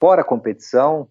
fora a competição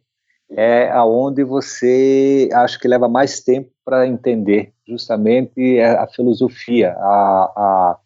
é aonde você acho que leva mais tempo para entender justamente a filosofia, a, a,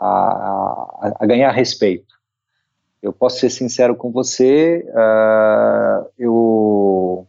a, a, ganhar respeito. Eu posso ser sincero com você, uh, eu,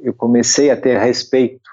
eu comecei a ter respeito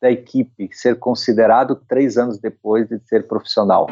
da equipe, ser considerado três anos depois de ser profissional.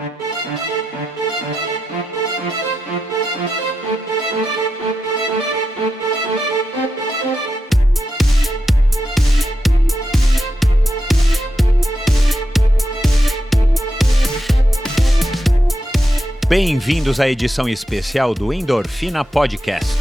Bem-vindos à edição especial do Endorfina Podcast,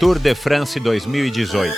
Tour de France 2018.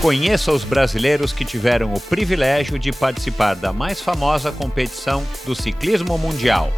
Conheça os brasileiros que tiveram o privilégio de participar da mais famosa competição do ciclismo mundial.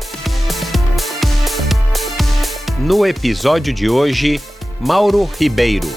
No episódio de hoje, Mauro Ribeiro.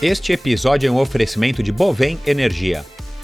Este episódio é um oferecimento de Bovem Energia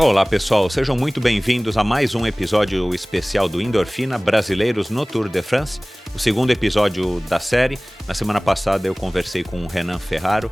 Olá pessoal, sejam muito bem-vindos a mais um episódio especial do Endorfina Brasileiros no Tour de France, o segundo episódio da série. Na semana passada eu conversei com o Renan Ferraro,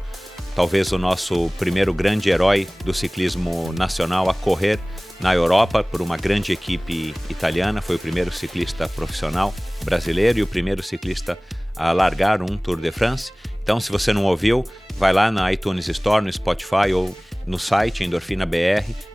talvez o nosso primeiro grande herói do ciclismo nacional a correr na Europa por uma grande equipe italiana. Foi o primeiro ciclista profissional brasileiro e o primeiro ciclista a largar um Tour de France. Então, se você não ouviu, vai lá na iTunes Store, no Spotify ou no site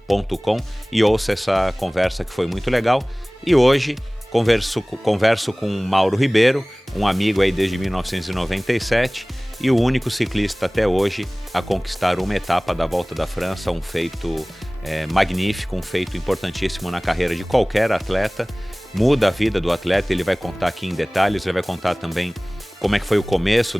endorfinabr.com e ouça essa conversa que foi muito legal. E hoje converso, converso com Mauro Ribeiro, um amigo aí desde 1997 e o único ciclista até hoje a conquistar uma etapa da Volta da França, um feito é, magnífico, um feito importantíssimo na carreira de qualquer atleta. Muda a vida do atleta, ele vai contar aqui em detalhes, ele vai contar também como é que foi o começo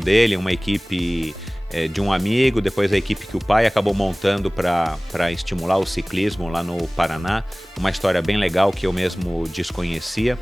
dele, uma equipe é, de um amigo, depois a equipe que o pai acabou montando para estimular o ciclismo lá no Paraná. Uma história bem legal que eu mesmo desconhecia.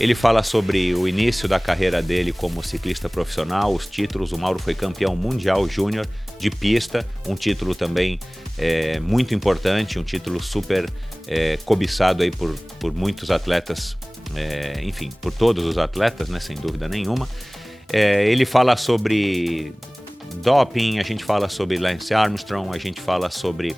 Ele fala sobre o início da carreira dele como ciclista profissional, os títulos. O Mauro foi campeão mundial júnior de pista, um título também é, muito importante, um título super é, cobiçado aí por, por muitos atletas, é, enfim, por todos os atletas, né, sem dúvida nenhuma. É, ele fala sobre doping, a gente fala sobre Lance Armstrong, a gente fala sobre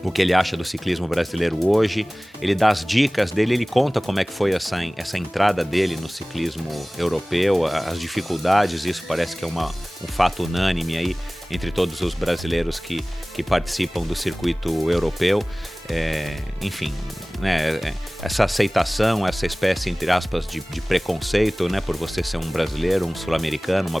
o que ele acha do ciclismo brasileiro hoje. Ele dá as dicas dele, ele conta como é que foi essa, essa entrada dele no ciclismo europeu, as dificuldades, isso parece que é uma, um fato unânime aí entre todos os brasileiros que, que participam do circuito europeu. É, enfim, né, é, essa aceitação, essa espécie, entre aspas, de, de, preconceito, né, por você ser um brasileiro, um sul-americano, uma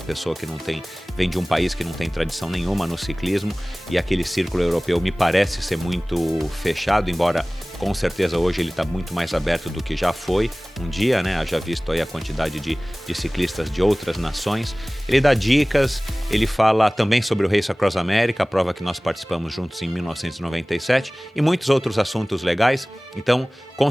pessoa que não tem, vem de um país que não tem tradição nenhuma no ciclismo, e aquele círculo europeu me parece ser muito fechado, embora com certeza hoje ele está muito mais aberto do que já foi um dia, né? Já visto aí a quantidade de, de ciclistas de outras nações. Ele dá dicas, ele fala também sobre o Race Across America, a prova que nós participamos juntos em 1997, e muitos outros assuntos legais. Então, com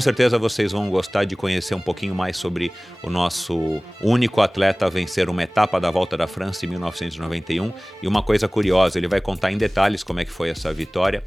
certeza vocês vão gostar de conhecer um pouquinho mais sobre o nosso único atleta a vencer uma etapa da Volta da França em 1991. E uma coisa curiosa, ele vai contar em detalhes como é que foi essa vitória.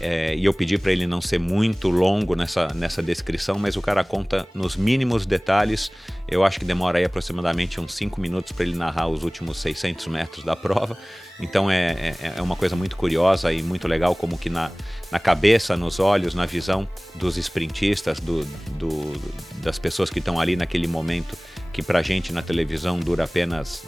É, e eu pedi para ele não ser muito longo nessa, nessa descrição, mas o cara conta nos mínimos detalhes. Eu acho que demora aí aproximadamente uns 5 minutos para ele narrar os últimos 600 metros da prova. Então é, é, é, uma coisa muito curiosa e muito legal como que na, na cabeça, nos olhos, na visão dos sprintistas, do, do das pessoas que estão ali naquele momento que para gente na televisão dura apenas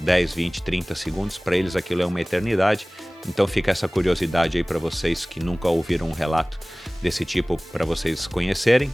10, 20, 30 segundos, para eles aquilo é uma eternidade. Então fica essa curiosidade aí para vocês que nunca ouviram um relato desse tipo para vocês conhecerem.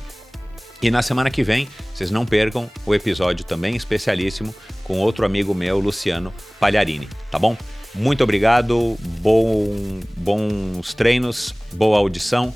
E na semana que vem, vocês não percam o episódio também especialíssimo com outro amigo meu, Luciano Palharini, tá bom? Muito obrigado, bom, bons treinos, boa audição.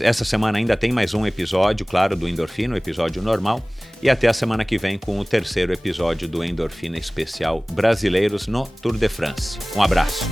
Essa semana ainda tem mais um episódio, claro, do Endorfina, o episódio normal. E até a semana que vem com o terceiro episódio do Endorfina Especial Brasileiros no Tour de France. Um abraço.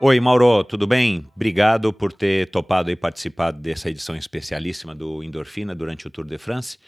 Oi, Mauro, tudo bem? Obrigado por ter topado e participado dessa edição especialíssima do Endorfina durante o Tour de France.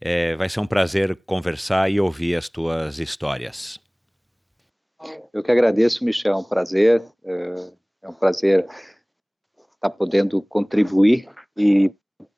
É, vai ser um prazer conversar e ouvir as tuas histórias. Eu que agradeço, Michel, é um prazer. É, é um prazer estar podendo contribuir e,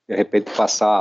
de repente, passar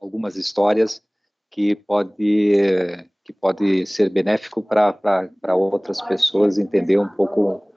algumas histórias que pode que pode ser benéfico para outras pessoas entender um pouco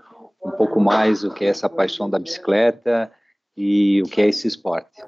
um pouco mais o que é essa paixão da bicicleta e o que é esse esporte.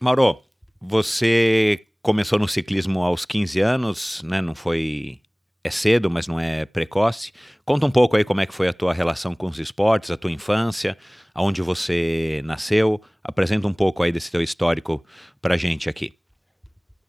Mauro, você começou no ciclismo aos 15 anos, né? Não foi é cedo, mas não é precoce. Conta um pouco aí como é que foi a tua relação com os esportes, a tua infância, aonde você nasceu. Apresenta um pouco aí desse teu histórico pra gente aqui.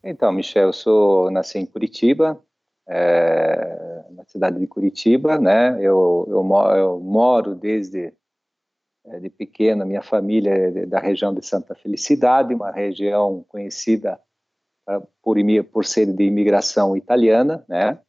Então, Michel, eu sou nasci em Curitiba, é, na cidade de Curitiba, né? Eu, eu, moro, eu moro desde é, de pequeno, minha família é da região de Santa Felicidade, uma região conhecida por, por ser de imigração italiana, né?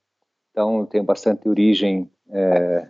Então, tenho bastante origem é,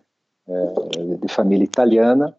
é, de família italiana.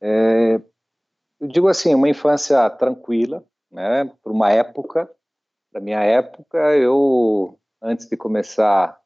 É, eu digo assim, uma infância tranquila, né? Para uma época, para minha época, eu antes de começar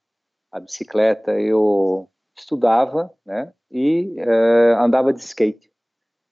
a bicicleta, eu estudava, né? E é, andava de skate,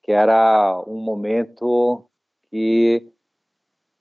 que era um momento que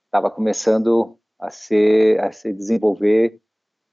estava começando a se a se desenvolver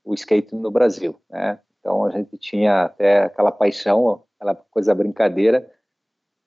o skate no Brasil, né? Então a gente tinha até aquela paixão, aquela coisa brincadeira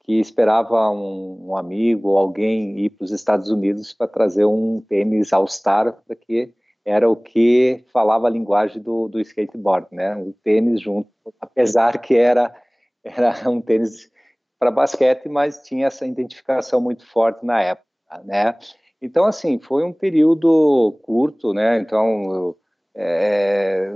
que esperava um, um amigo ou alguém ir para os Estados Unidos para trazer um tênis All Star para que era o que falava a linguagem do, do skateboard, né? O tênis junto, apesar que era era um tênis para basquete, mas tinha essa identificação muito forte na época, né? Então assim foi um período curto, né? Então eu, é,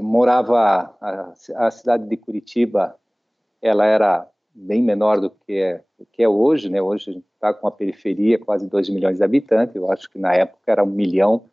morava a, a, cidade de Curitiba, ela era bem menor do que é, que é hoje, né? Hoje a gente está com a periferia quase 2 milhões de habitantes. Eu acho que na época era um milhão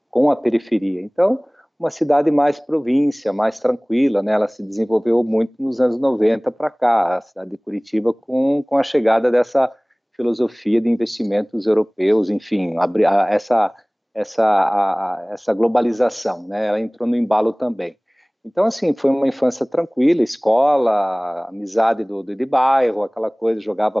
com a periferia. Então, uma cidade mais província, mais tranquila, né? Ela se desenvolveu muito nos anos 90 para cá, a cidade de Curitiba, com, com a chegada dessa filosofia de investimentos europeus, enfim, a, essa essa a, essa globalização, né? Ela entrou no embalo também. Então, assim, foi uma infância tranquila, escola, amizade do, do de bairro, aquela coisa, jogava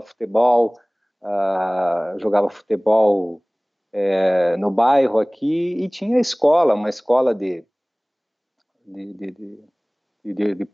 futebol, uh, jogava futebol é, no bairro aqui e tinha escola, uma escola de, de, de, de, de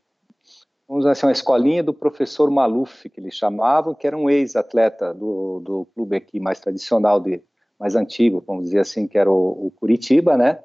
vamos dizer assim, uma escolinha do professor Maluf, que eles chamavam, que era um ex-atleta do, do clube aqui mais tradicional, de, mais antigo, vamos dizer assim, que era o, o Curitiba, né?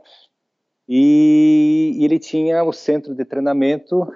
E, e, ele tinha o centro de treinamento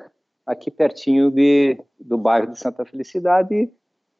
aqui pertinho de, do bairro de Santa Felicidade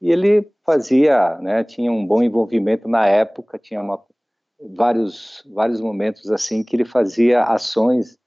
e ele fazia, né, tinha um bom envolvimento na época, tinha uma, vários vários momentos assim que ele fazia ações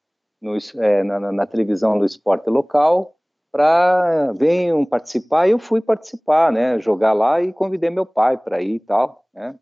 no, é, na, na, televisão do esporte local para venham participar. E eu fui participar, né, jogar lá e convidei meu pai para ir e tal, né,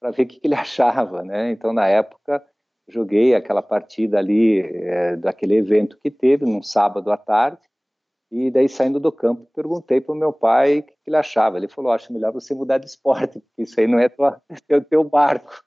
para ver o que, que, ele achava, né. Então na época joguei aquela partida ali é, daquele evento que teve num sábado à tarde e daí, saindo do campo, perguntei para o meu pai o que ele achava. Ele falou: Acho melhor você mudar de esporte, porque isso aí não é tua, teu, teu barco.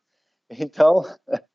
Então,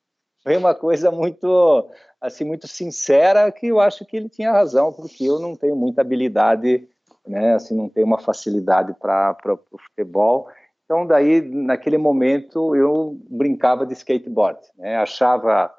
foi uma coisa muito, assim, muito sincera que eu acho que ele tinha razão, porque eu não tenho muita habilidade, né? Assim, não tenho uma facilidade para o futebol. Então, daí, naquele momento, eu brincava de skateboard, né? Achava,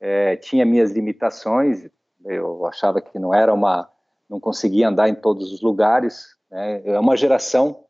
é, tinha minhas limitações, eu achava que não era uma, não conseguia andar em todos os lugares, né? É uma geração,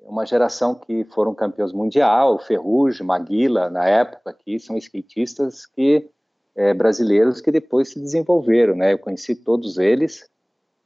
é uma geração que foram campeões mundial, Ferrugem, Maguila, na época aqui, são skatistas que é, brasileiros que depois se desenvolveram, né? Eu conheci todos eles,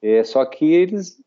é, só que eles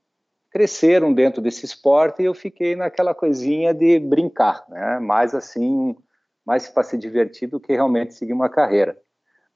cresceram dentro desse esporte e eu fiquei naquela coisinha de brincar, né? Mais assim, mais para se divertir do que realmente seguir uma carreira.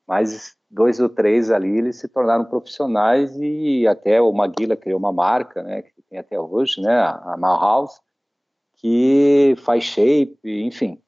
Mas dois ou três ali eles se tornaram profissionais e até o Maguila criou uma marca, né? Que tem até hoje, né? A Malhouse, que faz shape, enfim.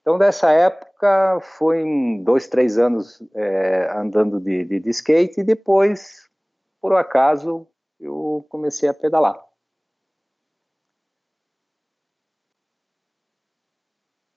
Então dessa época foi em dois, três anos é, andando de, de, de skate e depois, por um acaso, eu comecei a pedalar.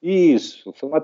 Isso, foi uma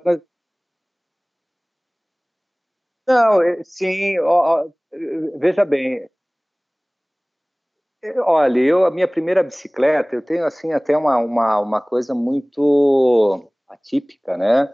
Não, é, sim, ó, ó, veja bem. Olha, eu a minha primeira bicicleta, eu tenho assim até uma, uma, uma coisa muito atípica, né?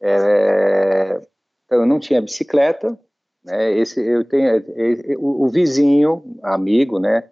É, então, eu não tinha bicicleta, né? Esse eu tenho é, o, o vizinho, amigo, né?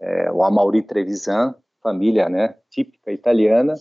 É, o Amauri Trevisan, família, né? Típica italiana,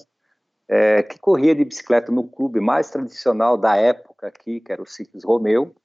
é, que corria de bicicleta no clube mais tradicional da época aqui, que era o Ciclis Romeu.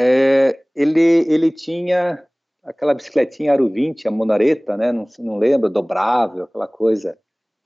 É, ele ele tinha aquela bicicletinha Aro 20, a Monareta, né? Não, não lembra, dobrável, aquela coisa,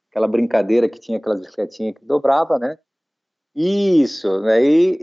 aquela brincadeira que tinha aquelas bicicletinhas que dobrava, né? Isso, né? E,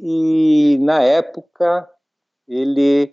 e, e, na época ele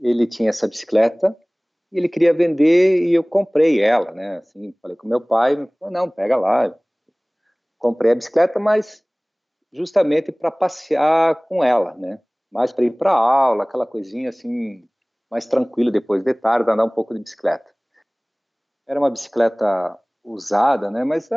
ele tinha essa bicicleta e ele queria vender e eu comprei ela, né? Assim, falei com meu pai, falou, não, pega lá. Comprei a bicicleta, mas justamente para passear com ela, né? Mais para ir para aula, aquela coisinha assim, mais tranquilo depois de tarde, andar um pouco de bicicleta. Era uma bicicleta usada, né? Mas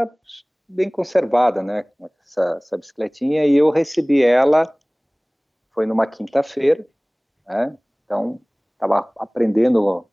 bem conservada, né? Essa, essa bicicletinha e eu recebi ela, foi numa quinta-feira, né? Então estava aprendendo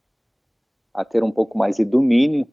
a ter um pouco mais de domínio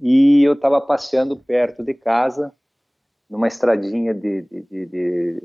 e eu estava passeando perto de casa numa estradinha de, de, de, de,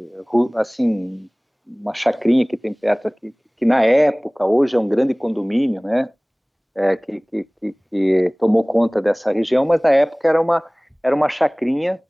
assim uma chacrinha que tem perto aqui que na época hoje é um grande condomínio né é, que, que, que, que, tomou conta dessa região mas na época era uma era uma chacrinha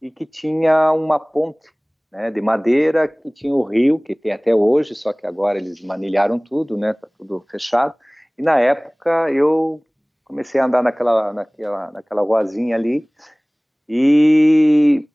e que tinha uma ponte né, de madeira, que tinha o rio, que tem até hoje, só que agora eles manilharam tudo, né, tá tudo fechado. E na época eu comecei a andar naquela, naquela, naquela ruazinha ali e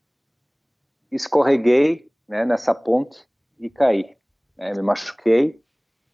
escorreguei né, nessa ponte e caí. Né, me machuquei,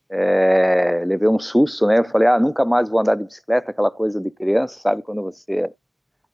é, levei um susto, né? Eu falei, ah, nunca mais vou andar de bicicleta, aquela coisa de criança, sabe? Quando você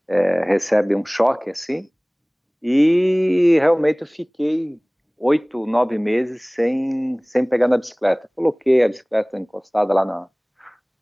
é, recebe um choque assim. E realmente eu fiquei oito, nove meses sem, sem pegar na bicicleta. Coloquei a bicicleta encostada lá na,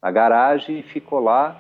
na garagem e ficou lá.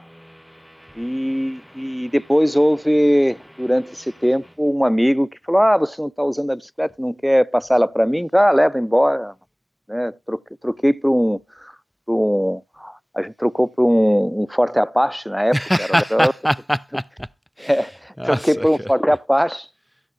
E, e, depois houve, durante esse tempo, um amigo que falou: Ah, você não está usando a bicicleta, não quer passar ela para mim? Ah, leva embora. Né? Troquei, troquei para um, um, A gente trocou para um, um Forte Apache na época. Era, É, troquei por um Forte Apache.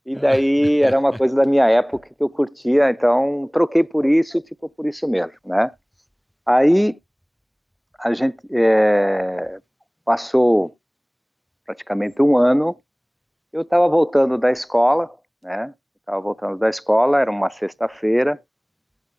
E daí era uma coisa da minha época que eu curtia, então troquei por isso e ficou por isso mesmo, né? Aí a gente é, passou praticamente um ano, eu estava voltando da escola, né? Estava voltando da escola, era uma sexta-feira,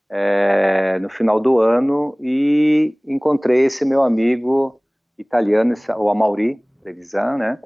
é, no final do ano, e encontrei esse meu amigo italiano, o Amauri Trevisan, né?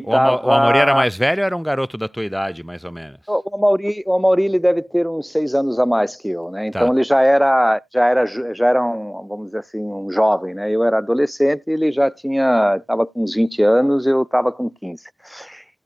Que o, tava... o Amaury era mais velho ou era um garoto da tua idade, mais ou menos? O Amaury, o Amaury ele deve ter uns seis anos a mais que eu, né? Então tá. ele já era, já era, já era um, vamos dizer assim, um jovem, né? Eu era adolescente, ele já tinha, estava com uns 20 anos, eu estava com 15.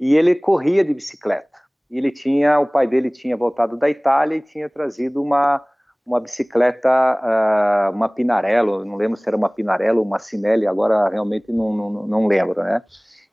E ele corria de bicicleta. E ele tinha, o pai dele tinha voltado da Itália e tinha trazido uma uma bicicleta, uh, uma Pinarello, não lembro se era uma Pinarello ou uma Cinelli, agora realmente não, não, não lembro, né?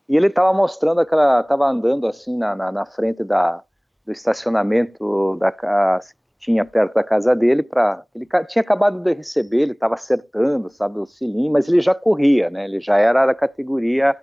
E ele estava mostrando aquela, estava andando assim na, na, na, frente da, do estacionamento da que tinha perto da casa dele para ele tinha acabado de receber, ele estava acertando, sabe, o cilindro, mas ele já corria, né? Ele já era da categoria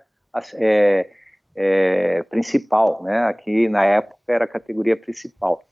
é, é, principal, né? Aqui na época era a categoria principal.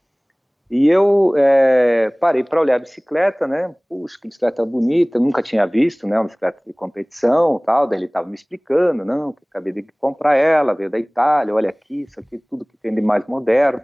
E eu é, parei para olhar a bicicleta, né? Puxa, que bicicleta bonita, nunca tinha visto, né? Uma bicicleta de competição, tal. Daí ele estava me explicando, não, que acabei de comprar ela, veio da Itália, olha aqui, isso aqui, tudo que tem de mais moderno.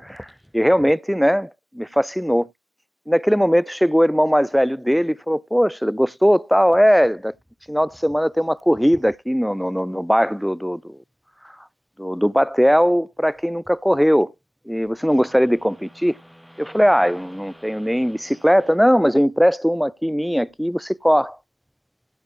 E realmente, né? Me fascinou. E naquele momento chegou o irmão mais velho dele e falou: Poxa, gostou, tal? É, final de semana tem uma corrida aqui no, no, no bairro do, do, do, do, do Batel para quem nunca correu. E você não gostaria de competir? Eu falei, ah, eu não tenho nem bicicleta, não, mas eu empresto uma aqui, minha aqui, e você corre.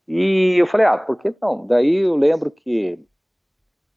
E eu falei, ah, por que não? Daí eu lembro que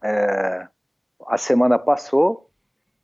é, a semana passou,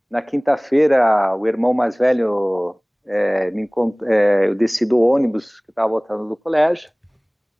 na quinta-feira o irmão mais velho, é, me é, eu desci do ônibus que estava voltando do colégio,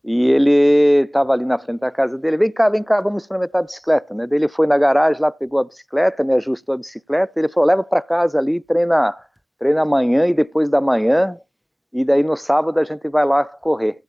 e ele estava ali na frente da casa dele, vem cá, vem cá, vamos experimentar a bicicleta, né? Daí ele foi na garagem lá, pegou a bicicleta, me ajustou a bicicleta, ele falou, leva para casa ali, treina treina amanhã e depois da manhã, e daí no sábado a gente vai lá correr.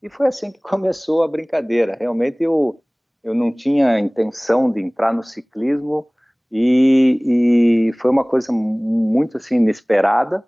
E foi assim que começou a brincadeira. Realmente eu, eu não tinha intenção de entrar no ciclismo e, e foi uma coisa muito assim inesperada,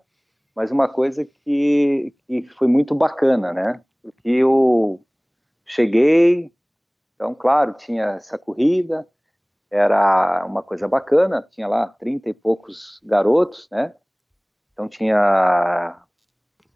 mas uma coisa que, que foi muito bacana, né? Porque eu cheguei, então, claro, tinha essa corrida, era uma coisa bacana, tinha lá 30 e poucos garotos, né? Então tinha.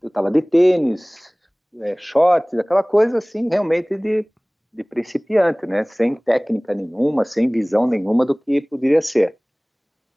Eu estava de tênis, é, shorts, aquela coisa assim, realmente de, de principiante, né? Sem técnica nenhuma, sem visão nenhuma do que poderia ser.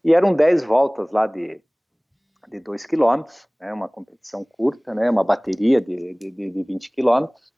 E eram 10 voltas lá de, de 2 quilômetros, né? uma competição curta, né? uma bateria de, de, de 20 quilômetros.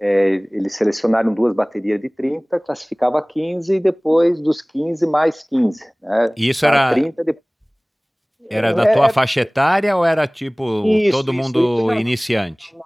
É, eles selecionaram duas baterias de 30, classificava 15 e depois dos 15 mais 15. Né? Isso era. 30, depois era da tua é, faixa etária ou era tipo isso, todo mundo isso, iniciante?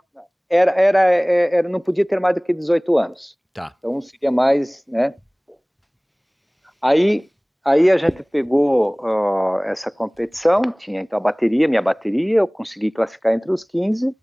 Era, era, é, era, não podia ter mais do que 18 anos. Tá. Então seria mais, né? Aí, aí a gente pegou uh, essa competição, tinha então a bateria, minha bateria, eu consegui classificar entre os 15,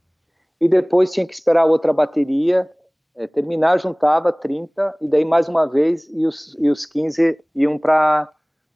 e depois tinha que esperar outra bateria é, terminar, juntava 30, e daí mais uma vez, e os, e os 15 iam para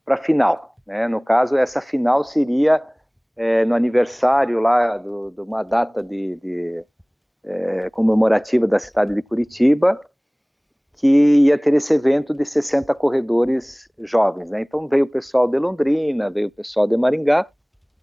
a final. Né? No caso, essa final seria é, no aniversário lá de uma data de, de é, comemorativa da cidade de Curitiba, que ia ter esse evento de 60 corredores jovens. Né? Então veio o pessoal de Londrina, veio o pessoal de Maringá,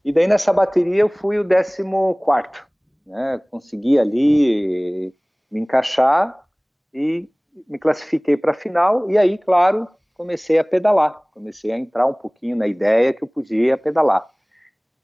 e daí nessa bateria eu fui o 14 quarto, né? Consegui ali me encaixar e me classifiquei para a final. E aí, claro, comecei a pedalar, comecei a entrar um pouquinho na ideia que eu podia pedalar.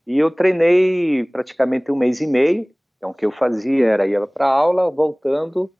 E eu treinei praticamente um mês e meio. Então, o que eu fazia era ia para aula, voltando.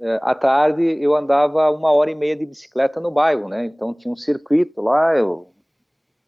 Eh, à tarde, eu andava uma hora e meia de bicicleta no bairro, né? Então, tinha um circuito lá, eu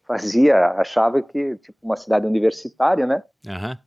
fazia, achava que, tipo, uma cidade universitária, né? Uhum.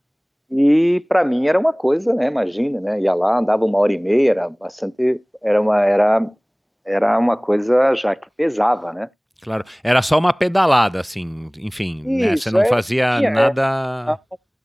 E para mim era uma coisa, né? Imagina, né? Ia lá, andava uma hora e meia, era bastante, era uma, era era uma coisa já que pesava, né? Claro, era só uma pedalada, assim, enfim, Isso, né? você não é, fazia tinha, nada.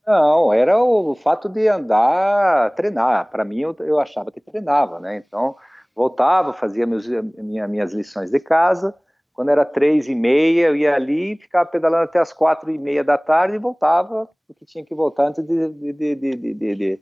Não, era o fato de andar, treinar. Para mim, eu, eu achava que treinava, né? Então, voltava, fazia meus, minha, minhas lições de casa. Quando era três e meia, eu ia ali, ficava pedalando até as quatro e meia da tarde e voltava, porque tinha que voltar antes de, de, de, de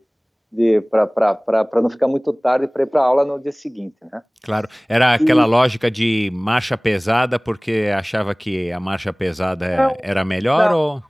para não ficar muito tarde para ir para aula no dia seguinte, né? Claro, era aquela e... lógica de marcha pesada porque achava que a marcha pesada é, não, era melhor não, ou?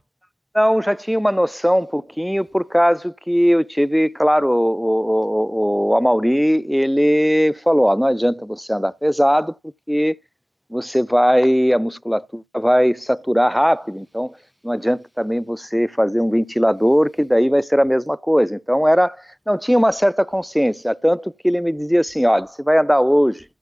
Não, já tinha uma noção um pouquinho por causa que eu tive, claro, o, o, o, o Amauri, ele falou, ó, não adianta você andar pesado porque você vai, a musculatura vai saturar rápido, então não adianta também você fazer um ventilador que daí vai ser a mesma coisa. Então era não, tinha uma certa consciência, tanto que ele me dizia assim, olha, você vai andar hoje,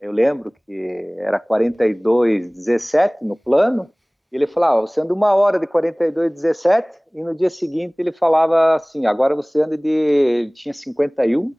eu lembro que era 42, 17 no plano, e ele falava, ah, você anda uma hora de 42, 17, e no dia seguinte ele falava assim, agora você anda de, tinha 51,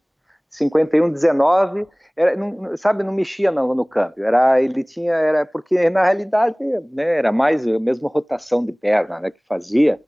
51, 19, era, não, sabe, não mexia no, no câmbio, era, ele tinha, era, porque na realidade, né, era mais a mesma rotação de perna, né, que fazia,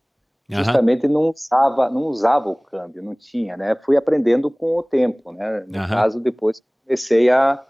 justamente uhum. não usava não usava o câmbio, não tinha, né? Fui aprendendo com o tempo, né? No uhum. caso depois comecei a,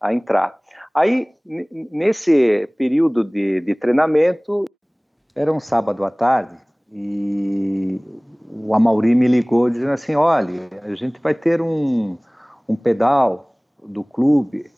a entrar. Aí, nesse período de, de treinamento, era um sábado à tarde e o Amauri me ligou dizendo assim, olha, a gente vai ter um, um pedal do clube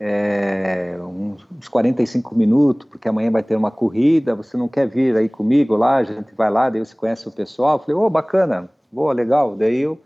é, uns 45 minutos, porque amanhã vai ter uma corrida, você não quer vir aí comigo lá, a gente vai lá, daí você conhece o pessoal. Eu falei, ô, oh, bacana, boa, legal. Daí eu,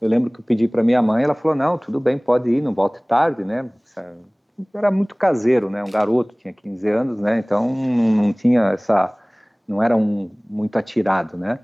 eu lembro que eu pedi para minha mãe, ela falou, não, tudo bem, pode ir, não volte tarde, né? Era muito caseiro, né? Um garoto, tinha 15 anos, né? Então não tinha essa, não era um muito atirado, né?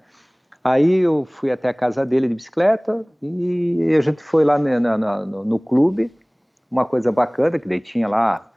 Aí eu fui até a casa dele de bicicleta e a gente foi lá né, no, no clube uma coisa bacana que daí tinha lá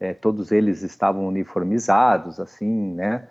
é, todos eles estavam uniformizados assim né?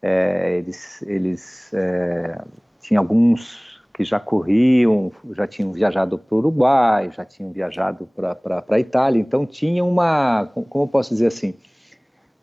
É, eles eles é, tinham alguns que já corriam já tinham viajado para o Uruguai já tinham viajado para a Itália. Então tinha uma como eu posso dizer assim?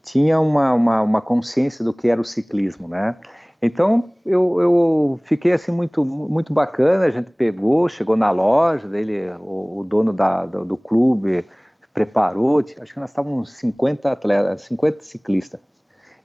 Tinha uma, uma, uma consciência do que era o ciclismo né então eu, eu, fiquei assim muito muito bacana. A gente pegou, chegou na loja dele, o, o dono da, do, do, clube preparou. Acho que nós estávamos 50 atletas, 50 ciclistas.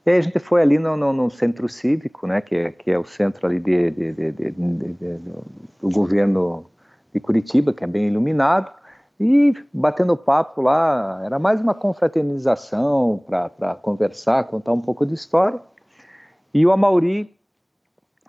E aí a gente foi ali no, no, no centro cívico, né, que é, que é o centro ali de, de, de, do governo de Curitiba, que é bem iluminado. E batendo papo lá, era mais uma confraternização para conversar, contar um pouco de história. E o Amauri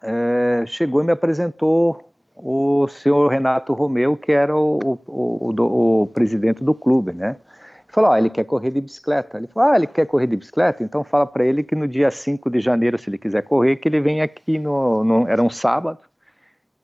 é, chegou e me apresentou o senhor Renato Romeu, que era o, o, o, o presidente do clube, né? Ele falou, ah, ele quer correr de bicicleta. Ele falou, ah, ele quer correr de bicicleta? Então fala para ele que no dia 5 de janeiro, se ele quiser correr, que ele vem aqui no, no era um sábado,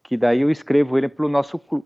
que daí eu escrevo ele para o nosso clube.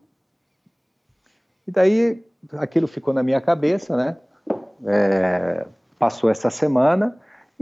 E daí aquilo ficou na minha cabeça, né? É, passou essa semana,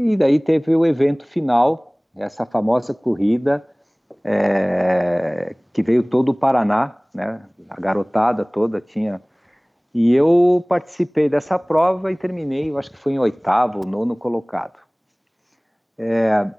e daí teve o evento final, essa famosa corrida é, que veio todo o Paraná, né? A garotada toda tinha. E eu participei dessa prova e terminei, eu acho que foi em oitavo, nono colocado. É,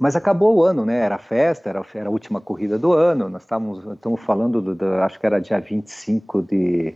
mas acabou o ano, né? Era festa, era, era a última corrida do ano. Nós estávamos, estamos falando do, do, acho que era dia 25 de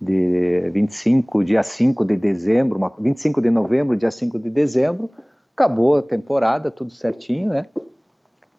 de 25, dia 5 de dezembro, uma, 25 de novembro, dia 5 de dezembro, acabou a temporada, tudo certinho, né?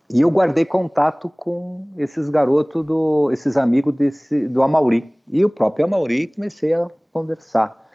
E eu guardei contato com esses garotos, do, esses amigos desse, do Amauri. E o próprio Amauri comecei a conversar.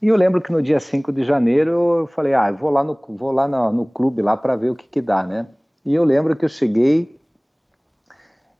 E eu lembro que no dia 5 de janeiro eu falei, ah, eu vou lá no, vou lá no, no clube lá para ver o que que dá, né? E eu lembro que eu cheguei,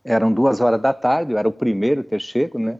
eram duas horas da tarde, eu era o primeiro ter chego, né?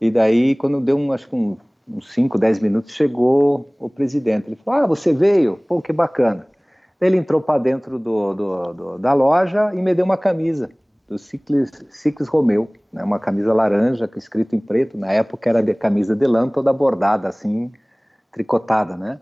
E daí, quando deu um, acho que um, uns 5, 10 minutos, chegou o presidente. Ele falou: Ah, você veio? Pô, que bacana. Ele entrou para dentro do, do, do, da loja e me deu uma camisa do Ciclis, Ciclis Romeu, né, uma camisa laranja, escrito em preto. Na época era de camisa de lã, toda bordada, assim, tricotada, né?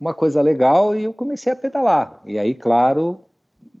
Uma coisa legal e eu comecei a pedalar. E aí, claro,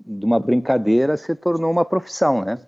de uma brincadeira se tornou uma profissão, né?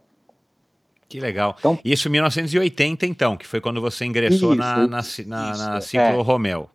Que legal. Então, isso em 1980, então, que foi quando você ingressou isso, na, na, isso, na, na Ciclo é.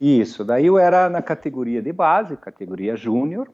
Isso, daí eu era na categoria de base, categoria júnior.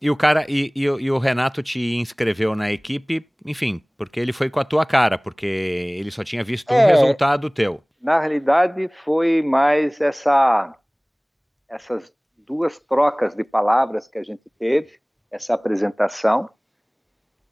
E o cara e, e, e, o Renato te inscreveu na equipe, enfim, porque ele foi com a tua cara, porque ele só tinha visto é, um resultado teu. Na realidade, foi mais essa essas duas trocas de palavras que a gente teve, essa apresentação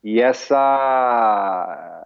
e essa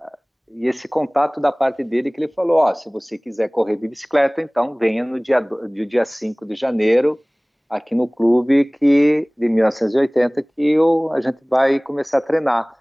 e esse contato da parte dele que ele falou, ó, se você quiser correr de bicicleta, então venha no dia do dia 5 de janeiro aqui no clube que de 1980 que eu, a gente vai começar a treinar.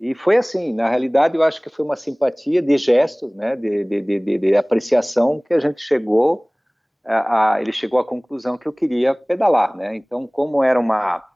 E foi assim, na realidade eu acho que foi uma simpatia de gestos, né, de, de, de, de apreciação que a gente chegou, a, a, ele chegou à conclusão que eu queria pedalar, né, então como era uma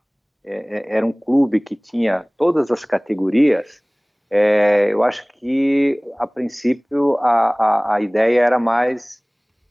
é, é, era um clube que tinha todas as categorias, é, eu acho que, a princípio, a, a, a ideia era mais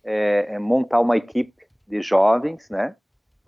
é, é montar uma equipe de jovens, né?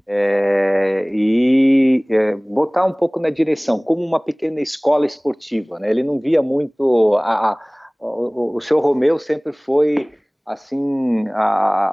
É, e botar um pouco na direção, como uma pequena escola esportiva, né? Ele não via muito... A, o, o seu Romeu sempre foi, assim,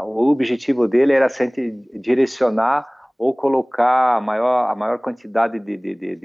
o objetivo dele era sempre direcionar ou colocar a maior, a maior quantidade de, de, de,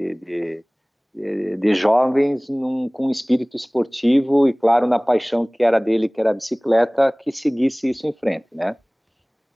de, de, jovens num, com um espírito esportivo e, claro, na paixão que era dele, que era a bicicleta, que seguisse isso em frente, né?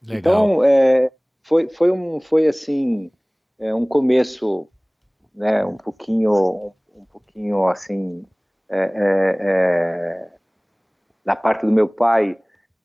Legal. Então, é, foi, foi, um, foi assim, é, um começo, né, um pouquinho, um, um pouquinho assim, é, é, é, da parte do meu pai,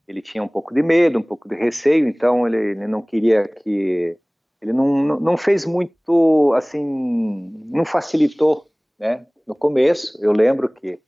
ele tinha um pouco de medo, um pouco de receio, então ele, ele não queria que ele não, não fez muito, assim, não facilitou, né? No começo, eu lembro que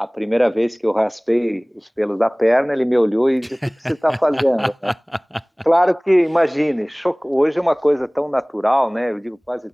a primeira vez que eu raspei os pelos da perna, ele me olhou e disse: O que você está fazendo? claro que, imagine, hoje é uma coisa tão natural, né? Eu digo quase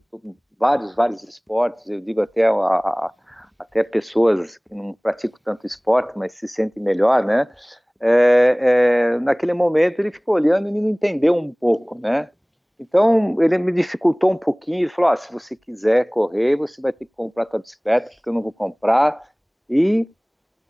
vários, vários esportes, eu digo até, a, a, até pessoas que não praticam tanto esporte, mas se sentem melhor, né? É, é, naquele momento ele ficou olhando e não entendeu um pouco, né? Então, ele me dificultou um pouquinho, ele falou, ah, se você quiser correr, você vai ter que comprar a tua bicicleta, porque eu não vou comprar. E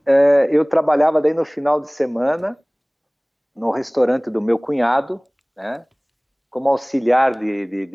é, eu trabalhava daí no final de semana no restaurante do meu cunhado, né, como auxiliar de, de,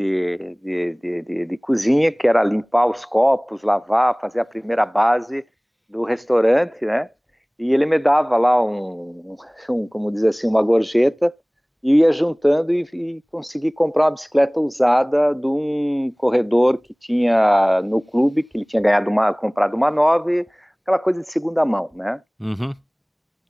de, de, cozinha, que era limpar os copos, lavar, fazer a primeira base do restaurante, né, e ele me dava lá um, um como dizer assim, uma gorjeta, e ia juntando e, e, consegui comprar uma bicicleta usada de um corredor que tinha no clube, que ele tinha ganhado uma, comprado uma nova, e aquela coisa de segunda mão, né? Uhum.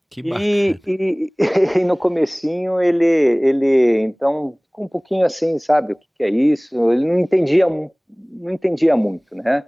Que e, e, e, no comecinho ele, ele então ficou um pouquinho assim, sabe, o que, que é isso? Ele não entendia, não entendia muito, né?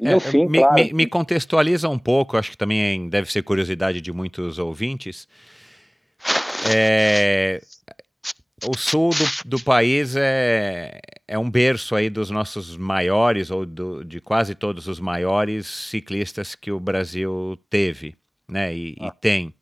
E no é, fim, me, claro... me, me contextualiza um pouco, acho que também deve ser curiosidade de muitos ouvintes. É, o sul do, do, país é, é um berço aí dos nossos maiores, ou do, de quase todos os maiores ciclistas que o Brasil teve, né? E, ah. e tem.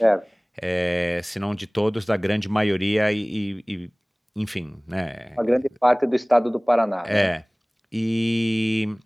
É. É, se não de todos, da grande maioria e, e, enfim, né? Uma grande parte do estado do Paraná. Né? É. Né? E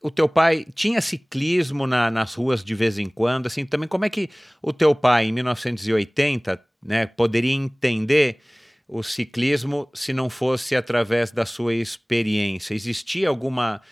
o teu pai tinha ciclismo na, nas ruas de vez em quando, assim, também como é que o teu pai, em 1980, né, poderia entender o ciclismo se não fosse através da sua experiência? Existia alguma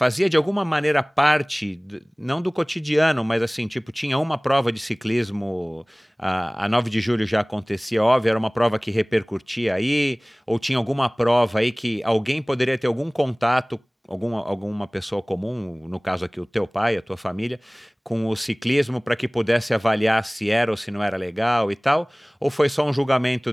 fazia de alguma maneira parte, não do cotidiano, mas assim, tipo, tinha uma prova de ciclismo, a, a 9 de julho já acontecia, óbvio, era uma prova que repercutia aí, ou tinha alguma prova aí que alguém poderia ter algum contato alguma, alguma pessoa comum, no caso aqui o teu pai, a tua família, com o ciclismo para que pudesse avaliar se era ou se não era legal e tal? Ou foi só um julgamento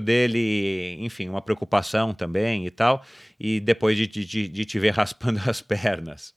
dele, enfim, uma preocupação também e tal, e depois de, de, de te ver raspando as pernas?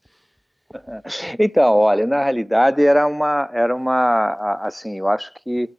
Então, olha, na realidade era uma, era uma, assim, eu acho que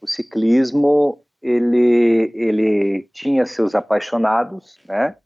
o ciclismo ele, ele tinha seus apaixonados, né?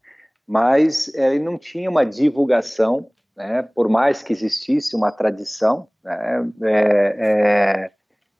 Mas ele não tinha uma divulgação, né? por mais que existisse uma tradição, né? é, é,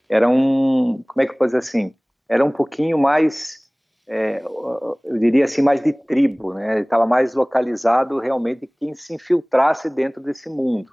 era um, como é que eu posso dizer assim, era um pouquinho mais, é, eu diria assim, mais de tribo, né? ele estava mais localizado realmente quem se infiltrasse dentro desse mundo.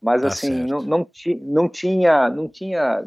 Mas tá assim, não, não, ti, não tinha, não tinha,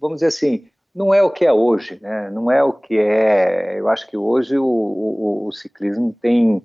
vamos dizer assim, não é o que é hoje, né? Não é o que é. Eu acho que hoje o, o, o ciclismo tem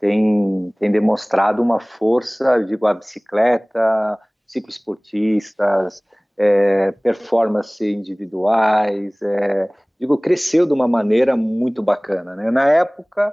tem, tem demonstrado uma força, digo, a bicicleta, cicloesportistas, é, performance individuais, é, digo, cresceu de uma maneira muito bacana. Né? Na época,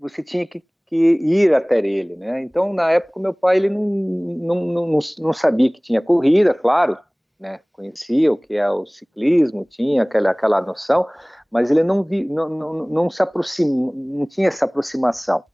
você tinha que, que ir até ele. Né? Então, na época, meu pai ele não, não, não, não sabia que tinha corrida, claro, né? conhecia o que é o ciclismo, tinha aquela, aquela noção, mas ele não, vi, não, não, não se aproximou, não tinha essa aproximação.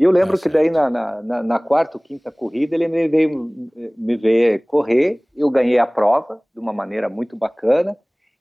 E eu lembro tá que daí na, na, na, quarta ou quinta corrida ele me veio me veio correr, eu ganhei a prova de uma maneira muito bacana,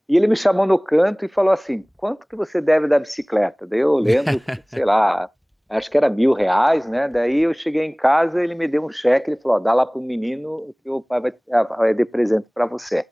e ele me chamou no canto e falou assim, quanto que você deve da bicicleta? Daí eu lembro, sei lá, acho que era mil reais, né? Daí eu cheguei em casa, ele me deu um cheque, ele falou, dá lá para o menino que o pai vai, vai dar presente para você.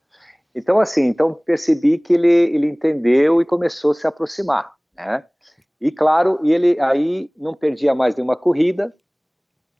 Então assim, então percebi que ele, ele entendeu e começou a se aproximar, né? E claro, e ele aí não perdia mais nenhuma corrida.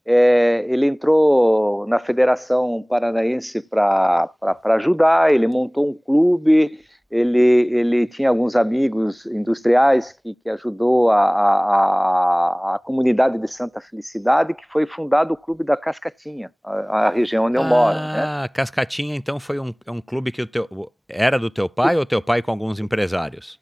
É, ele entrou na Federação Paranaense para ajudar, ele montou um clube, ele, ele tinha alguns amigos industriais que, que ajudou a, a, a, comunidade de Santa Felicidade, que foi fundado o Clube da Cascatinha, a, a região onde eu ah, moro. Né? Cascatinha, então, foi um, é um clube que o teu, era do teu pai ou teu pai com alguns empresários?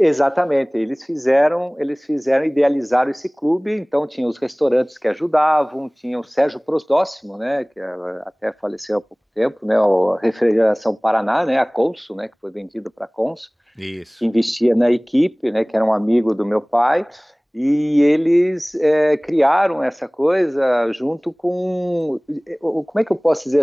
Exatamente, eles fizeram, eles fizeram, idealizaram esse clube, então tinha os restaurantes que ajudavam, tinha o Sérgio Prosdóximo, né, que até faleceu há pouco tempo, né, a Refrigeração Paraná, né, a Consul, né, que foi vendido para a Consul, Isso. que investia na equipe, né, que era um amigo do meu pai, e eles é, criaram essa coisa junto com, como é que eu posso dizer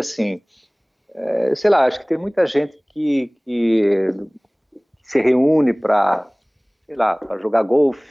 assim, é, sei lá, acho que tem muita gente que, que se reúne para, sei lá, para jogar golfe,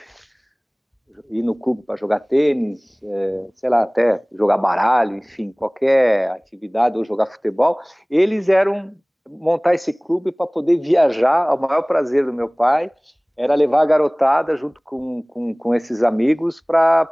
ir no clube para jogar tênis, é, sei lá, até jogar baralho, enfim, qualquer atividade ou jogar futebol, eles eram montar esse clube para poder viajar. O maior prazer do meu pai era levar a garotada junto com, com, com esses amigos para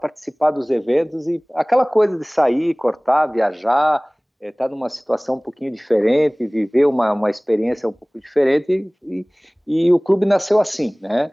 participar dos eventos e aquela coisa de sair, cortar, viajar, estar é, tá numa situação um pouquinho diferente, viver uma, uma experiência um pouco diferente, e, e o clube nasceu assim, né?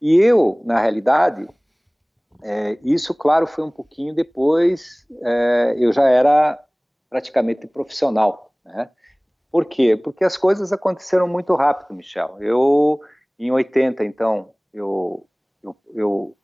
E eu, na realidade, é, isso, claro, foi um pouquinho depois, é, eu já era praticamente profissional, né? Por quê? Porque as coisas aconteceram muito rápido, Michel. Eu, em 80, então, eu, eu, eu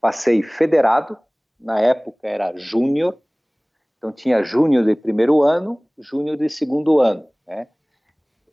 passei federado, na época era júnior, então tinha júnior de primeiro ano, júnior de segundo ano. Né?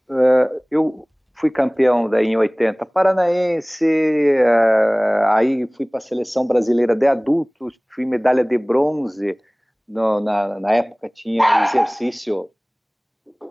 Uh, eu fui campeão daí em 80 paranaense, uh, aí fui para a seleção brasileira de adultos, fui medalha de bronze. No, na, na época tinha o exercício,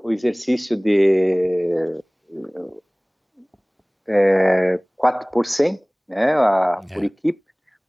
o exercício de é, 4 por 100, né, a, é. por equipe.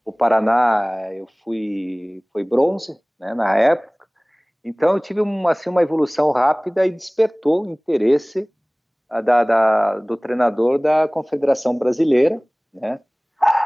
O Paraná eu fui foi bronze, né, na época. Então eu tive uma, assim, uma evolução rápida e despertou o interesse ah, da, da, do treinador da Confederação Brasileira, né?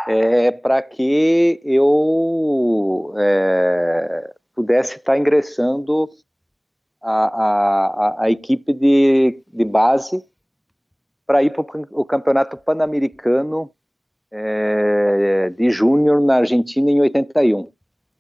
É, para que eu é, pudesse estar ingressando a, a, a equipe de, de base para ir para o campeonato pan-americano é, de júnior na Argentina em 81.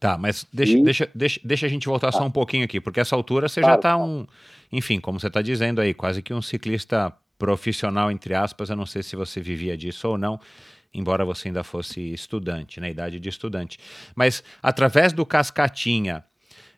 Tá, mas deixa, e... deixa, deixa, deixa a gente voltar só tá. um pouquinho aqui, porque essa altura você claro, já está um. Enfim, como você está dizendo aí, quase que um ciclista profissional, entre aspas. Eu não sei se você vivia disso ou não, embora você ainda fosse estudante, na idade de estudante. Mas através do Cascatinha,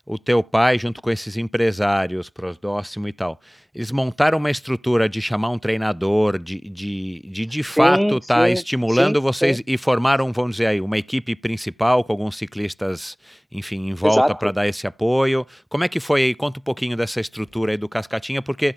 o teu pai, junto com esses empresários, Prosdóximo e tal, eles montaram uma estrutura de chamar um treinador, de de, de, de fato estar tá estimulando sim, vocês sim. e formaram, vamos dizer aí, uma equipe principal com alguns ciclistas, enfim, em volta para dar esse apoio. Como é que foi aí? Conta um pouquinho dessa estrutura aí do Cascatinha, porque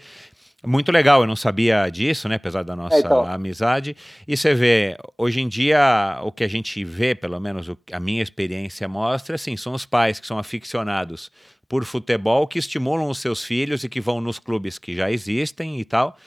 muito legal, eu não sabia disso, né? Apesar da nossa é, então. amizade. E você vê, hoje em dia, o que a gente vê, pelo menos o, a minha experiência mostra, assim, são os pais que são aficionados por futebol, que estimulam os seus filhos e que vão nos clubes que já existem e tal.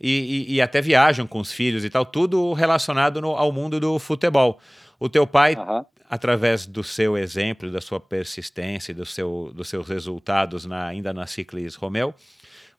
E, e, e até viajam com os filhos e tal, tudo relacionado no, ao mundo do futebol. O teu pai, uhum. através do seu exemplo, da sua persistência, do seu, dos seus resultados na, ainda na Ciclis Romeu,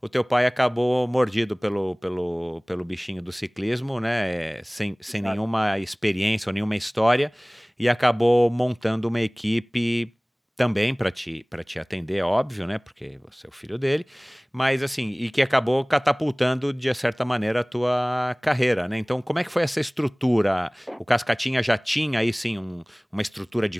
o teu pai acabou mordido pelo, pelo, pelo bichinho do ciclismo, né? Sem, sem nenhuma experiência ou nenhuma história, e acabou montando uma equipe também para te, te atender, óbvio, né? Porque você é o filho dele, mas assim, e que acabou catapultando de certa maneira a tua carreira, né? Então, como é que foi essa estrutura? O Cascatinha já tinha aí sim um, uma estrutura de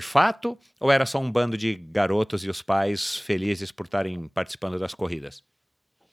fato, ou era só um bando de garotos e os pais felizes por estarem participando das corridas?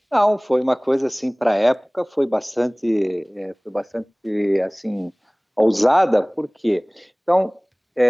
Não, foi uma coisa assim para a época, foi bastante, é, foi bastante assim ousada, por quê? Então, é,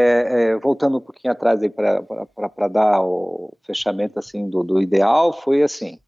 é, voltando um pouquinho atrás para dar o fechamento assim do, do ideal, foi assim,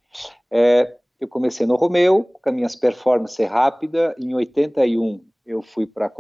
é, eu comecei no Romeu, com as minhas performances rápidas, em 81 eu fui para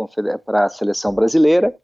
a seleção brasileira,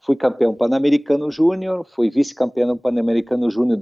fui campeão pan-americano júnior, fui vice-campeão pan-americano júnior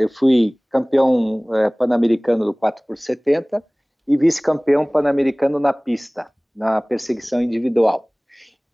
eu fui campeão é, pan-americano do 4 por 70 e vice-campeão pan-americano na pista, na perseguição individual.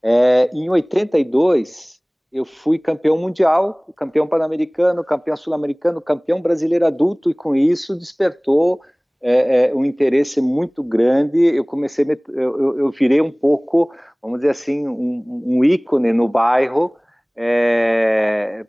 É, em 82 eu fui campeão mundial, campeão pan-americano, campeão sul-americano, campeão brasileiro adulto e com isso despertou é, é, um interesse muito grande. Eu comecei, eu, eu virei um pouco, vamos dizer assim, um, um ícone no bairro é,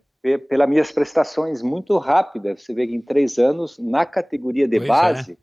pelas minhas prestações muito rápidas. Você vê que em três anos, na categoria de pois é. base,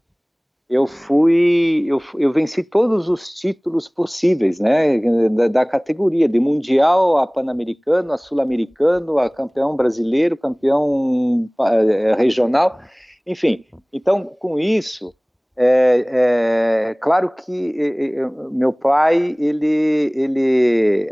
eu fui, eu, eu venci todos os títulos possíveis, né, da, da categoria, de mundial a pan-americano, a sul-americano, a campeão brasileiro, campeão é, regional, enfim. Então, com isso, é, é, claro que meu pai ele ele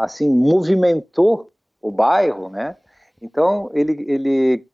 assim movimentou o bairro, né? Então ele ele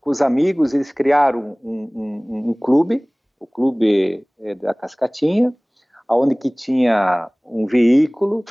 com os amigos eles criaram um, um, um clube o clube é, da Cascatinha, aonde que tinha um veículo,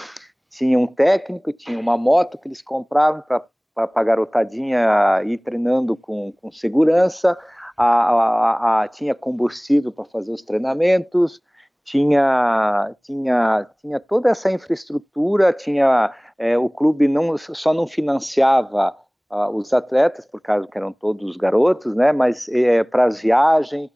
tinha um técnico, tinha uma moto que eles compravam para a garotadinha ir treinando com, com segurança, a, a, a, tinha combustível para fazer os treinamentos, tinha, tinha, tinha toda essa infraestrutura, tinha é, o clube não, só não financiava uh, os atletas, por causa que eram todos garotos, né, mas é, para as viagens,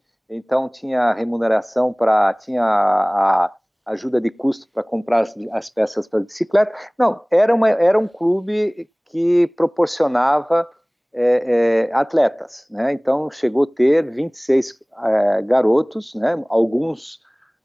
então tinha remuneração para tinha a, ajuda de custo para comprar as, as peças para bicicleta. Não, era, uma, era um clube que proporcionava é, é, atletas, né? Então chegou a ter 26 é, garotos, né? Alguns,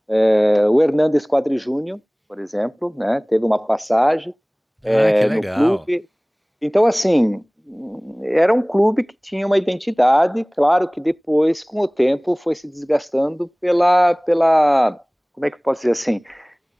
é, o Hernandes Quadri Júnior, por exemplo, né? Teve uma passagem ah, é, no legal. clube. Então assim, era um clube que tinha uma identidade, claro que depois, com o tempo, foi se desgastando pela, pela como é que eu posso dizer assim,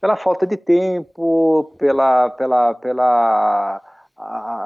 pela falta de tempo, pela, pela, pela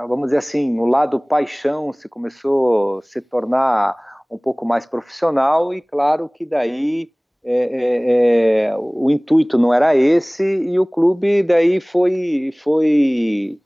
vamos dizer assim, o lado paixão se começou a se tornar um pouco mais profissional e claro que daí é, é, é, o intuito não era esse e o clube daí foi foi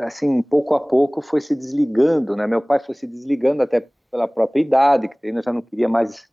assim, pouco a pouco foi se desligando, né? Meu pai foi se desligando até pela própria idade, que ele já não queria mais,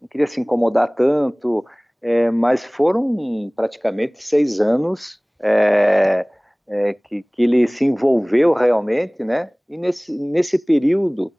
não queria se incomodar tanto, é, mas foram praticamente seis anos é, é, que, que ele se envolveu realmente, né? E nesse, nesse período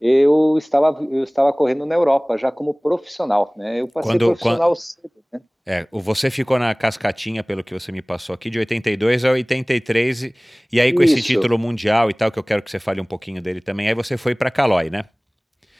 eu estava eu estava correndo na Europa já como profissional, né? Eu passei quando, profissional quando... cedo, né? É, você ficou na cascatinha, pelo que você me passou aqui, de 82 a 83, e aí com Isso. esse título mundial e tal, que eu quero que você fale um pouquinho dele também, aí você foi para Calói, né?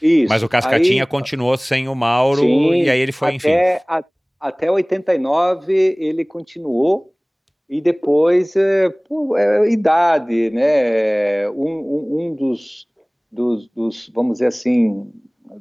Isso. Mas o Cascatinha aí, continuou sem o Mauro, sim, e aí ele foi, até, enfim. A, até 89 ele continuou, e depois, é, por, é, idade, né? Um, um, um dos, dos, dos, vamos dizer assim,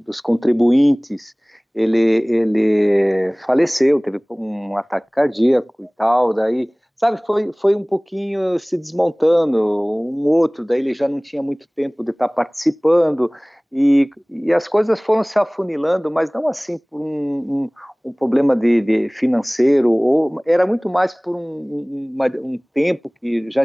dos contribuintes ele, ele faleceu, teve um ataque cardíaco e tal, daí, sabe, foi, foi um pouquinho se desmontando, um outro, daí ele já não tinha muito tempo de estar participando, e, e as coisas foram se afunilando, mas não assim por um, um, um problema de, de, financeiro, ou era muito mais por um, uma, um, tempo que já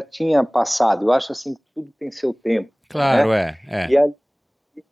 tinha passado, eu acho assim que tudo tem seu tempo. Claro, né? é. é. E, ali,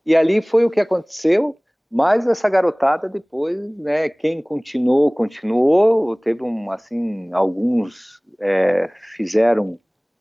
e ali foi o que aconteceu, mas essa garotada depois, né, quem continuou, continuou, teve um, assim, alguns é, fizeram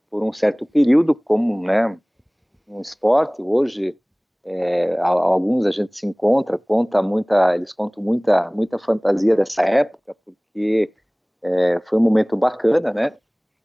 por um certo período, como, né, um esporte, hoje é, alguns a gente se encontra, conta muita, eles contam muita, muita fantasia dessa época, porque é, foi um momento bacana, né,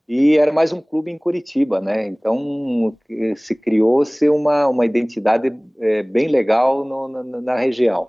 e era mais um clube em Curitiba, né? Então se criou-se uma, uma identidade é, bem legal no, na, na, região.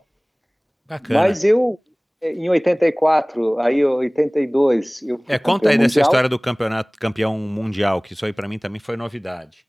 Bacana. Mas eu em 84, aí 82, eu É, conta aí mundial. dessa história do campeonato campeão mundial, que isso aí para mim também foi novidade.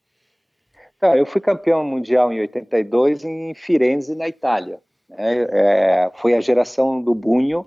Tá, eu fui campeão mundial em 82 em Firenze, na Itália. Né? É, foi a geração do Bunho,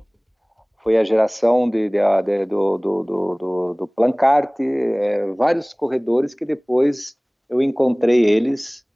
foi a geração de, de, de, do, do, do, do Plancarte, é, vários corredores que depois eu encontrei eles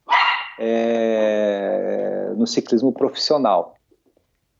é, no ciclismo profissional.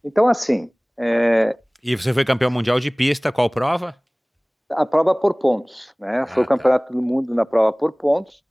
Então, assim. É, e você foi campeão mundial de pista, qual prova? A prova por pontos, né? Ah, foi o tá. campeonato do mundo na prova por pontos.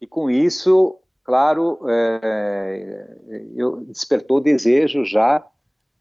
E com isso, claro, é, eu despertou o desejo já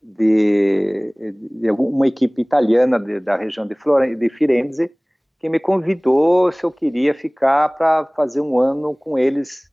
de, de uma equipe italiana de, da região de, Flore, de Firenze que me convidou se eu queria ficar para fazer um ano com eles,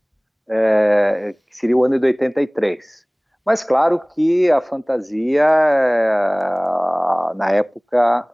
é, que seria o ano de 83. Mas claro que a fantasia, eh, na época,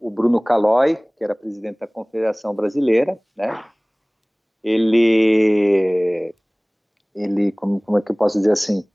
o Bruno Calói, que era presidente da Confederação Brasileira, né? Ele, ele, como, como é que eu posso dizer assim?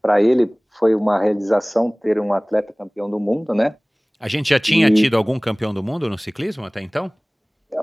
Para ele foi uma realização ter um atleta campeão do mundo, né? A gente já tinha e... tido algum campeão do mundo no ciclismo até então?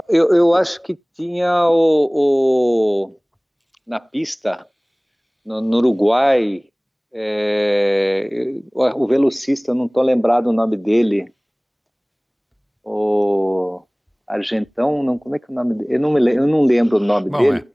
Eu, eu acho que tinha o, o na pista no, no Uruguai é, o velocista, não estou lembrado o nome dele, o Argentão, não, como é que é o nome dele? Eu não, me, eu não lembro o nome Bom, dele. É.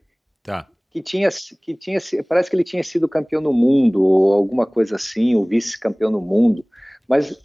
Tá. Que tinha, que tinha, parece que ele tinha sido campeão do mundo, ou alguma coisa assim, ou vice-campeão do mundo. Mas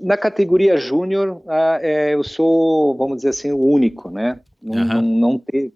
na categoria júnior, ah, é, eu sou, vamos dizer assim, o único, né? Não, uhum. não, não, teve,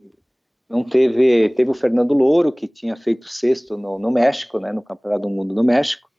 não teve, teve o Fernando Louro, que tinha feito sexto no, no México, né, no Campeonato do Mundo no México,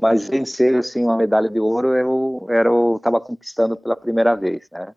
mas vencer assim uma medalha de ouro eu era estava conquistando pela primeira vez, né?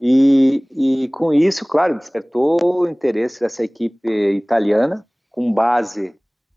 E, e com isso, claro, despertou o interesse dessa equipe italiana, com base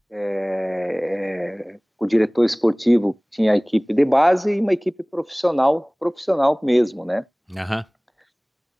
é, é, o diretor esportivo tinha a equipe de base e uma equipe profissional, profissional mesmo, né? Uhum.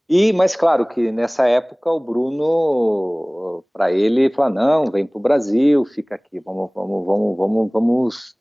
E, mas claro que nessa época o Bruno, para ele, falou: não, vem para o Brasil, fica aqui, vamos, vamos, vamos, vamos, vamos,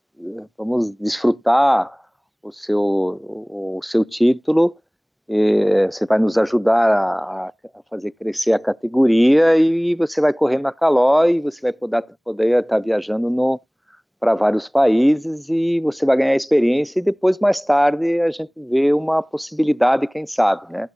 vamos desfrutar o seu, o, seu título. Você vai nos ajudar a, a, fazer crescer a categoria e você vai correr na Caló e você vai poder, poder estar tá viajando no, para vários países e você vai ganhar experiência e depois mais tarde a gente vê uma possibilidade, quem sabe, né?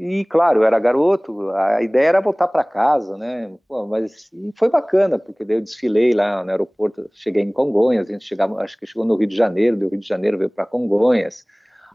E, claro, eu era garoto, a ideia era voltar para casa, né? Pô, mas foi bacana, porque daí eu desfilei lá no aeroporto, cheguei em Congonhas, a gente chegava, acho que chegou no Rio de Janeiro, do Rio de Janeiro veio para Congonhas,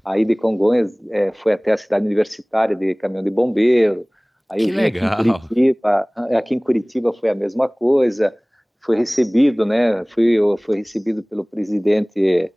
aí de Congonhas é, foi até a cidade universitária de caminhão de bombeiro, aí que legal. Aqui em, Curitiba, aqui em Curitiba foi a mesma coisa, foi recebido, né? Fui, fui recebido pelo presidente,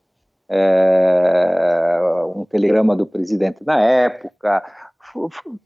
é, um telegrama do presidente na época,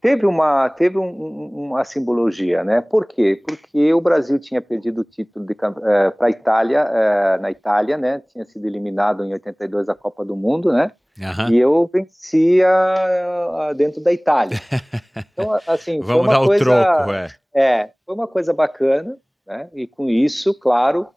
teve uma teve um, uma simbologia, né? Por quê? Porque o Brasil tinha perdido o título é, para a Itália é, na Itália, né? Tinha sido eliminado em 82 da Copa do Mundo, né? Uhum. E eu vencia uh, dentro da Itália. Então, assim, vamos dar coisa, o troco, é. É, foi uma coisa bacana, né? E com isso, claro,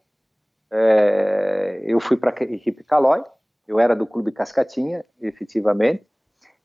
é, eu fui para a equipe Calói. Eu era do Clube Cascatinha, efetivamente.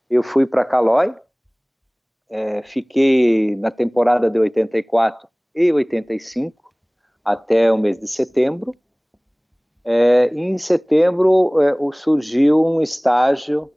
Eu fui para Calói é, fiquei na temporada de 84 e 85 até o mês de setembro. É, em setembro é, surgiu um estágio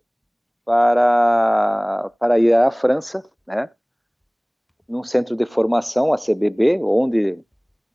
para, para ir à França, né? num centro de formação, a CBB, onde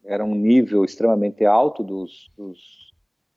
era um nível extremamente alto dos, dos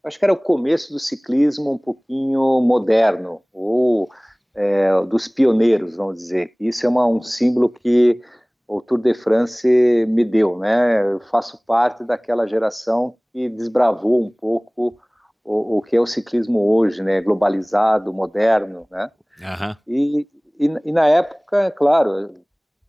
acho que era o começo do ciclismo um pouquinho moderno, ou é, dos pioneiros, vamos dizer. Isso é uma, um símbolo que o Tour de France me deu, né? Eu faço parte daquela geração que desbravou um pouco o, o que é o ciclismo hoje, né? Globalizado, moderno, né? Uhum. E, e, e, na época, claro, eu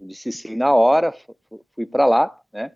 disse sim na hora, fui para lá, né?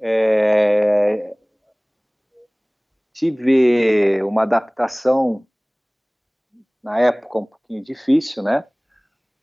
É, tive uma adaptação na época um pouquinho difícil, né?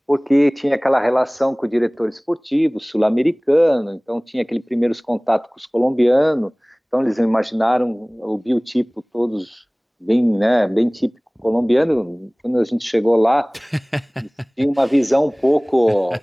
Porque tinha aquela relação com o diretor esportivo sul-americano, então tinha aquele primeiros contato com os colombianos, então eles imaginaram o biotipo todos bem, né, bem típico colombiano. Quando a gente chegou lá, tinha uma visão um pouco, um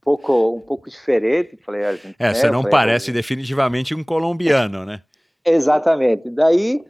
pouco, um pouco diferente. Falei, a gente, é, né, você não falei, parece definitivamente um colombiano, né? Exatamente. Daí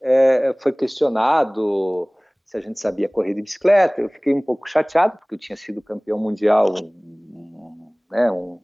é, foi questionado se a gente sabia correr de bicicleta. Eu fiquei um pouco chateado, porque eu tinha sido campeão mundial um, né, um,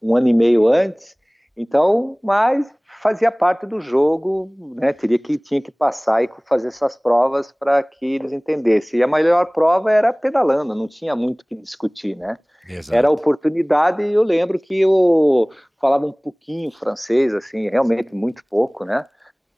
um ano e meio antes. Então, mas fazia parte do jogo, né? Teria que tinha que passar e fazer essas provas para que eles entendessem. E a melhor prova era pedalando, não tinha muito que discutir, né? Exato. Era oportunidade e eu lembro que eu falava um pouquinho francês, assim, realmente muito pouco, né?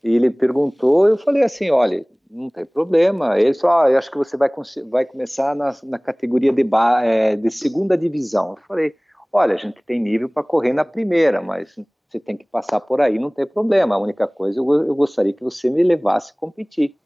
E ele perguntou, eu falei assim, olha, não tem problema. Ele falou: ah, eu acho que você vai, vai começar na, na categoria de, é, de segunda divisão. Eu falei: olha, a gente tem nível para correr na primeira, mas você tem que passar por aí, não tem problema. A única coisa, eu, eu gostaria que você me levasse a competir.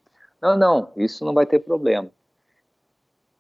Não, não, isso não vai ter problema.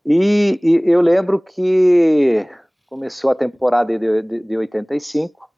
E, e eu lembro que começou a temporada de, de, de 85.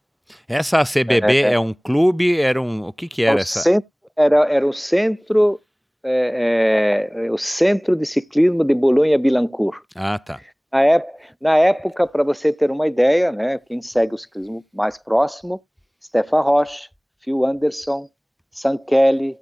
Essa CBB é, é, um clube? Era um, o que que era essa? Centro, era, era o centro, é, é, o centro de ciclismo de Bolonha-Billancourt. Ah, tá. Na época, na época para você ter uma ideia, né, quem segue o ciclismo mais próximo, Stefan Roche, Phil Anderson, Sam Kelly,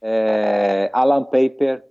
é, Alan Paper,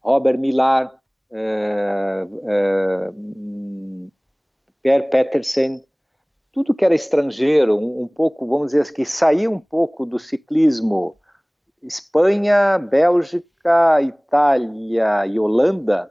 Robert Millar, é, é, Per Petersen, tudo que era estrangeiro, um, um, pouco, vamos dizer assim, que saía um pouco do ciclismo Espanha, Bélgica, Itália e Holanda.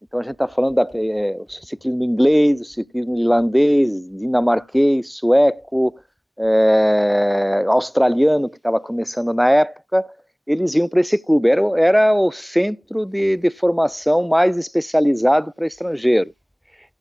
Então a gente está falando do é, ciclismo inglês, o ciclismo irlandês, dinamarquês, sueco, é, australiano que estava começando na época, eles iam para esse clube. Era, era o centro de, de formação mais especializado para estrangeiro,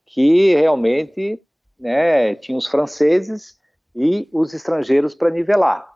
que realmente né, tinha os franceses e os estrangeiros para nivelar.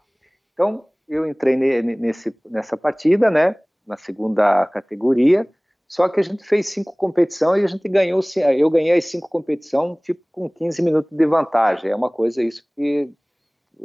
Então, eu entrei nesse, nessa partida, né, na segunda categoria, só que a gente fez cinco competições e a gente ganhou, eu ganhei as cinco competições, tipo, com 15 minutos de vantagem. É uma coisa isso que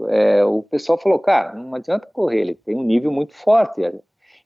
é, o pessoal falou, cara, não adianta correr, ele tem um nível muito forte.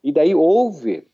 E daí houve.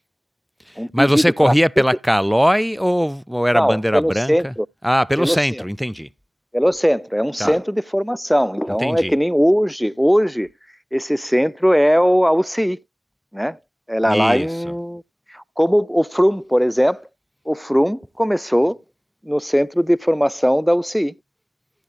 Um Mas você corria pela Calói ou, ou era não, bandeira branca? Centro, ah, pelo, pelo centro, centro, entendi. Pelo centro, é um tá. centro de formação. Então entendi. é que nem hoje, hoje esse centro é o, a UCI, né? Ela lá em, como o Frum, por exemplo, o Frum começou no centro de formação da UCI.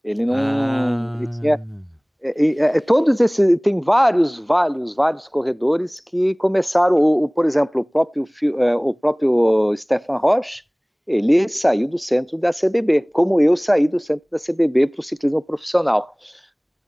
Ele não ah. ele tinha é, é, é, todos esses tem vários, vários, vários corredores que começaram. O, o por exemplo, o próprio é, o próprio Stefan Roche, ele saiu do centro da CBB, como eu saí do centro da CBB para o ciclismo profissional.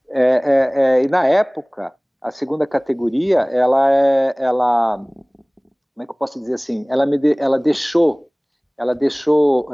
É, é, e na época, a segunda categoria, ela é, ela, como é que eu posso dizer assim? Ela me, de, ela deixou, ela deixou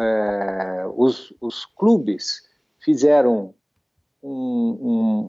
os, os clubes fizeram um,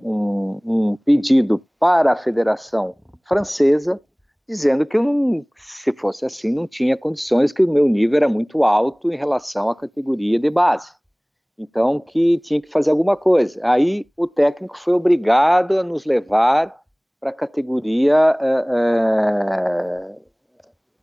um, um, pedido para a Federação Francesa, dizendo que eu não, se fosse assim, não tinha condições, que o meu nível era muito alto em relação à categoria de base. Então, que tinha que fazer alguma coisa. Aí o técnico foi obrigado a nos levar para a categoria é, é,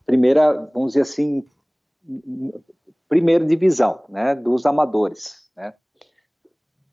primeira, vamos dizer assim, primeira divisão, né, dos amadores, né?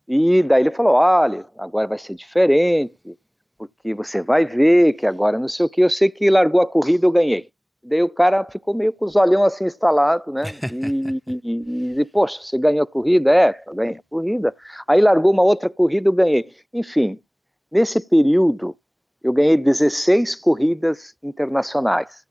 E daí ele falou: olha, agora vai ser diferente, porque você vai ver que agora não sei o que. Eu sei que largou a corrida, eu ganhei. Daí o cara ficou meio com os olhão assim instalados, né? E, e, e, poxa, você ganhou a corrida? É, eu ganhei a corrida. Aí largou uma outra corrida, eu ganhei. Enfim, nesse período, eu ganhei 16 corridas internacionais.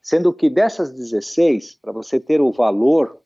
Sendo que dessas 16, para você ter o valor,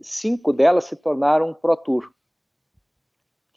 cinco delas se tornaram Pro Tour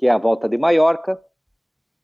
que é a Volta de Maiorca,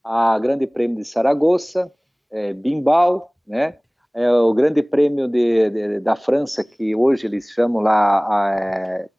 a Grande Prêmio de Saragoça, é, Bimbal, né? É o Grande Prêmio de, de, da França, que hoje eles chamam lá, a, é,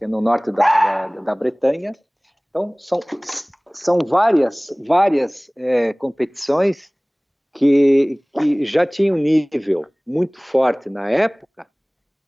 é no norte da, da, da, Bretanha. Então, são, são várias, várias é, competições que, que já tinham um nível muito forte na época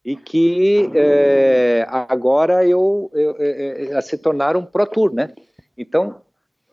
e que é, agora eu, eu, eu, eu, se tornaram Pro Tour, né? Então,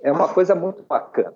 é uma coisa muito bacana.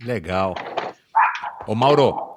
Legal. Ô Mauro,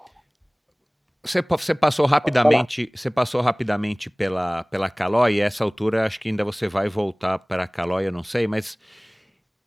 você, você passou rapidamente, você passou rapidamente pela pela Calói, e a essa altura acho que ainda você vai voltar para a Calói, eu não sei, mas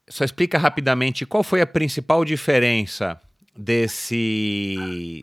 só explica rapidamente qual foi a principal diferença desse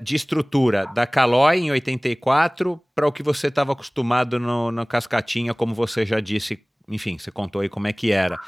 de estrutura da Calói em 84 para o que você estava acostumado no, no Cascatinha, como você já disse enfim, você contou aí como é que era.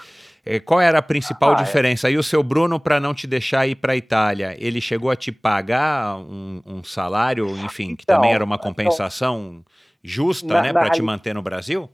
É, qual era a principal ah, é. diferença? É. E o seu Bruno, para não te deixar ir para a Itália, ele chegou a te pagar um, um salário, enfim, que então, também era uma então, compensação justa, na, né, para te manter no Brasil?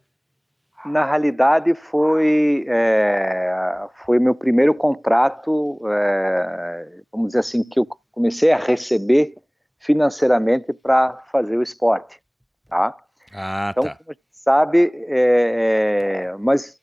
Na realidade, foi é, foi meu primeiro contrato, é, vamos dizer assim, que eu comecei a receber financeiramente para fazer o esporte, tá? Ah, então, tá. como a gente sabe, é, é, mas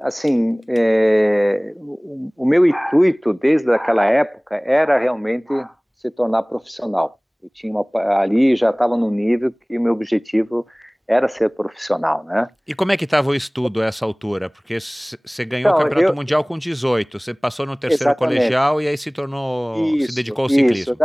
assim, é, o, o, meu intuito desde aquela época era realmente se tornar profissional. Eu tinha uma, ali já estava no nível que o meu objetivo era ser profissional, né? E como é que estava o estudo a essa altura? Porque você ganhou então, o Campeonato eu, Mundial com 18, você passou no terceiro exatamente. colegial e aí se tornou, isso, se dedicou ao ciclismo. Isso.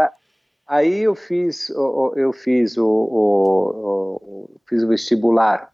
Aí eu fiz, eu fiz o, o, o fiz o vestibular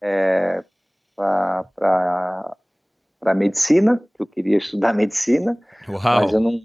é, para medicina, que eu queria estudar medicina, Uau. mas eu não,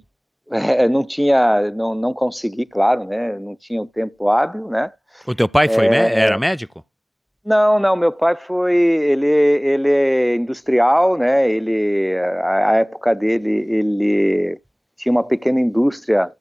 é, não tinha, não, não consegui, claro, né? Não tinha o tempo hábil, né? O teu pai foi é... era médico? Não, não, meu pai foi, ele, ele é industrial, né, ele, a, a época dele, ele tinha uma pequena indústria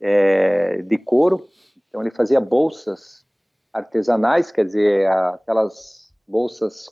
é, de couro, então ele fazia bolsas artesanais, quer dizer, aquelas bolsas,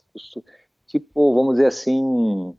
tipo, vamos dizer assim,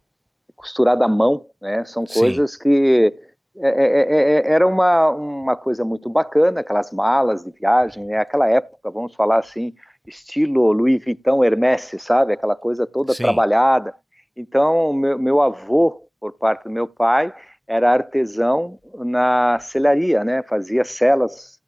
costurada à mão, né, são coisas Sim. que é é, é, é, era uma, uma coisa muito bacana, aquelas malas de viagem, né? Aquela época, vamos falar assim, estilo Louis Vuitton, Hermès, sabe? Aquela coisa toda Sim. trabalhada. Então, meu, meu avô, por parte do meu pai, era artesão na celaria, né? Fazia celas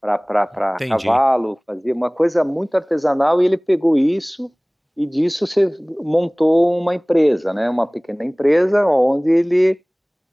para cavalo, fazia uma coisa muito artesanal e ele pegou isso e disso você montou uma empresa, né? Uma pequena empresa onde ele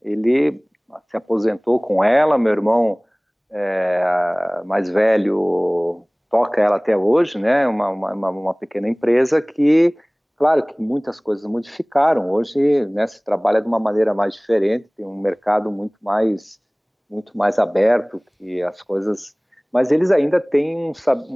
ele se aposentou com ela, meu irmão é, mais velho toca ela até hoje, né? Uma, uma, uma, pequena empresa que, claro, que muitas coisas modificaram. Hoje, né, se trabalha de uma maneira mais diferente, tem um mercado muito mais, muito mais aberto, que as coisas. Mas eles ainda têm um,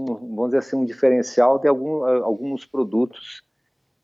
vamos dizer assim, um diferencial de algum, alguns produtos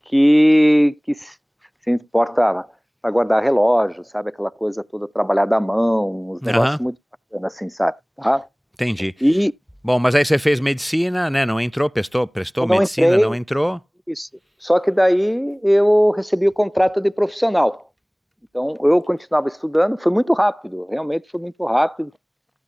que, que se importa para guardar relógio, sabe? Aquela coisa toda trabalhada à mão, uns negócios muito bacanas, assim, sabe? Tá? Entendi. E, Bom, mas aí você fez medicina, né? Não entrou, prestou, prestou não medicina, entrei, não entrou? Isso. Só que daí eu recebi o contrato de profissional. Então eu continuava estudando, foi muito rápido, realmente foi muito rápido.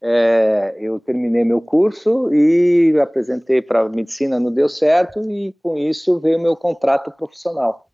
É, eu terminei meu curso e apresentei para medicina, não deu certo, e com isso veio meu contrato profissional.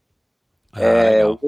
Ah, é, eu,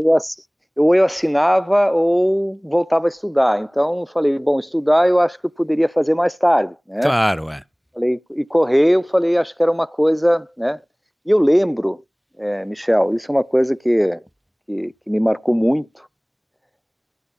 ou eu assinava ou voltava a estudar. Então, eu falei, bom, estudar eu acho que eu poderia fazer mais tarde. Né? Claro, é. Falei, e correr, eu falei, acho que era uma coisa, né? E eu lembro, é, Michel, isso é uma coisa que, que, que me marcou muito,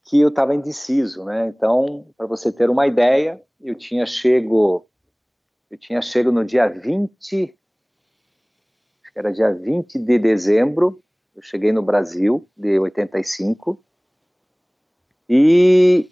que eu estava indeciso, né? Então, para você ter uma ideia, eu tinha chego, eu tinha chego no dia 20, acho que era dia 20 de dezembro eu cheguei no Brasil de 85 e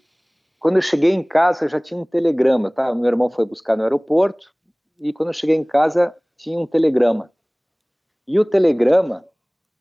quando eu cheguei em casa eu já tinha um telegrama, tá? Meu irmão foi buscar no aeroporto e quando eu cheguei em casa tinha um telegrama. E o telegrama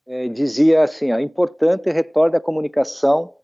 é, dizia assim: ó, importante retorne a comunicação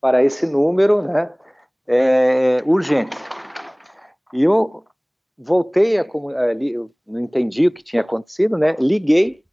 para esse número, né? É, urgente. E eu voltei a ali, eu não entendi o que tinha acontecido, né? Liguei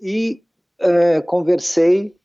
e é, conversei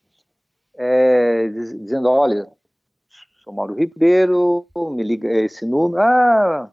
é, dizendo, olha, sou Mauro Ribeiro, me liga esse número, ah,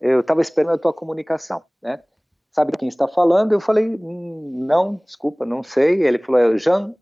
eu estava esperando a tua comunicação, né? Sabe quem está falando? Eu falei, hum, não, desculpa, não sei. Ele falou, é Jean,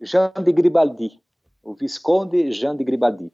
Jean de Gribaldi, o Visconde Jean de Gribaldi.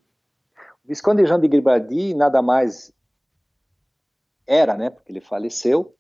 O Visconde Jean de Gribaldi nada mais era, né, porque ele faleceu,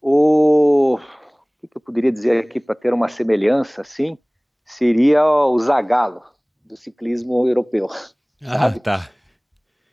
o que, que eu poderia dizer aqui para ter uma semelhança assim? Seria o Zagallo do ciclismo europeu. Ah, sabe? tá.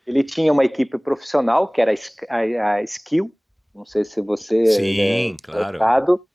Ele tinha uma equipe profissional que era a, a Skill, não sei se você Sim, é, claro. Tocado,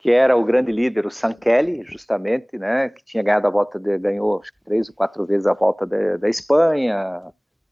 que era o grande líder, o San Kelly, justamente, né, que tinha ganhado a volta, de, ganhou acho que três ou quatro vezes a volta de, da Espanha,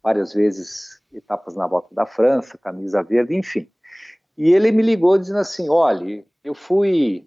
várias vezes etapas na volta da França, camisa verde, enfim. E ele me ligou dizendo assim, olha, eu fui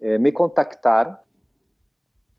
é, me contactaram.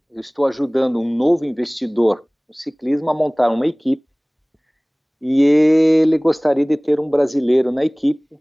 Eu estou ajudando um novo investidor no ciclismo a montar uma equipe e ele gostaria de ter um brasileiro na equipe.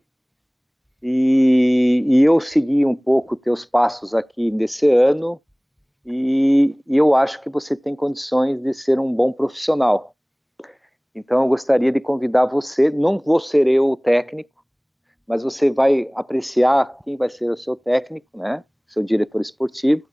E, e eu segui um pouco teus passos aqui nesse ano e, e eu acho que você tem condições de ser um bom profissional. Então eu gostaria de convidar você, não vou ser eu o técnico, mas você vai apreciar quem vai ser o seu técnico, né, seu diretor esportivo,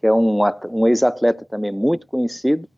que é um, um ex-atleta também muito conhecido.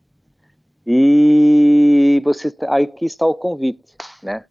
E você aí que está o convite, né?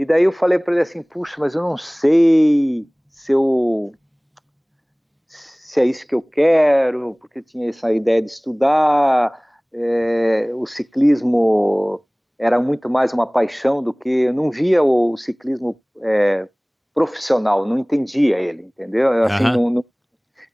E daí eu falei para ele assim, puxa, mas eu não sei se eu se é isso que eu quero, porque tinha essa ideia de estudar, é, o ciclismo era muito mais uma paixão do que eu não via o ciclismo é, profissional, não entendia ele, entendeu? Assim, não, não,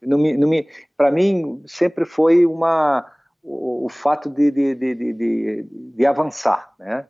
não me, não me, para mim sempre foi uma o, o fato de, de, de, de, de avançar, né?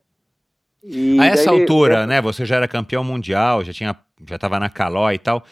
E a essa altura, é... né? Você já era campeão mundial, já tinha, já estava na Calói e tal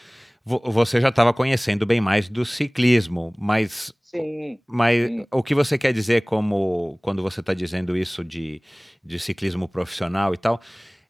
você já estava conhecendo bem mais do ciclismo, mas Sim, mas sim. o que você quer dizer como quando você está dizendo isso de, de ciclismo profissional e tal,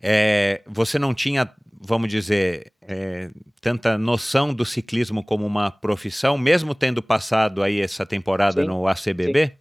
é, você não tinha, vamos dizer, é, tanta noção do ciclismo como uma profissão, mesmo tendo passado aí essa temporada sim, no ACBB? Sim,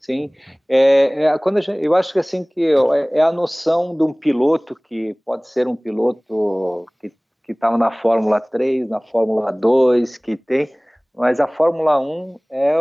sim. É, é, quando gente, eu acho que assim que é, é a noção de um piloto que pode ser um piloto que estava na Fórmula 3, na Fórmula 2, que tem, mas a Fórmula 1 é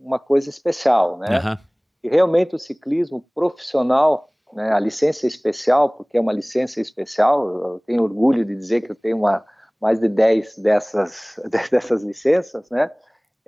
uma coisa especial, né? Uhum. E realmente o ciclismo profissional, né, a licença especial, porque é uma licença especial, eu tenho orgulho de dizer que eu tenho uma, mais de 10 dessas, dessas licenças, né?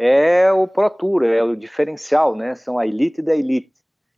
É o Pro Tour, é o diferencial, né? São a elite da elite.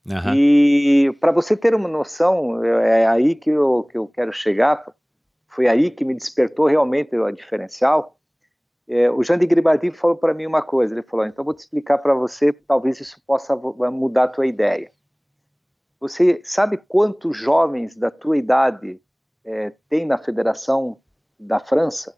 Uhum. E para você ter uma noção, é, é aí que eu, que eu quero chegar, foi aí que me despertou realmente o diferencial. É, o Jean de Gribaldi falou para mim uma coisa, ele falou, então vou te explicar para você, talvez isso possa mudar a tua ideia. Você sabe quantos jovens da tua idade é, tem na Federação da França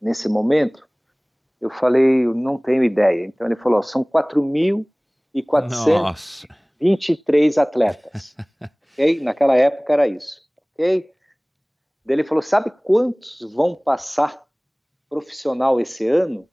nesse momento? Eu falei, eu não tenho ideia. Então ele falou, são 4.423 atletas. okay? Naquela época era isso. ok? Daí ele falou: Sabe quantos vão passar profissional esse ano?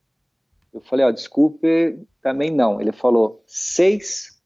Eu falei: Ó, desculpe, também não. Ele falou: Seis.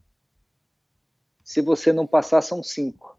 Se você não passar, são cinco.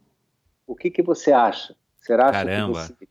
O que, que você acha? Será Caramba. Que você...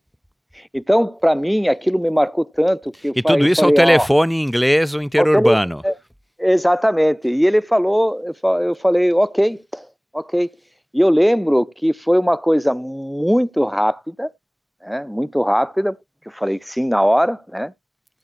Então, para mim, aquilo me marcou tanto que E tudo isso falei, ao telefone em inglês ou interurbano? É, exatamente. E ele falou, eu falei, ok, ok. E eu lembro que foi uma coisa muito rápida, né, muito rápida, que eu falei sim na hora, né?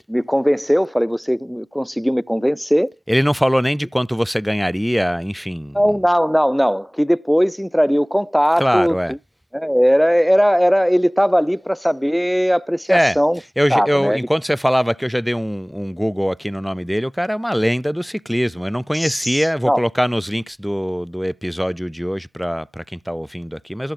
Me convenceu, falei, você conseguiu me convencer. Ele não falou nem de quanto você ganharia, enfim. Não, não, não, não. Que depois entraria o contato. Claro, é. Né, era, era, era, ele estava ali para saber a apreciação. É, eu, eu né? Enquanto você falava aqui, eu já dei um, um, Google aqui no nome dele. O cara é uma lenda do ciclismo. Eu não conhecia, vou não. colocar nos links do, do episódio de hoje para quem está ouvindo aqui, mas o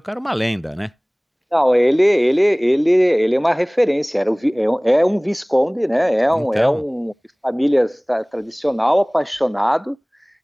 cara é uma lenda, né? Não, ele, ele, ele, ele é uma referência. Era é, é um visconde, né? É um, é então... é um família tradicional, apaixonado.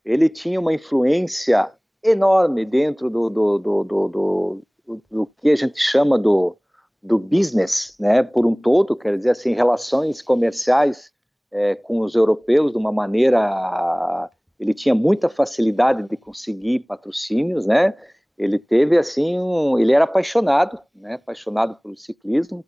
Ele tinha uma influência enorme dentro do, do, do, do, do, que a gente chama do, do business, né? Por um todo, quer dizer assim, relações comerciais é, com os europeus de uma maneira. Ele tinha muita facilidade de conseguir patrocínios, né? ele teve assim, um, ele era apaixonado, né, apaixonado pelo ciclismo,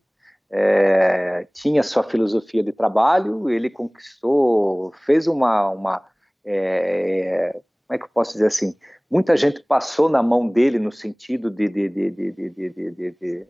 é, tinha sua filosofia de trabalho, ele conquistou, fez uma, uma é, como é que eu posso dizer assim, muita gente passou na mão dele no sentido de, de, de, de, de, de, de,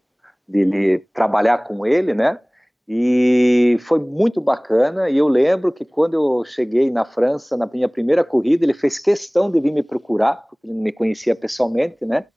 de, de, trabalhar com ele, né, e foi muito bacana. E eu lembro que quando eu cheguei na França, na minha primeira corrida, ele fez questão de vir me procurar, porque ele não me conhecia pessoalmente, né?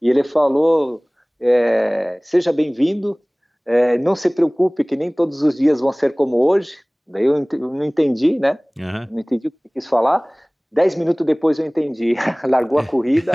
E ele falou: é, seja bem-vindo, é, não se preocupe que nem todos os dias vão ser como hoje. Daí eu, não entendi, né? Uhum. Não entendi o que quis falar. Dez minutos depois eu entendi. Largou a corrida.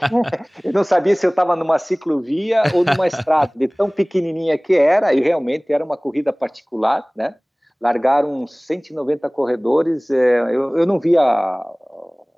eu não sabia se eu estava numa ciclovia ou numa estrada, de tão pequenininha que era, e realmente era uma corrida particular, né? Largaram uns 190 corredores, é, eu, eu não via a,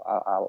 a,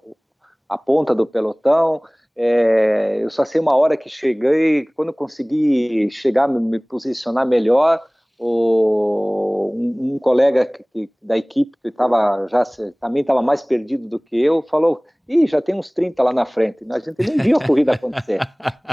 a ponta do pelotão, é, eu só sei uma hora que cheguei, quando consegui chegar, me, me posicionar melhor, o, um, um, colega que, que, da equipe que tava já também estava mais perdido do que eu falou Ih, já tem uns 30 lá na frente. A gente nem viu a corrida acontecer.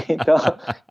Então,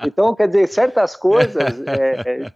então quer dizer, certas coisas é, é,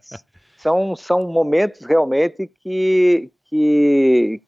são, são momentos realmente que, que,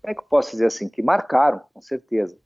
como é que eu posso dizer assim, que marcaram, com certeza.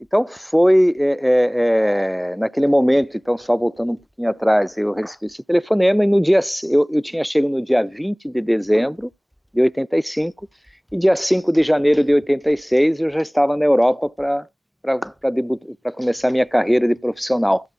Então foi é, é, é, naquele momento, então só voltando um pouquinho atrás, eu recebi esse telefonema e no dia eu, eu tinha chegado no dia 20 de dezembro de 85 e dia 5 de janeiro de 86 eu já estava na Europa para para começar minha carreira de profissional.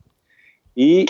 E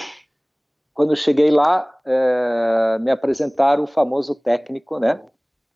quando cheguei lá, é, me apresentaram o famoso técnico, né?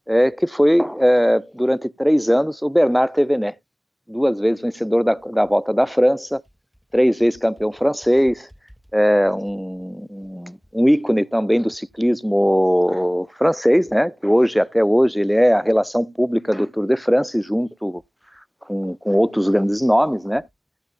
É, que foi é, durante três anos o Bernard Thévenet, duas vezes vencedor da, da Volta da França, três vezes campeão francês, é, um, um, ícone também do ciclismo francês, né? Que hoje, até hoje, ele é a relação pública do Tour de France junto com, com outros grandes nomes, né?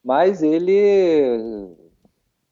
Mas ele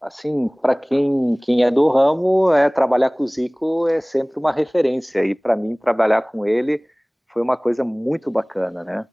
assim, para quem, quem é do ramo, é trabalhar com o Zico é sempre uma referência. E para mim, trabalhar com ele foi uma coisa muito bacana, né?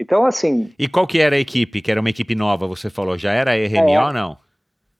Então, assim. E qual que era a equipe? Que era uma equipe nova, você falou? Já era a RMO é, ou não?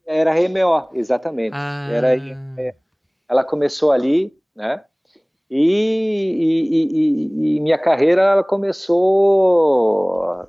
Era a RMO, exatamente. Ah. Era, é, ela começou ali, né? E, e, e, e, minha carreira ela começou,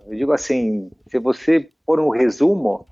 eu digo assim, se você pôr um resumo,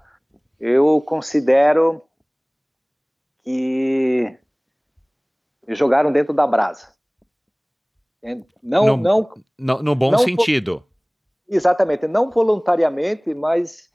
eu considero que jogaram dentro da brasa. Não, no, não, no, no bom não, sentido. Exatamente, não voluntariamente, mas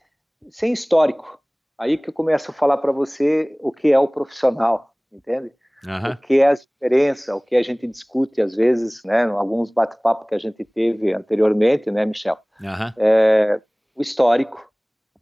sem histórico. Aí que eu começo a falar para você o que é o profissional, entende? Uhum. O que é a diferença, o que a gente discute às vezes, né? Alguns bate-papo que a gente teve anteriormente, né, Michel? Uhum. É, o histórico,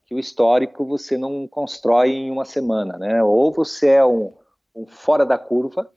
que o histórico você não constrói em uma semana, né? Ou você é um, um fora da curva,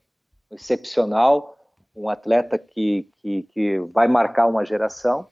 excepcional, um atleta que, que, que vai marcar uma geração,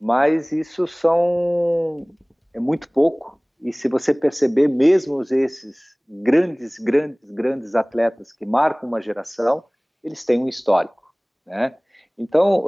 mas isso são é muito pouco. E se você perceber, mesmo esses grandes, grandes, grandes atletas que marcam uma geração, eles têm um histórico, né? Então,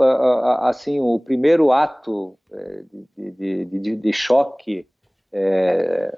assim, o primeiro ato é, de, de, de, de choque é,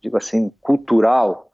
digo assim, cultural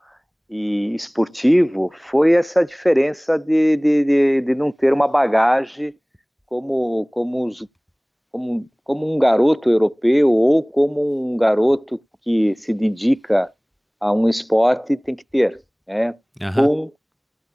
e esportivo foi essa diferença de, de não ter uma bagagem como, como, os, como, como um garoto europeu ou como um garoto que se dedica a um esporte tem que ter, né? Uhum. Com,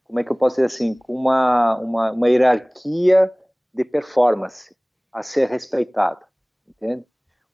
como é que eu posso dizer assim, com uma, uma, uma hierarquia de performance a ser respeitada, entende?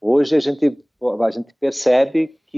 Hoje a gente a gente percebe que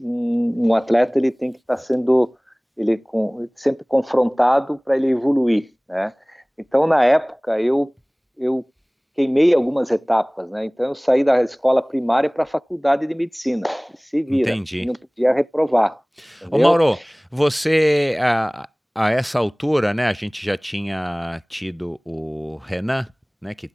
um, um atleta ele tem que estar sendo ele com, sempre confrontado para ele evoluir, né? Então na época eu eu queimei algumas etapas, né? Então eu saí da escola primária para a faculdade de medicina. Se vira, Entendi. não podia reprovar. Entendeu? Ô Mauro, você a, a essa altura, né? A gente já tinha tido o Renan, né? Que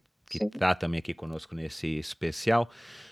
que está também aqui conosco nesse especial.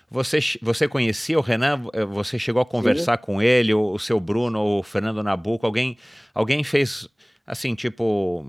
Você, você conhecia o Renan? Eh, você chegou a conversar Sim. com ele, o, o seu Bruno, o Fernando Nabuco? Alguém, alguém fez assim, tipo,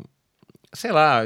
sei lá,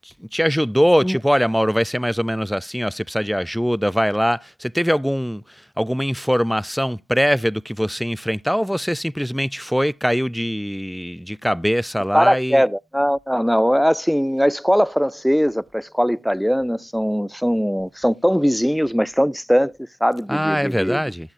te ajudou? Hum. Tipo, olha, Mauro, vai ser mais ou menos assim, ó, você precisa de ajuda, vai lá. Você teve algum, alguma informação prévia do que você enfrentar ou você simplesmente foi, caiu de, de cabeça lá e... Não, não, não. Assim, a escola francesa para a escola italiana são, são, são tão vizinhos, mas tão distantes, sabe? Ah, é verdade?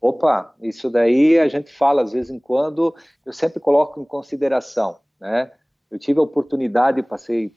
Opa, isso daí a gente fala, às vezes em quando, eu sempre coloco em consideração, né? Eu tive a oportunidade, passei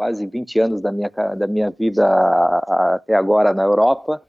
quase 20 anos da minha, da minha vida até agora na Europa.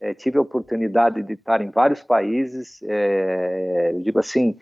É, tive a oportunidade de estar em vários países, é, eu digo assim,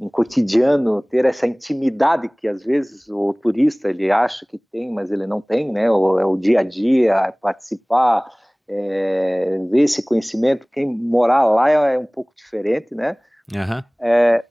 em cotidiano, ter essa intimidade que às vezes o turista ele acha que tem, mas ele não tem, né? O, é o dia a dia, é participar, é, ver esse conhecimento. Quem morar lá é, é um pouco diferente, né? Uhum. É,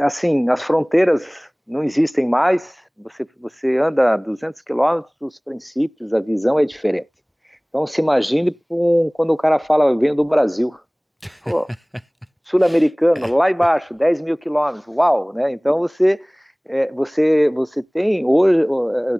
assim, as fronteiras não existem mais, você, você anda 200 quilômetros, os princípios, a visão é diferente. Então, se imagine um, quando o cara fala, venho do Brasil. Sul-americano, lá embaixo, 10 mil quilômetros, uau, né? Então, você, é, você, você tem hoje,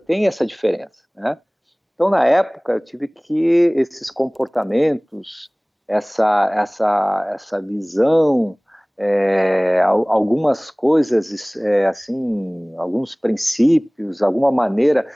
tem essa diferença, né? Então, na época, eu tive que esses comportamentos, essa, essa, essa visão, é, algumas coisas, é, assim, alguns princípios, alguma maneira.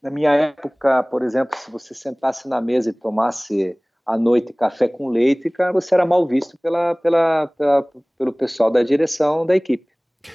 Na minha época, por exemplo, se você sentasse na mesa e tomasse à noite café com leite, cara, você era mal visto pela, pela, pela, pelo pessoal da direção da equipe.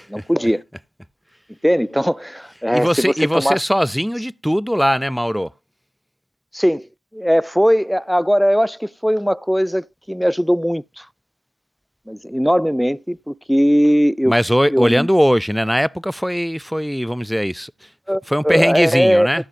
Não podia. Entende? Então. É, e você, você, e você tomasse... sozinho de tudo lá, né, Mauro? Sim. É, foi. Agora, eu acho que foi uma coisa que me ajudou muito mas enormemente porque eu, mas o, eu, olhando hoje né? Na época foi foi vamos dizer isso. Foi um perrenguezinho é, né?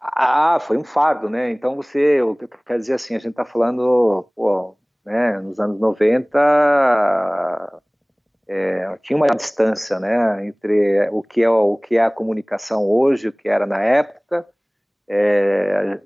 Ah foi um fardo né? Então você quer dizer assim a gente está falando pô, né nos anos 90 é, tinha uma distância né entre o que é o que é a comunicação hoje o que era na época. É,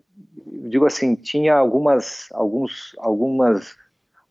digo assim tinha algumas alguns algumas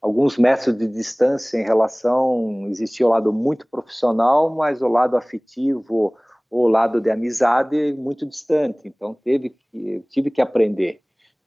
alguns metros de distância em relação existia o lado muito profissional, mas o lado afetivo, o lado de amizade muito distante. Então teve que tive que aprender.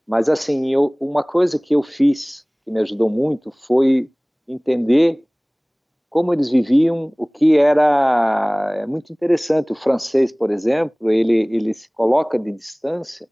Mas assim, eu, uma coisa que eu fiz que me ajudou muito foi entender como eles viviam, o que era é muito interessante. O francês, por exemplo, ele ele se coloca de distância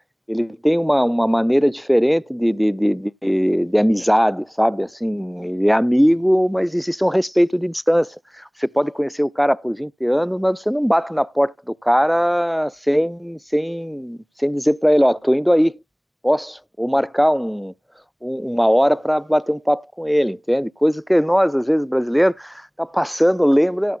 ele tem uma, uma maneira diferente de, de, de, de, de amizade, sabe? Assim, ele é amigo, mas existe um respeito de distância. Você pode conhecer o cara por 20 anos, mas você não bate na porta do cara sem, sem, sem dizer para ele, ó, tô indo aí, posso? Ou marcar um, um, uma hora para bater um papo com ele, entende? Coisa que nós, às vezes, brasileiros, tá passando, lembra,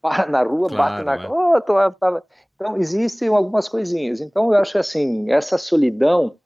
para na rua, claro, bate na... É. Oh, tô, tava... Então, existem algumas coisinhas. Então, eu acho assim, essa solidão,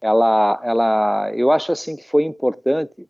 ela, ela, eu acho assim que foi importante,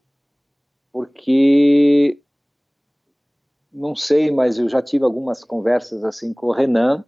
porque, não sei, mas eu já tive algumas conversas assim com o Renan,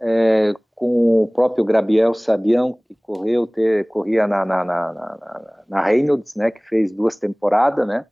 é, com o próprio Grabiel Sabião, que correu, ter, corria na, na, na, na, na Reynolds, né, que fez duas temporadas, né,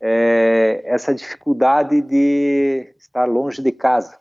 é, essa dificuldade de estar longe de casa,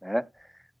né,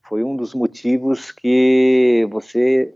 foi um dos motivos que você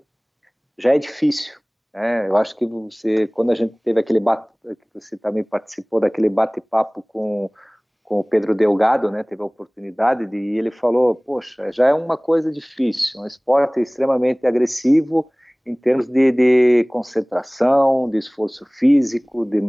já é difícil. Né? Eu acho que você, quando a gente teve aquele bate, você também participou daquele bate-papo com com o Pedro Delgado, né? Teve a oportunidade de e ele falou, poxa, já é uma coisa difícil, um esporte extremamente agressivo em termos de, de concentração, de esforço físico, de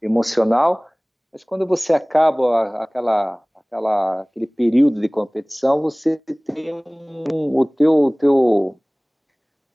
emocional, mas quando você acaba aquela aquela, aquele período de competição, você tem um, o teu, o teu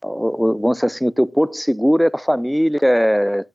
vamos dizer assim, o teu porto seguro é a família, é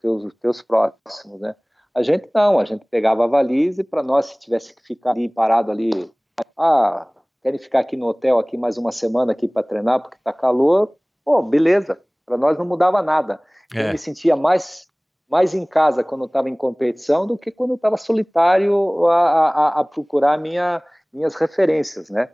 teus, teus próximos, né? A gente não, a gente pegava a valise e para nós, se tivesse que ficar ali parado ali, ah, querem ficar aqui no hotel aqui mais uma semana aqui para treinar porque está calor, pô, beleza, para nós não mudava nada. É. Eu me sentia mais mais em casa quando estava em competição do que quando estava solitário a, a, a procurar minha, minhas referências, né?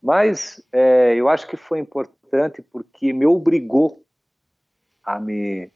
Mas é, eu acho que foi importante porque me obrigou a me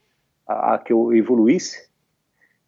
a, a que eu evoluísse,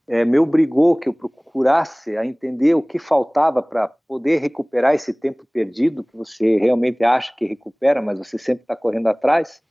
é, me obrigou que eu procurasse a entender o que faltava para poder recuperar esse tempo perdido que você realmente acha que recupera, mas você sempre está correndo atrás.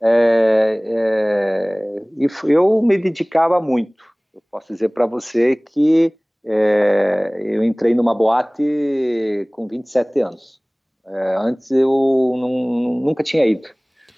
É, é, e eu me dedicava muito. Eu posso dizer para você que é, eu entrei numa boate com 27 anos. É, antes eu não, nunca tinha ido,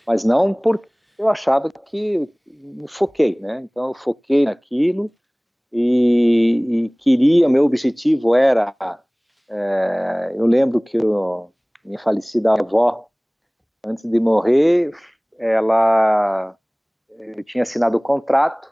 mas não porque eu achava que me foquei, né? Então eu foquei naquilo e, e queria, meu objetivo era, é, eu lembro que eu, minha falecida avó, antes de morrer, ela eu tinha assinado o contrato,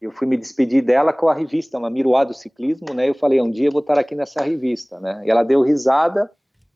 eu fui me despedir dela com a revista, uma Miruá do Ciclismo, né? Eu falei, um dia eu vou estar aqui nessa revista, né? E ela deu risada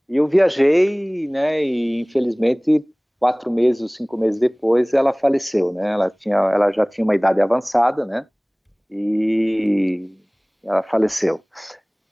e eu viajei, né? E infelizmente quatro meses ou cinco meses depois ela faleceu, né? Ela tinha, ela já tinha uma idade avançada, né? E ela faleceu.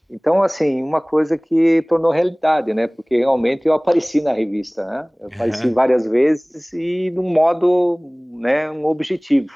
Então, assim, uma coisa que tornou realidade, né? Porque realmente eu apareci na revista, né? Eu apareci uhum. várias vezes e de um modo, né, um objetivo.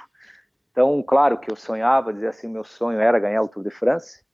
Então, claro que eu sonhava, dizer assim, meu sonho era ganhar o Tour de France,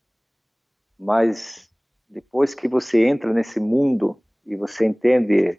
mas depois que você entra nesse mundo e você entende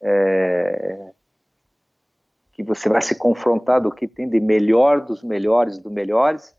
é, que você vai se confrontar do que tem de melhor dos melhores dos melhores,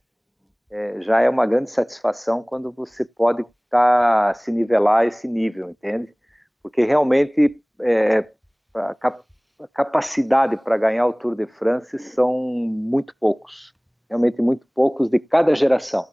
é, já é uma grande satisfação quando você pode tá, se nivelar esse nível, entende? Porque realmente é, a, cap a capacidade para ganhar o Tour de France são muito poucos, realmente muito poucos de cada geração.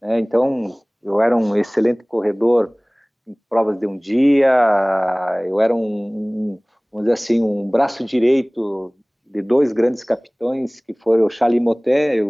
Né? Então, eu era um excelente corredor em provas de um dia, eu era um, um vamos dizer assim, um braço direito de dois grandes capitães, que foram o Charles Motet,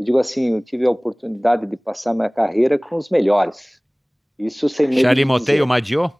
eu digo assim, eu tive a oportunidade de passar minha carreira com os melhores. Isso sem medo Charles Motet e o Madiot?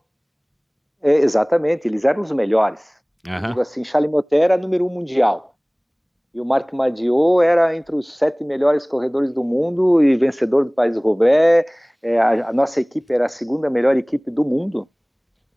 É, exatamente, eles eram os melhores. Uhum. digo assim, Charles Motet era número um mundial. E o Marc Madiot era entre os sete melhores corredores do mundo e vencedor do País Roubaix. É, a, a, nossa equipe era a segunda melhor equipe do mundo.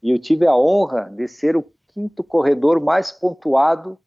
E eu tive a honra de ser o quinto corredor mais pontuado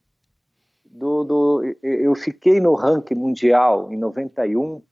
do, do, eu fiquei no ranking mundial em 91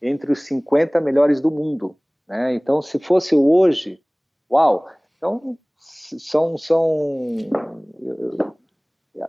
entre os 50 melhores do mundo, né? Então, se fosse hoje, uau! Então, são são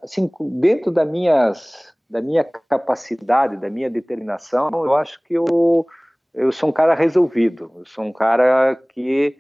assim, dentro da minhas da minha capacidade, da minha determinação, eu acho que eu eu sou um cara resolvido, eu sou um cara que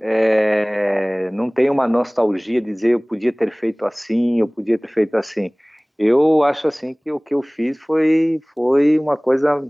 é, não tem uma nostalgia de dizer eu podia ter feito assim, eu podia ter feito assim. Eu acho assim que o que eu fiz foi, foi uma coisa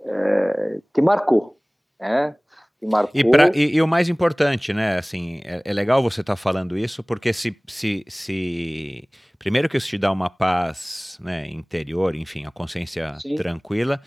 é, que marcou, né? Que marcou. E, pra, e, e, o mais importante, né? Assim, é, é legal você estar tá falando isso, porque se, se, se primeiro que isso te dá uma paz, né, interior, enfim, a consciência Sim. tranquila,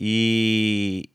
e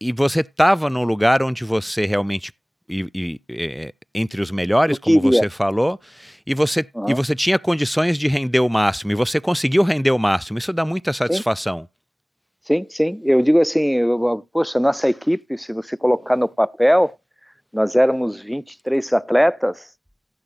e você estava no lugar onde você realmente e, e, é, entre os melhores, como você falou, e você, uhum. e você tinha condições de render o máximo, e você conseguiu render o máximo. Isso dá muita satisfação. Sim, sim. Eu digo assim, eu, poxa, nossa equipe, se você colocar no papel, nós éramos 23 atletas,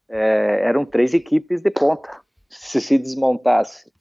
é, eram três equipes de ponta, se se desmontasse.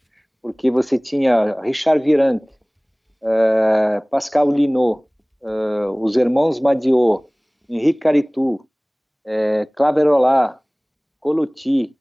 Porque você tinha Richard Virante, é, Pascal Linot, é, os irmãos Madiot, Henrique Caritu, é, Claverolá, Coluti.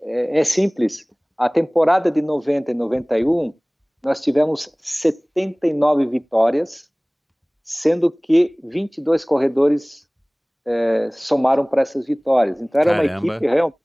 É, é simples. A temporada de 90 e 91, nós tivemos 79 vitórias, sendo que 22 corredores é, somaram para essas vitórias. Então era Caramba. uma equipe real,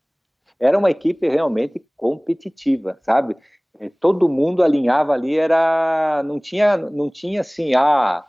era uma equipe realmente competitiva, sabe? É, todo mundo alinhava ali, era não tinha não tinha assim ah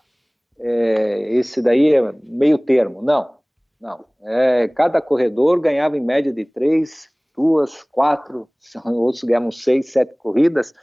é, esse daí é meio termo. Não, não. É, cada corredor ganhava em média de três, duas, quatro, outros ganhavam seis, sete corridas.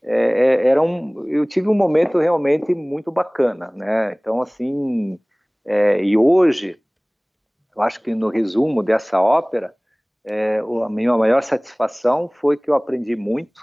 É, é, era um, eu tive um momento realmente muito bacana, né? Então, assim, é, e hoje, eu acho que no resumo dessa ópera, é, a minha maior satisfação foi que eu aprendi muito,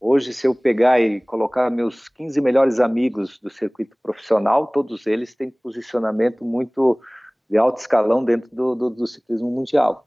Hoje, se eu pegar e colocar meus 15 melhores amigos do circuito profissional, todos eles têm posicionamento muito de alto escalão dentro do, do, do ciclismo mundial.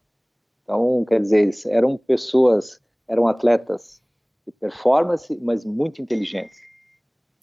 Então, quer dizer, eram pessoas, eram atletas de performance, mas muito inteligentes.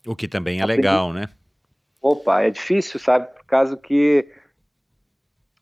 O que também é Aprendi. legal, né? Opa, é difícil, sabe? Por causa que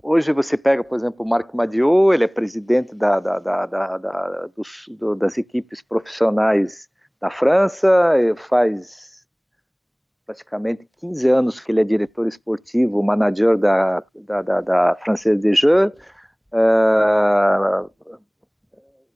Hoje você pega, por exemplo, o Marc Madiot, ele é presidente da, da, da, dos, do, das equipes profissionais da França, faz praticamente 15 anos que ele é diretor esportivo, manager da, da, da, da Française des Jeux. Uh,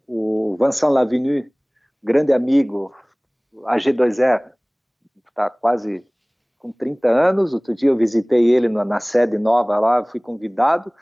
o Vincent Lavenu, grande amigo, a G2R, está quase com 30 anos. Outro dia eu visitei ele na, na sede nova lá, fui convidado.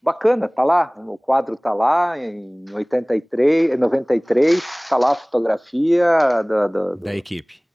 Bacana, tá lá, o quadro tá lá em 83, 93, tá lá a fotografia da, da equipe.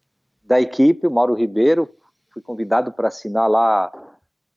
Da equipe, o Mauro Ribeiro, fui convidado para assinar lá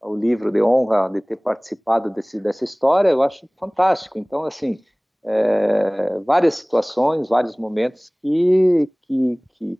o livro de honra de ter participado desse, dessa história, eu acho fantástico. Então, assim, é, várias situações, vários momentos que, que, que,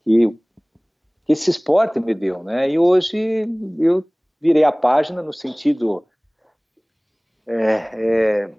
que que esse esporte me deu, né? E hoje eu virei a página no sentido é, é,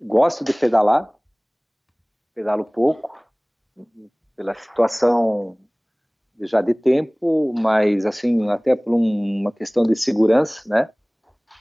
gosto de pedalar, pedalo pouco pela situação já de tempo, mas assim até por um, uma questão de segurança, né?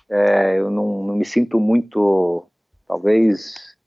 É, eu não, não, me sinto muito, talvez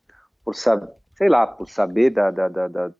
por sei lá, por saber da, da, da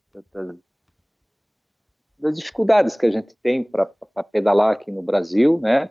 das dificuldades que a gente tem para pedalar aqui no Brasil, né?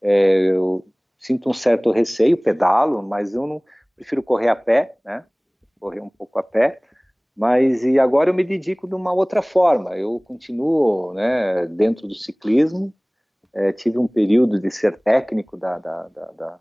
É, eu sinto um certo receio, pedalo, mas eu não prefiro correr a pé, né? Correr um pouco a pé. Mas e agora eu me dedico de uma outra forma. Eu continuo, né, dentro do ciclismo. É, tive um período de ser técnico da, da, da, da,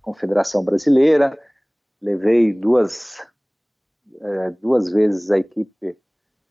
Confederação Brasileira. Levei duas é, duas vezes a equipe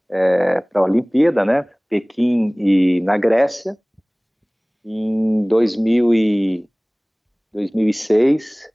é, para a Olimpíada, né? Pequim e na Grécia. Em 2000 e 2006,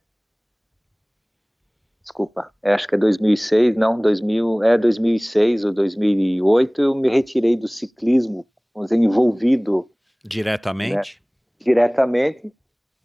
desculpa, é, acho que é 2006, não, 2000, é 2006 ou 2008, eu me retirei do ciclismo, vamos dizer, envolvido diretamente. Né, diretamente.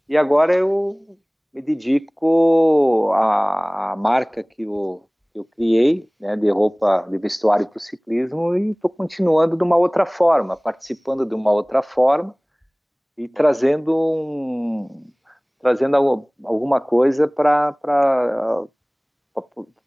E agora eu me dedico à, à marca que eu eu criei, né, de roupa de vestuário para o ciclismo e estou continuando de uma outra forma, participando de uma outra forma e trazendo um, trazendo alguma coisa para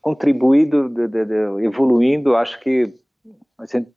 contribuir, do, de, de, de, evoluindo. Acho que a gente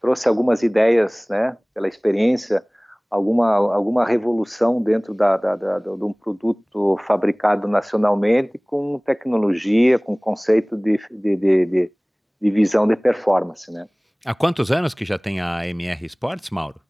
trouxe algumas ideias, né, pela experiência alguma, alguma revolução dentro da, da, da, de um produto fabricado nacionalmente com tecnologia, com conceito de, de, de, de, visão de performance, né? Há quantos anos que já tem a MR Sports, Mauro?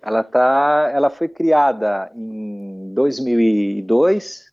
Ela, tá, ela foi criada em 2002,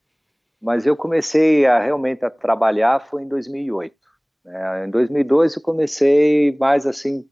mas eu comecei a realmente a trabalhar foi em 2008. Né? Em 2002 eu comecei mais assim,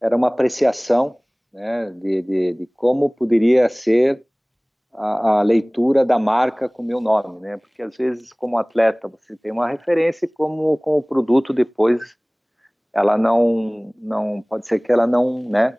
era uma apreciação né, de, de, de como poderia ser a, a, leitura da marca com meu nome, né? Porque às vezes, como atleta, você tem uma referência, como com o produto depois, ela não, não pode ser que ela não, né?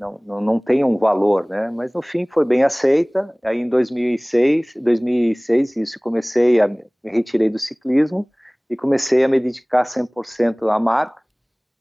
Não, não, tenha um valor, né? Mas no fim foi bem aceita. Aí em 2006, 2006 isso comecei a me retirei do ciclismo e comecei a me dedicar 100% à marca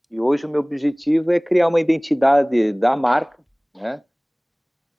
e hoje o meu objetivo é criar uma identidade da marca, né,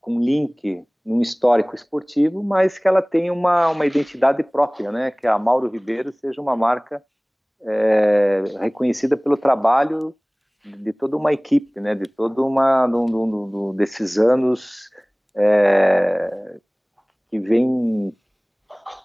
com link num histórico esportivo, mas que ela tenha uma, uma identidade própria, né, que a Mauro Ribeiro seja uma marca é, reconhecida pelo trabalho de toda uma equipe, né, de toda uma do, do, do, desses anos é, que vem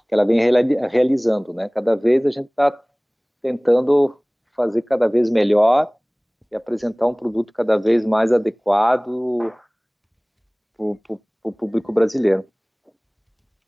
que ela vem realizando, né? Cada vez a gente está tentando fazer cada vez melhor e apresentar um produto cada vez mais adequado para o público brasileiro.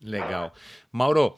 Legal. Mauro,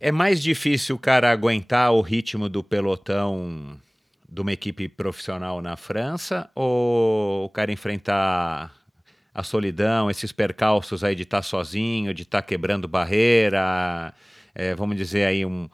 é mais difícil o cara aguentar o ritmo do pelotão de uma equipe profissional na França ou o cara enfrentar a solidão, esses percalços aí de estar tá sozinho, de estar tá quebrando barreira, é, vamos dizer aí um,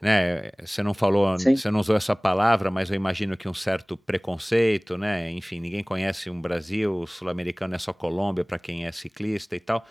né? Você não falou, Sim. você não usou essa palavra, mas eu imagino que um certo preconceito, né? Enfim, ninguém conhece um Brasil, sul-americano é só Colômbia para quem é ciclista e tal.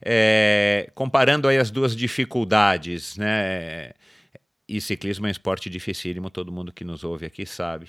É, comparando aí as duas dificuldades, né? E ciclismo é um esporte dificílimo, todo mundo que nos ouve aqui sabe.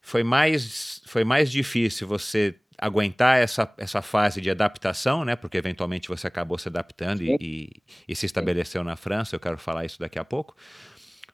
Foi mais, foi mais difícil você aguentar essa, essa fase de adaptação, né? Porque eventualmente você acabou se adaptando e, e, e, se estabeleceu na França. Eu quero falar isso daqui a pouco.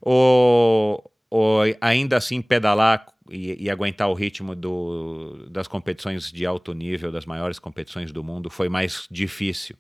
Ou, ou ainda assim pedalar e, e, aguentar o ritmo do, das competições de alto nível, das maiores competições do mundo, foi mais difícil?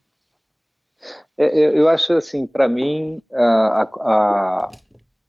É, eu acho assim, para mim, a, a,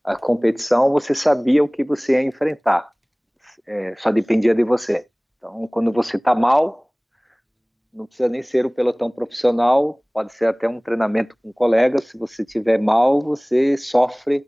a, competição você sabia o que você ia enfrentar, é, só dependia de você. Então, quando você está mal, não precisa nem ser o pelotão profissional, pode ser até um treinamento com colegas. Se você estiver mal, você sofre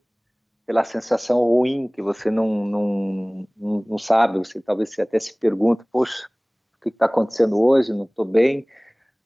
pela sensação ruim que você não, não, não, não sabe. Você talvez até se pergunte: poxa, o que está acontecendo hoje? Não estou bem.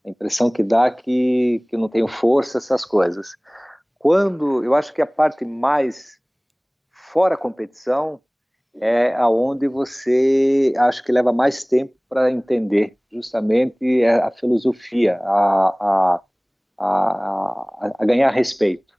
A impressão que dá é que, que eu não tenho força, essas coisas. Quando eu acho que a parte mais fora competição é aonde você acho que leva mais tempo para entender justamente a filosofia, a, a, a, a, ganhar respeito.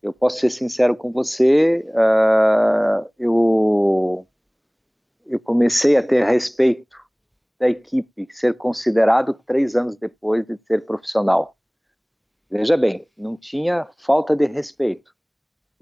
Eu posso ser sincero com você, uh, eu, eu comecei a ter respeito da equipe, ser considerado três anos depois de ser profissional. Veja bem, não tinha falta de respeito,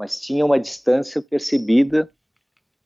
mas tinha uma distância percebida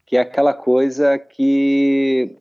que é aquela coisa que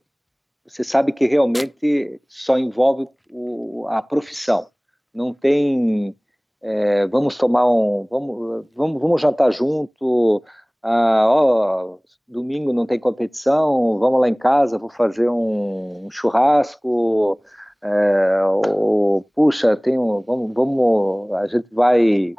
você sabe que realmente só envolve o, a profissão. Não tem é, vamos tomar um, vamos, vamos, vamos jantar junto, ah, ó, domingo não tem competição, vamos lá em casa, vou fazer um, um churrasco, é, ou, puxa, tem um, vamos, vamos, a gente vai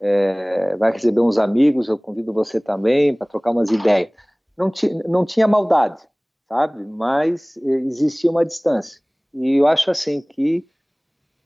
é, vai receber uns amigos, eu convido você também para trocar umas ideias. Não, ti, não tinha maldade, sabe? Mas existia uma distância. E eu acho assim que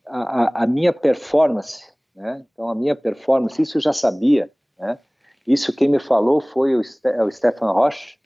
a, a, minha performance, né? Então a minha performance, isso eu já sabia, né? Isso quem me falou foi o, Ste o Stefan Roche.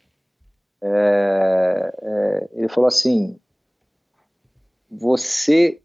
É, é, ele falou assim: você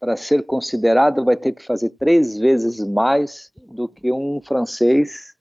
para ser considerado vai ter que fazer três vezes mais do que um francês,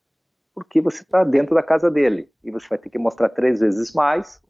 porque você está dentro da casa dele e você vai ter que mostrar três vezes mais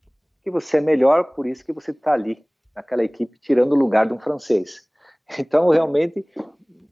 que você é melhor, por isso que você está ali naquela equipe tirando o lugar de um francês. Então realmente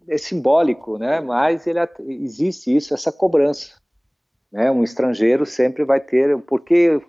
é simbólico, né? Mas ele existe isso, essa cobrança, né? Um estrangeiro sempre vai ter por que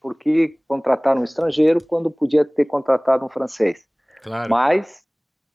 por que contratar um estrangeiro quando podia ter contratado um francês? Claro. Mas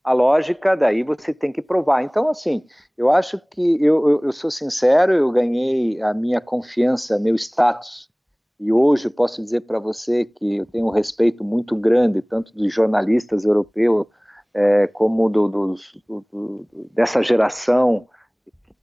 a lógica daí você tem que provar. Então, assim, eu acho que eu, eu, eu, sou sincero, eu ganhei a minha confiança, meu status, e hoje eu posso dizer para você que eu tenho um respeito muito grande, tanto dos jornalistas europeus é, como do, dos, do, do, dessa geração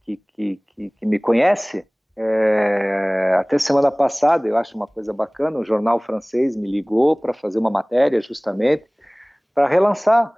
que, que, que, que me conhece. É, até semana passada, eu acho uma coisa bacana, o jornal francês me ligou para fazer uma matéria justamente para relançar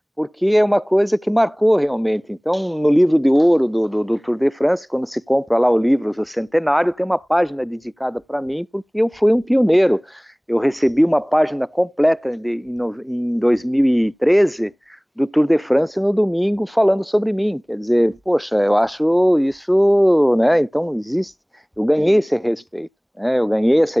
porque é uma coisa que marcou realmente. Então, no livro de ouro do, do, do, Tour de France, quando se compra lá o livro O Centenário, tem uma página dedicada para mim, porque eu fui um pioneiro. Eu recebi uma página completa de, em, em 2013 do Tour de France no domingo falando sobre mim. Quer dizer, poxa, eu acho isso, né? Então existe, eu ganhei esse respeito, né? Eu ganhei essa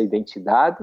identidade.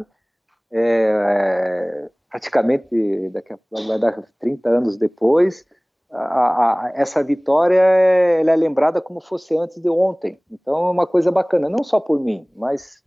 É, praticamente daqui a, vai dar 30 anos depois, a, a, essa vitória ela é lembrada como fosse antes de ontem. Então é uma coisa bacana, não só por mim, mas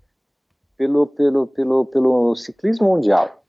pelo, pelo, pelo, pelo ciclismo mundial.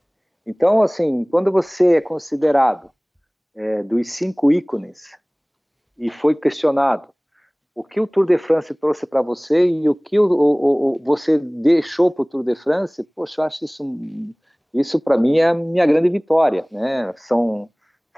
Então, assim, quando você é considerado é, dos cinco ícones e foi questionado o que o Tour de France trouxe para você e o que o, o, o você deixou para o Tour de France, poxa, eu acho isso isso para mim é a minha grande vitória, né? São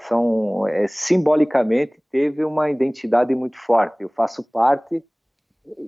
são é, simbolicamente teve uma identidade muito forte. Eu faço parte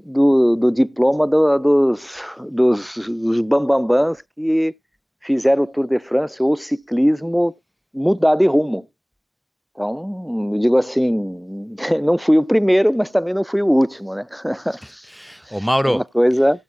do, do diploma do, dos, dos, dos bambambãs que fizeram o Tour de France ou o ciclismo mudar de rumo. Então, eu digo assim, não fui o primeiro, mas também não fui o último, né? Ô Mauro, uma coisa...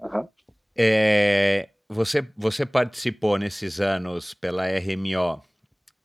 Uhum. É, você, você participou nesses anos pela RMO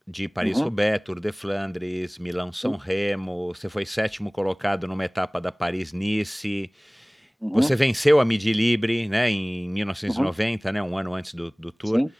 de Paris-Roubaix, uhum. Tour de Flandres, Milão-São uhum. Remo, você foi sétimo colocado numa etapa da Paris-Nice, uhum. você venceu a Midi Libre né, em 1990, né, um ano antes do, do Tour. Sim.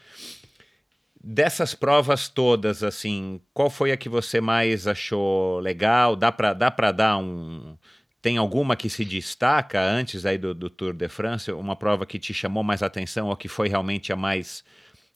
Dessas provas todas, assim, qual foi a que você mais achou legal? Dá para dá dar um tem alguma que se destaca antes aí do, do, Tour de France? Uma prova que te chamou mais atenção ou que foi realmente a mais,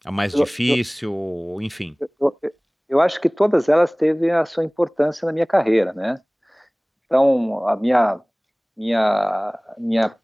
a mais eu, difícil, eu, enfim? Eu, eu, acho que todas elas teve a sua importância na minha carreira, né? Então, a minha, minha, minha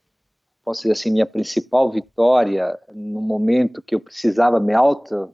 posso dizer assim, minha principal vitória no momento que eu precisava minha alta,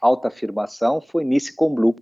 alta afirmação foi Nice com Blue,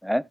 né?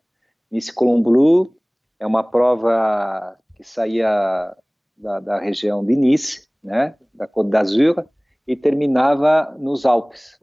Nice com Blue é uma prova que saía da, da região de Nice, né, da Côte d'Azur, e terminava nos Alpes.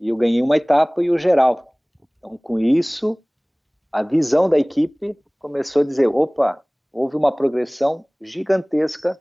E eu ganhei uma etapa e o geral. Então, com isso, a visão da equipe começou a dizer: opa, houve uma progressão gigantesca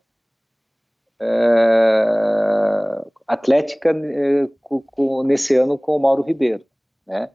é, atlética é, com, com, nesse ano com o Mauro Ribeiro. Né?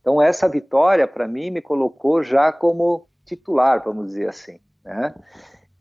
Então, essa vitória, para mim, me colocou já como titular, vamos dizer assim. Né?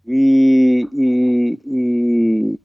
E, e, e,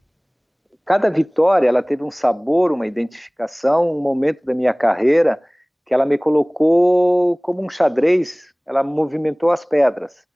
cada vitória ela teve um sabor, uma identificação, um momento da minha carreira que ela me colocou como um xadrez, ela movimentou as pedras.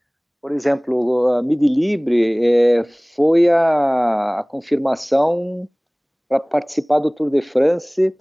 por exemplo, a Midi Libre é, foi a, a confirmação para participar do Tour de France,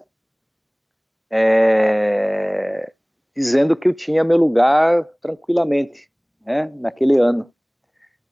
é, dizendo que eu tinha meu lugar tranquilamente, né, naquele ano.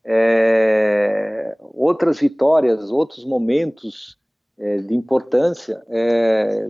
É, outras vitórias, outros momentos é, de importância é,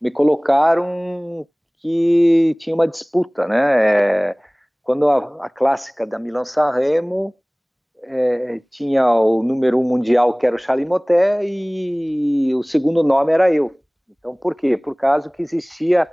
me colocaram que tinha uma disputa, né? É, quando a, a, clássica da Milan San Remo é, tinha o número um mundial que era o Charles Motet e o segundo nome era eu. Então, por quê? Por causa que existia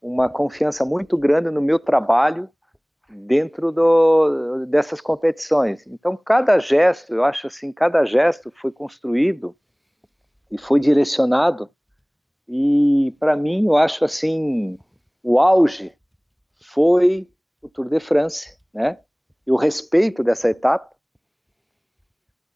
uma confiança muito grande no meu trabalho dentro do, dessas competições. Então, cada gesto, eu acho assim, cada gesto foi construído e foi direcionado. E para mim, eu acho assim, o auge foi o Tour de France, né? E o respeito dessa etapa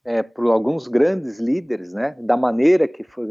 é, por alguns grandes líderes, né? Da maneira que foi,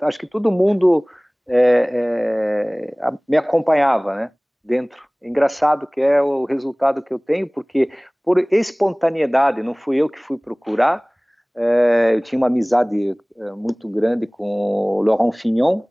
acho que todo mundo é, é, me acompanhava, né? Dentro. Engraçado que é o resultado que eu tenho, porque por espontaneidade, não fui eu que fui procurar, é, eu tinha uma amizade é, muito grande com o Laurent Fignon,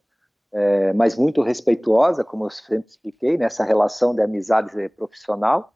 é, mas muito respeituosa, como eu sempre expliquei, nessa relação de amizade profissional.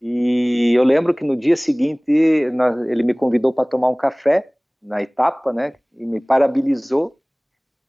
E eu lembro que no dia seguinte ele me convidou para tomar um café na etapa, né? E me parabenizou.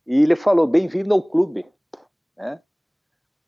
E ele falou: "Bem-vindo ao clube", né?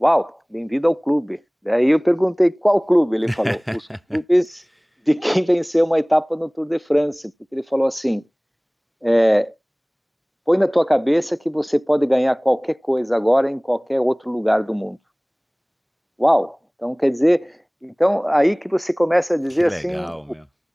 Uau, bem-vindo ao clube. Daí eu perguntei qual clube. Ele falou: "Os clubes de quem venceu uma etapa no Tour de France", porque ele falou assim: é, põe na tua cabeça que você pode ganhar qualquer coisa agora em qualquer outro lugar do mundo. Uau! Então quer dizer, então, aí que você começa a dizer que assim legal,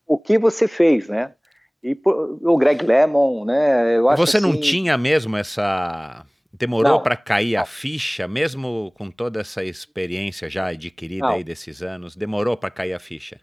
o, o, que você fez, né? E o Greg Lemon, né? Eu acho você assim... não tinha mesmo essa. Demorou para cair a ficha, mesmo com toda essa experiência já adquirida não. aí desses anos, demorou para cair a ficha?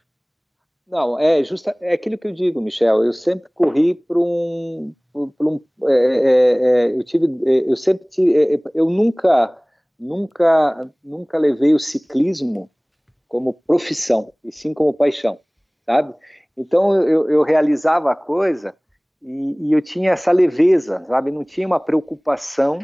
Não, é justa, é aquilo que eu digo, Michel. Eu sempre corri para um, por um é, é, é, eu tive, é, eu sempre tive, é, eu nunca, nunca, nunca levei o ciclismo como profissão, e sim como paixão, sabe? Então eu, eu realizava a coisa e, e, eu tinha essa leveza, sabe? Não tinha uma preocupação.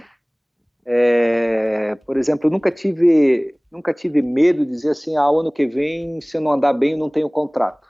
É, por exemplo, eu nunca tive, nunca tive medo de dizer assim, ah, ano que vem, se eu não andar bem, eu não tenho contrato.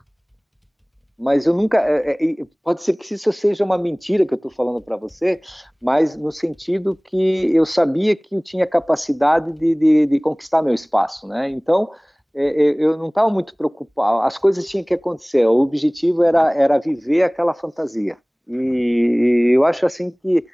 Mas eu nunca. É, é, pode ser que isso seja uma mentira que eu estou falando para você, mas no sentido que eu sabia que eu tinha capacidade de, de, de conquistar meu espaço, né? Então, é, é, eu não estava muito preocupado, as coisas tinham que acontecer, o objetivo era, era viver aquela fantasia. E eu acho assim que,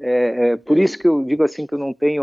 é, é, por isso que eu digo assim que eu não tenho,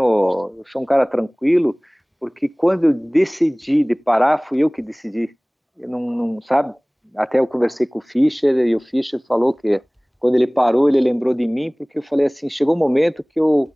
eu sou um cara tranquilo, porque quando eu decidi de parar, fui eu que decidi. Eu não, não sabe? Até eu conversei com o Fischer e o Fischer falou que quando ele parou, ele lembrou de mim, porque eu falei assim, chegou um momento que eu,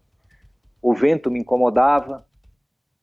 o vento me incomodava,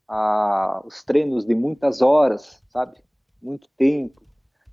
a, os treinos de muitas horas, sabe? Muito tempo.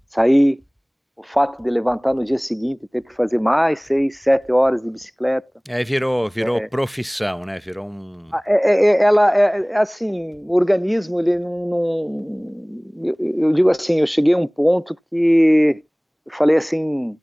Sair, o fato de levantar no dia seguinte e ter que fazer mais seis, sete horas de bicicleta. É, virou, virou é, profissão, né? Virou um. É, é, é ela é, é, assim, o organismo ele não, não eu, eu, digo assim, eu cheguei a um ponto que eu falei assim,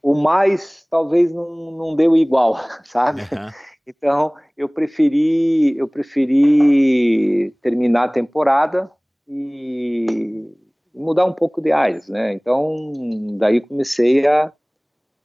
o mais talvez não, não deu igual, sabe? Uhum. Então, eu preferi, eu preferi terminar a temporada e mudar um pouco de áreas, né? Então, daí comecei a,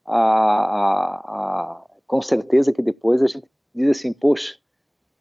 a, a, a, com certeza que depois a gente diz assim, poxa,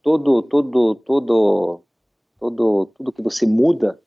todo, todo, todo, todo, tudo que você muda,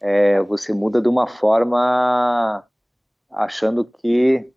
é, você muda de uma forma achando que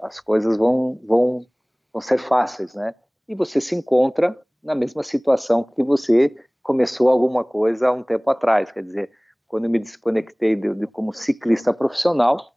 as coisas vão, vão, vão ser fáceis, né? e você se encontra na mesma situação que você começou alguma coisa há um tempo atrás. Quer dizer, quando eu me desconectei de, de, como ciclista profissional,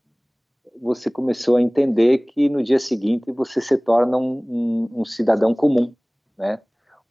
você começou a entender que no dia seguinte você se torna um, um, um cidadão comum, né?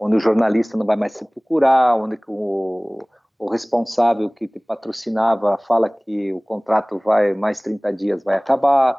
Onde o jornalista não vai mais se procurar, onde o, o responsável que te patrocinava fala que o contrato vai mais 30 dias vai acabar,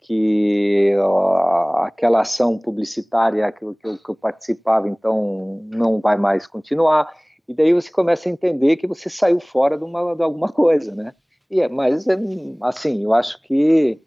que ó, aquela ação publicitária que, que, eu, que eu participava, então, não vai mais continuar. E daí você começa a entender que você saiu fora de, uma, de alguma coisa, né? é, mas, é, assim, eu acho que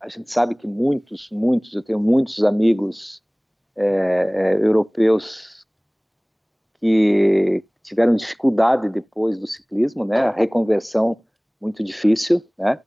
a gente sabe que muitos, muitos, eu tenho muitos amigos é, é, europeus que tiveram dificuldade depois do ciclismo, né? A reconversão muito difícil, né?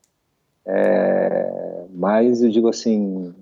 É, mas eu digo assim,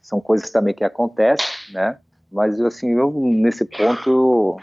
são coisas também que acontecem, né? Mas assim, eu nesse ponto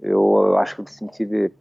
eu, eu acho que eu senti,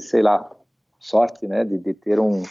sei lá, sorte, né, de, de ter um,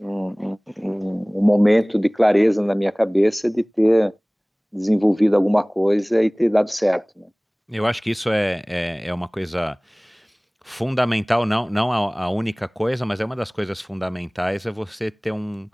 um, um, um, momento de clareza na minha cabeça de ter desenvolvido alguma coisa e ter dado certo. Né? Eu acho que isso é, é, é uma coisa fundamental, não, não a, a, única coisa, mas é uma das coisas fundamentais é você ter um,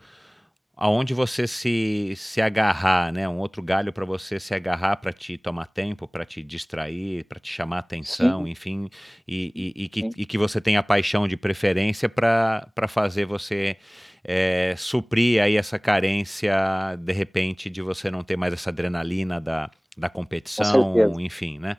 aonde você se, se agarrar, né? Um outro galho para você se agarrar para te tomar tempo, para te distrair, para te chamar atenção, Sim. enfim, e, e, e, que, e, que, você tenha paixão de preferência para fazer você é, suprir aí essa carência, de repente, de você não ter mais essa adrenalina da, da competição, enfim, né?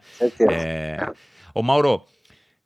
É... Ô Mauro, o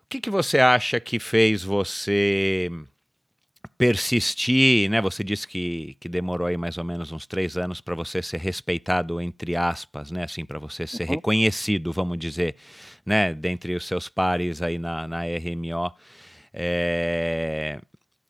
que, que você acha que fez você persistir, né? Você disse que, que demorou aí mais ou menos uns três anos para você ser respeitado, entre aspas, né? Assim, para você ser uhum. reconhecido, vamos dizer, né? Dentre os seus pares aí na, na RMO. É...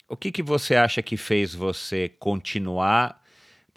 O que, que você acha que fez você continuar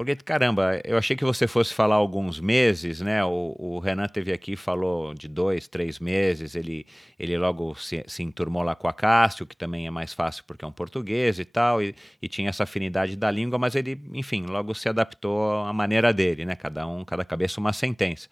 porque, caramba, eu achei que você fosse falar alguns meses, né? O, o Renan teve aqui falou de dois, três meses. Ele, ele logo se, se enturmou lá com a Cássio, que também é mais fácil porque é um português e tal, e, e tinha essa afinidade da língua, mas ele, enfim, logo se adaptou à maneira dele, né? Cada um, cada cabeça uma sentença.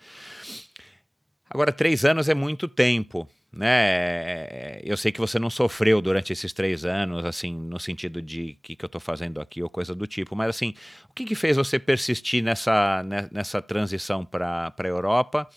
Agora, três anos é muito tempo né? Eu sei que você não sofreu durante esses três anos, assim, no sentido de que que eu estou fazendo aqui ou coisa do tipo, mas assim, o que, que fez você persistir nessa, né, nessa transição para a Europa?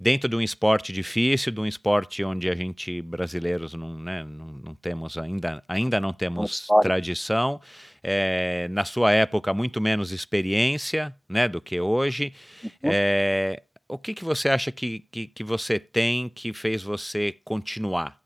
Dentro de um esporte difícil, de um esporte onde a gente brasileiros não, né, não, não temos ainda, ainda não temos tradição, é, na sua época muito menos experiência, né, do que hoje. Uhum. É, o que, que você acha que, que, que você tem que fez você continuar?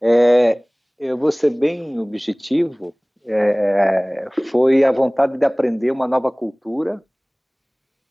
É, eu vou ser bem objetivo. É, foi a vontade de aprender uma nova cultura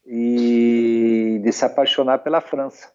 e de se apaixonar pela França.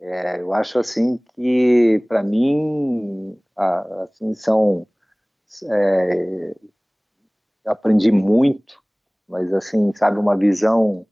É, eu acho assim que para mim assim são é, aprendi muito, mas assim sabe uma visão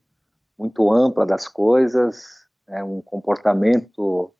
muito ampla das coisas, é um comportamento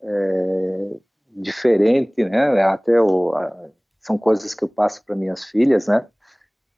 é, diferente, né? Até o, a, são coisas que eu passo para minhas filhas, né?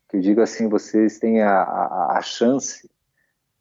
Que eu digo assim, vocês têm a, a, a chance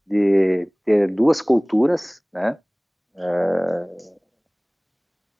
de ter duas culturas, né? É,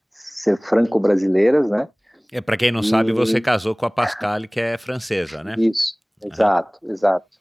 ser franco-brasileiras, né? É, para quem não e... sabe, você casou com a Pascal, que é francesa, né? Isso, exato, exato.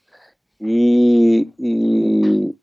E, e,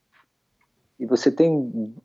e, você tem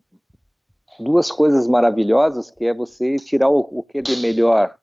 duas coisas maravilhosas, que é você tirar o, o que é de melhor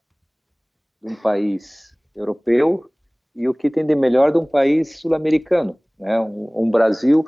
de um país europeu e o que tem de melhor de um país sul-americano. Né? Um, um, Brasil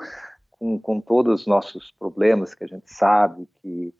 com, com todos os nossos problemas que a gente sabe, que,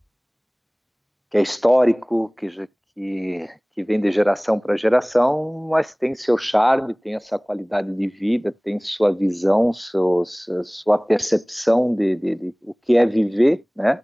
que é histórico, que, que, que vem de geração para geração, mas tem seu charme, tem essa qualidade de vida, tem sua visão, seu, sua percepção de, de, de, o que é viver, né?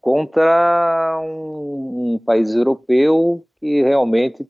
Contra um, um, país europeu que realmente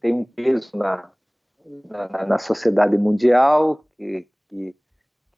tem um peso na, na, na sociedade mundial, que, que,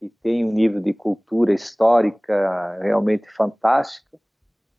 que tem um nível de cultura histórica realmente fantástico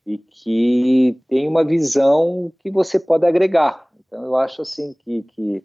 e que tem uma visão que você pode agregar. Então, eu acho assim que, que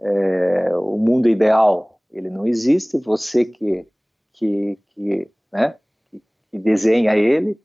é, o mundo ideal ele não existe. Você que que que, né, que, que desenha ele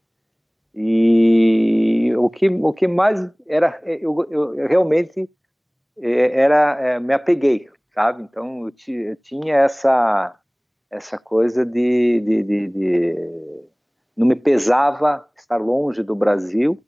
e o que o que mais era eu, eu, eu realmente é, era é, me apeguei, sabe? Então eu, eu tinha essa essa coisa de, de, de, de não me pesava estar longe do Brasil,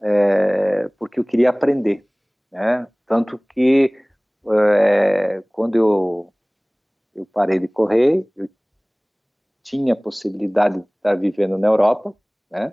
é, porque eu queria aprender. Né? Tanto que é, quando eu, eu parei de correr, eu tinha a possibilidade de estar vivendo na Europa, né?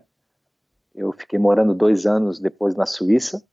Eu fiquei morando dois anos depois na Suíça.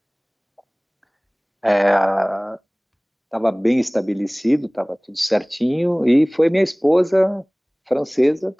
Estava é, bem estabelecido, estava tudo certinho, e foi minha esposa francesa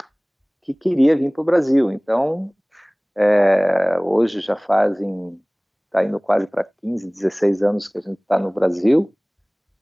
que queria vir para o Brasil. Então, é, hoje já fazem, está indo quase para 15, 16 anos que a gente está no Brasil,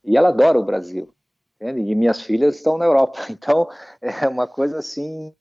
e ela adora o Brasil. Entende? E minhas filhas estão na Europa. Então, é uma coisa assim.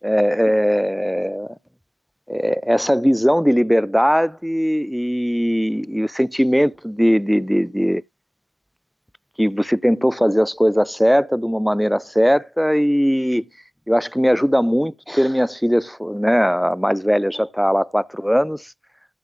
É, é, é, essa visão de liberdade e, e o sentimento de, de, de, de, que você tentou fazer as coisas certas, de uma maneira certa, e eu acho que me ajuda muito ter minhas filhas, né? A mais velha já está lá há quatro anos,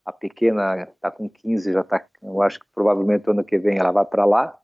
a pequena está com 15, já está, eu acho que provavelmente ano que vem ela vai para lá.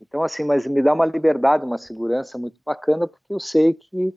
Então, assim, mas me dá uma liberdade, uma segurança muito bacana, porque eu sei que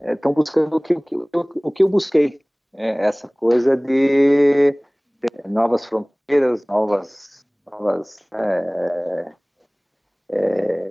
estão é, buscando o que, o, que, o que eu busquei, é, essa coisa de, de, novas fronteiras, novas, novas é,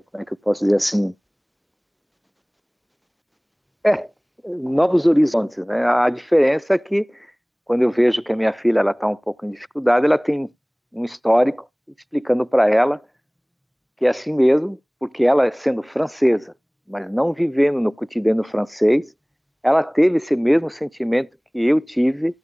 como é que eu posso dizer assim, é, novos horizontes, né? A diferença é que quando eu vejo que a minha filha ela está um pouco em dificuldade, ela tem um histórico explicando para ela que é assim mesmo, porque ela sendo francesa, mas não vivendo no cotidiano francês, ela teve esse mesmo sentimento que eu tive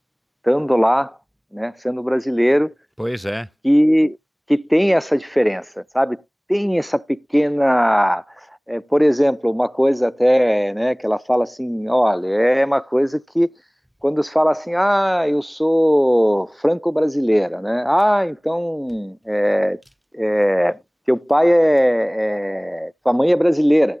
estando lá, né, sendo brasileiro. Pois é. Que que tem essa diferença, sabe? Tem essa pequena é, por exemplo, uma coisa até, né, que ela fala assim, olha, é uma coisa que quando se fala assim, ah, eu sou franco-brasileira, né? Ah, então é, é, teu pai é, é, tua mãe é brasileira,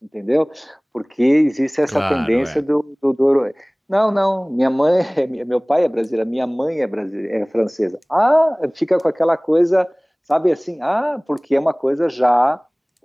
entendeu? Porque existe essa claro, tendência é. do, do, do, não, não, minha mãe, é, meu pai é brasileiro, minha mãe é brasileira, é francesa. Ah, fica com aquela coisa, sabe assim, ah, porque é uma coisa já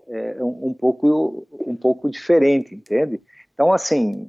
é, um, pouco um pouco diferente, entende? Então assim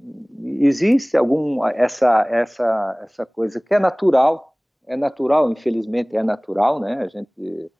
existe algum essa essa essa coisa que é natural, é natural, infelizmente é natural, né? A gente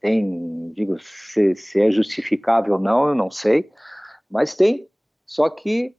tem, digo, se, se é justificável ou não, eu não sei, mas tem. Só que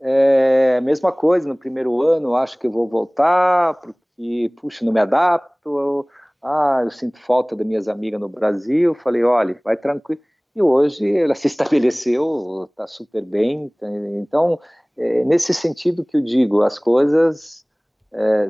é a mesma coisa no primeiro ano, acho que eu vou voltar porque puxa, não me adapto. Eu, ah, eu sinto falta das minhas amigas no Brasil. Falei, olha, vai tranquilo e hoje ela se estabeleceu, está super bem. Então, é, nesse sentido que eu digo, as coisas é,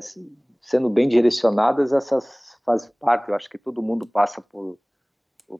sendo bem direcionadas, essas fazem parte. Eu acho que todo mundo passa por,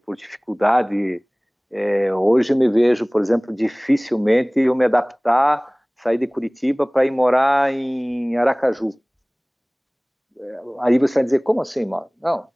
por dificuldade. É, hoje eu me vejo, por exemplo, dificilmente eu me adaptar, sair de Curitiba para ir morar em Aracaju. É, aí você vai dizer, como assim, mano? Não,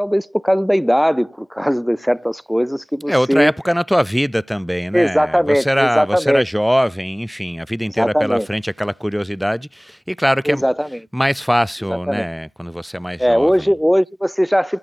talvez por causa da idade, por causa de certas coisas que você... É outra época na tua vida também, né? Exatamente. Você era, exatamente. Você era jovem, enfim, a vida inteira exatamente. pela frente, aquela curiosidade. E claro que é exatamente. é mais fácil, né? Quando você é mais é, jovem. Hoje, hoje você já se,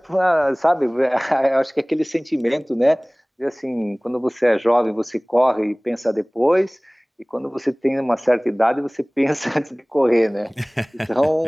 sabe, eu acho que aquele sentimento, né? De assim, quando você é jovem, você corre e pensa depois, e quando você tem uma certa idade, você pensa antes de correr, né? Então,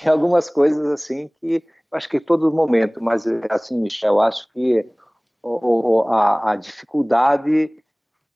tem algumas coisas assim que acho que todo momento, mas assim, Michel, acho que a, a, dificuldade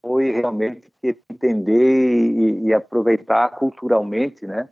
foi realmente entender e, e aproveitar culturalmente, né?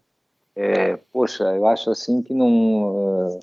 É, poxa, eu acho assim que não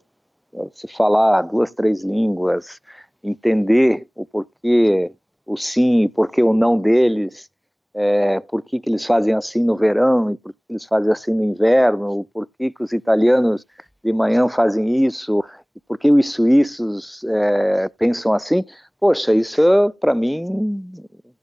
uh, se falar duas, três línguas, entender o porquê, o sim e porquê o não deles, é, por que, que eles fazem assim no verão e por que eles fazem assim no inverno, o porquê que os italianos de manhã fazem isso, por que os suíços é, pensam assim? Poxa, isso para mim,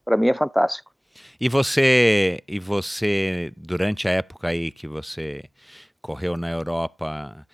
para mim é fantástico. E você, e você durante a época aí que você correu na Europa,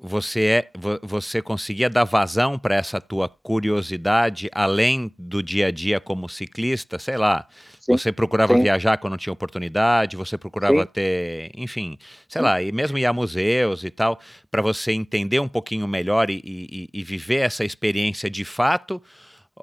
você é, você conseguia dar vazão para essa tua curiosidade além do dia a dia como ciclista, sei lá, Sim. Você procurava Sim. viajar quando tinha oportunidade, você procurava Sim. ter, enfim, sei lá, e mesmo ir a museus e tal, para você entender um pouquinho melhor e, e, e viver essa experiência de fato,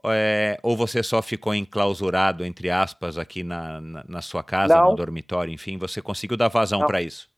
é, ou você só ficou enclausurado, entre aspas, aqui na, na, na sua casa, Não. no dormitório, enfim, você conseguiu dar vazão para isso?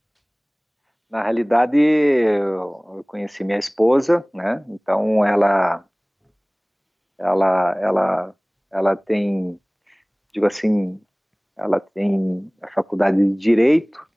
Na realidade, eu conheci minha esposa, né? Então ela, ela, ela, ela tem digo assim, ela tem a faculdade de Direito,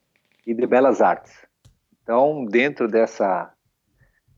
e de Belas Artes. Então, dentro dessa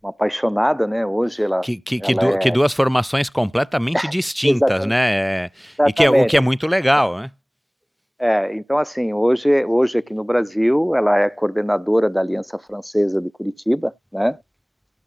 uma apaixonada, né? Hoje ela que, que, ela que, é... que duas formações completamente distintas, né? É, e que é o que é muito legal, né? É, então assim, hoje, hoje aqui no Brasil, ela é coordenadora da Aliança Francesa de Curitiba, né?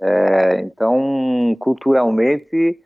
É, então, culturalmente,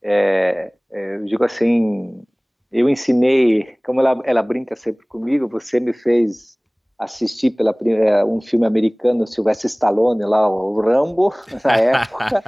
é, é, eu digo assim, eu ensinei, como ela, ela brinca sempre comigo, você me fez assistir pela é, um filme americano, Sylvester Stallone, lá, o Rambo, na época,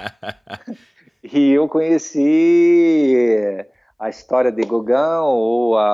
e eu conheci a história de Gauguin ou a,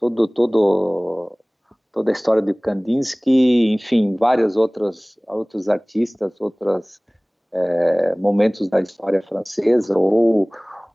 todo, todo, toda a história de Kandinsky, enfim, vários outros, outros artistas, outros é, momentos da história francesa, ou,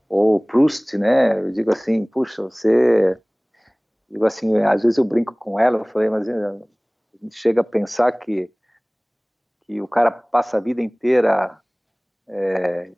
ou Proust, né? Eu digo assim, puxa, você digo assim, às vezes eu brinco com ela, eu falei, mas eh, a gente chega a pensar que, que o cara passa a vida inteira é,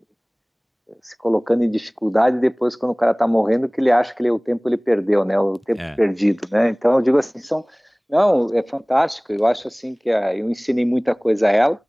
se colocando em dificuldade depois quando o cara está morrendo que ele acha que ele, o tempo ele perdeu, né, o tempo é. perdido, né, então eu digo assim, são, não, é fantástico, eu acho assim que a, eu ensinei muita coisa a ela,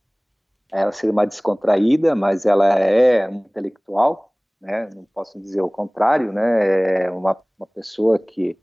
ela ser uma descontraída, mas ela é um intelectual, né, não posso dizer o contrário, né, é uma, uma pessoa que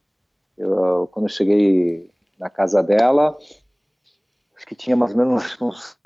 eu, quando eu cheguei na casa dela, acho que tinha mais ou menos uns,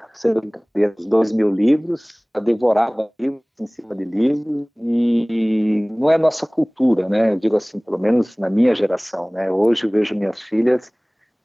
uns dois mil livros, ela devorava livros em cima de livros, e não é nossa cultura, né? Eu digo assim, pelo menos na minha geração, né? Hoje eu vejo minhas filhas,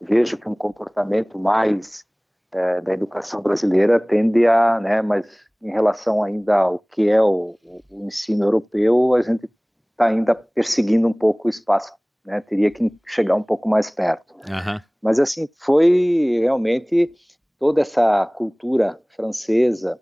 vejo que um comportamento mais é, da educação brasileira tende a, né? Mas em relação ainda ao que é o, o ensino europeu, a gente está ainda perseguindo um pouco o espaço né? Teria que chegar um pouco mais perto. Uhum. Mas assim foi realmente toda essa cultura francesa,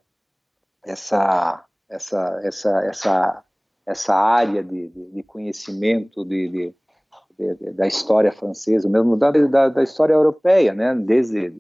essa essa essa essa essa área de, de, de conhecimento de, de, da história francesa, mesmo da, da, da, história europeia, né? Desde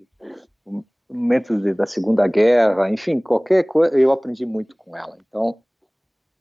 o momento da Segunda Guerra, enfim, qualquer coisa, eu aprendi muito com ela. Então,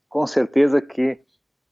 com certeza que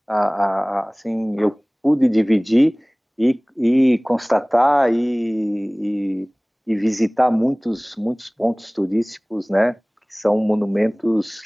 a, a, assim eu pude dividir e, e constatar e, e, e, visitar muitos, muitos pontos turísticos, né, que são monumentos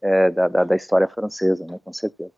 é, da, da, da, história francesa, né, com certeza.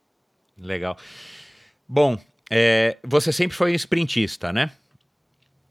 Legal. Bom, é, você sempre foi sprintista, né?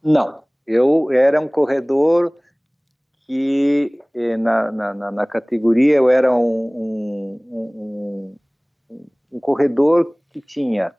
Não, eu era um corredor que eh, na, na, na categoria eu era um, um, um, um corredor que tinha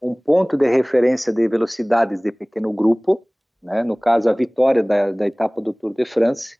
um ponto de referência de velocidades de pequeno grupo, né? no caso a vitória da, da etapa do Tour de France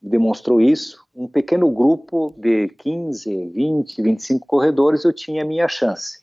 demonstrou isso, um pequeno grupo de 15, 20, 25 corredores eu tinha a minha chance.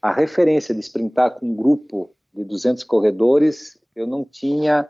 A referência de sprintar com um grupo de 200 corredores, eu não tinha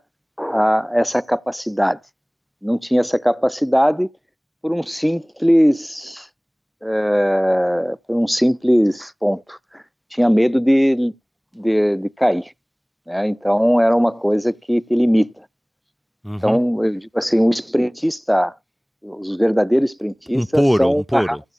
essa capacidade. Não tinha essa capacidade por um simples, é, por um simples ponto tinha medo de, de, de cair. Né? Então, era uma coisa que te limita. Uhum. Então, eu digo assim, o sprintista, os verdadeiros sprintistas um puro, são um puro. Raça,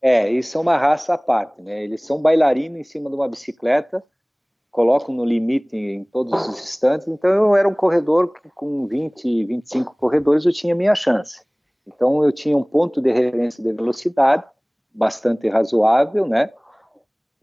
é, eles são uma raça à parte, né? Eles são bailarinos em cima de uma bicicleta, colocam no limite em todos os instantes. Então, eu era um corredor que com 20, 25 corredores eu tinha minha chance. Então, eu tinha um ponto de referência de velocidade bastante razoável, né?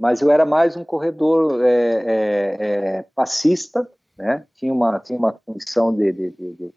Mas eu era mais um corredor é, é, é, passista, né? Tinha uma tinha uma condição de, de, de,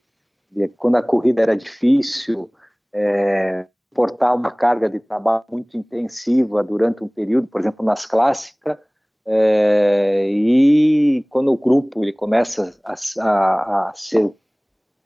de quando a corrida era difícil, é, portar uma carga de trabalho muito intensiva durante um período, por exemplo, nas clássicas, é, e quando o grupo ele começa a, a, a, ser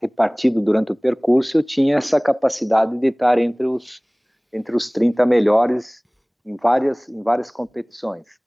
repartido durante o percurso, eu tinha essa capacidade de estar entre os entre os 30 melhores em várias, em várias competições.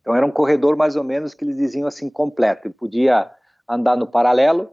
Então era um corredor mais ou menos que eles diziam assim completo. Eu podia andar no paralelo.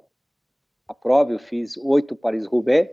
A prova eu fiz oito Paris-Roubaix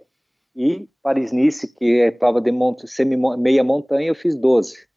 e Paris-Nice, que é prova de mont semi meia montanha, eu fiz doze.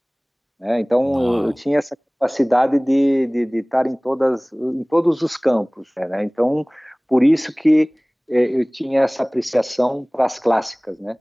Né? Então eu tinha essa capacidade de, de, de, estar em todas em todos os campos. Né? Então por isso que eh, eu tinha essa apreciação para as clássicas, né?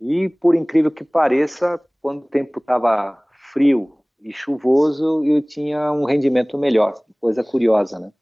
E por incrível que pareça, quando o tempo estava frio e chuvoso, eu tinha um rendimento melhor. Coisa curiosa, né?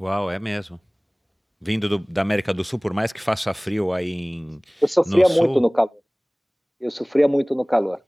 Uau, é mesmo. Vindo do, da América do Sul, por mais que faça frio aí em. Eu sofria no muito sul... no calor. Eu sofria muito no calor.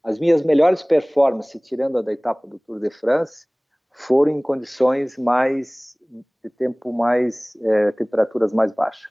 As minhas melhores performances, tirando a da etapa do Tour de France, foram em condições mais de tempo mais é, temperaturas mais baixas.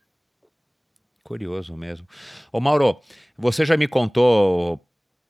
Curioso mesmo. Ô Mauro, você já me contou,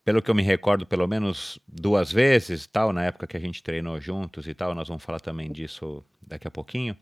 pelo que eu me recordo, pelo menos duas vezes, tal, na época que a gente treinou juntos e tal. Nós vamos falar também disso daqui a pouquinho.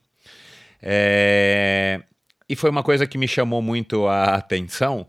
É... E foi uma coisa que me chamou muito a atenção.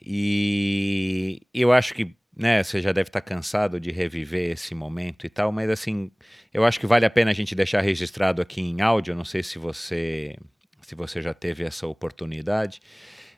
E eu acho que né, você já deve estar cansado de reviver esse momento e tal, mas assim, eu acho que vale a pena a gente deixar registrado aqui em áudio, não sei se você se você já teve essa oportunidade.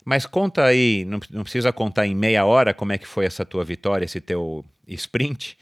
Mas conta aí, não, não precisa contar em meia hora como é que foi essa tua vitória, esse teu sprint,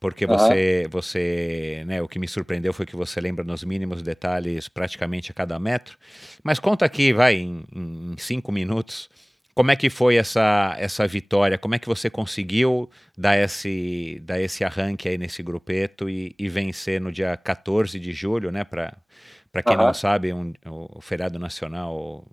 porque você, uhum. você, né, o que me surpreendeu foi que você lembra nos mínimos detalhes praticamente a cada metro. Mas conta aqui, vai, em, em cinco minutos, como é que foi essa, essa vitória? Como é que você conseguiu dar esse, dar esse arranque aí nesse grupeto e, e vencer no dia 14 de julho, né? Para quem uhum. não sabe, um, o feriado nacional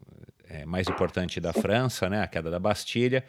é, mais importante da França, né? A queda da Bastilha.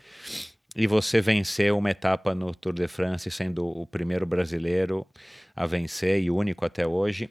E você venceu uma etapa no Tour de France, sendo o primeiro brasileiro a vencer e único até hoje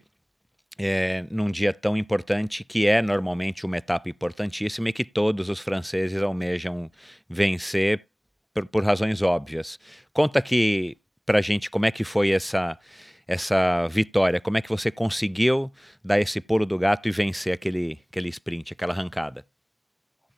é, num dia tão importante, que é normalmente uma etapa importantíssima e que todos os franceses almejam vencer por, por razões óbvias. Conta aqui pra gente como é que foi essa, essa vitória, como é que você conseguiu dar esse pulo do gato e vencer aquele, aquele sprint, aquela arrancada.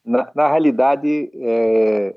Na, na realidade, é,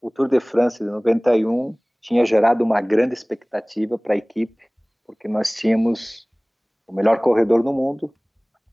o Tour de France de 91 tinha gerado uma grande expectativa para a equipe, porque nós tínhamos o melhor corredor do mundo,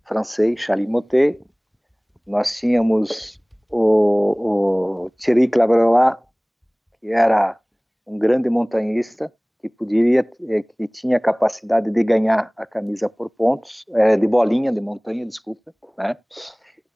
francês, Charles Motet. Nós tínhamos o, o Thierry Claverolat, que era um grande montanhista, que poderia, é, que tinha capacidade de ganhar a camisa por pontos, é, de bolinha, de montanha, desculpa, né?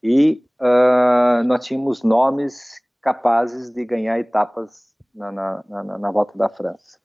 E uh, nós tínhamos nomes capazes de ganhar etapas na, na, na, na volta da França.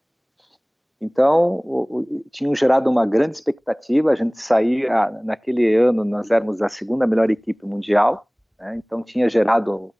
Então, o, o, tinham gerado uma grande expectativa. A gente saía, naquele ano, nós éramos a segunda melhor equipe mundial, né? então tinha gerado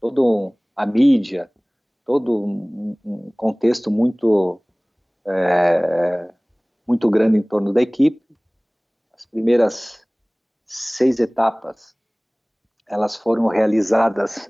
todo a mídia, todo um, um contexto muito, é, muito grande em torno da equipe. As primeiras seis etapas, elas foram realizadas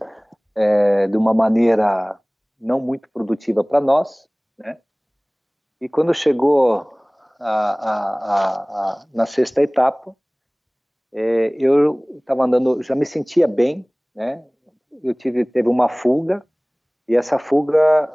é, de uma maneira não muito produtiva para nós, né? E quando chegou a, a, a, na sexta etapa, é, eu estava andando, já me sentia bem, né? Eu tive teve uma fuga e essa fuga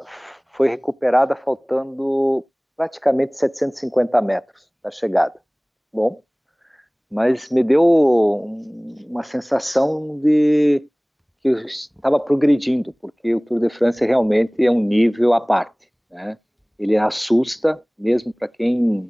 foi recuperada faltando praticamente 750 metros da chegada. Bom, mas me deu uma sensação de que eu estava progredindo, porque o Tour de France realmente é um nível à parte, né? ele assusta, mesmo para quem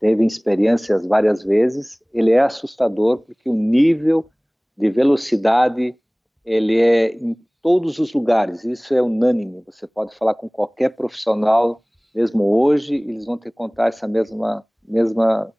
teve experiências várias vezes, ele é assustador porque o nível de velocidade ele é em todos os lugares, isso é unânime, você pode falar com qualquer profissional, mesmo hoje, eles vão que contar essa mesma, mesma,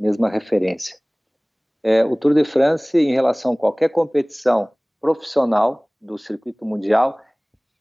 mesma referência. É, o Tour de France, em relação a qualquer competição profissional do circuito mundial,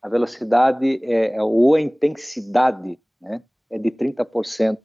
a velocidade é, é, ou a intensidade né, é de 30%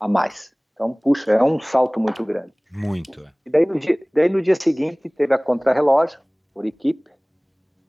a mais. Então, puxa, é um salto muito grande. Muito. É. E daí no dia, daí no dia seguinte teve a contrarrelógio por equipe,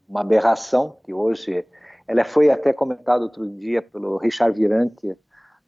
uma aberração que hoje ela foi até comentada outro dia pelo Richard Viranque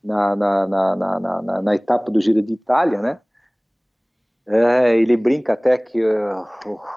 na, na, na, na, etapa do Giro de Itália, né? É, ele brinca até que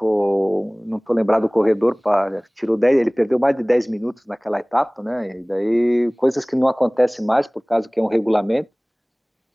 o, não estou lembrado do corredor para tirou 10, ele perdeu mais de 10 minutos naquela etapa, né? E daí coisas que não acontecem mais por causa que é um regulamento.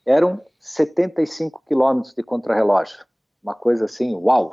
Eram 75 quilômetros de contrarrelógio. Uma coisa assim, uau!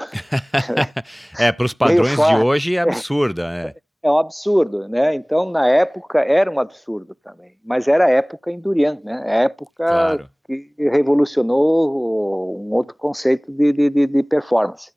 é, para os padrões de hoje é absurda. É é um absurdo, né? Então, na época, era um absurdo também. Mas era a época em Durian, né? A época claro. que revolucionou um outro conceito de, de, de, performance.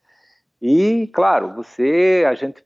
E, claro, você, a gente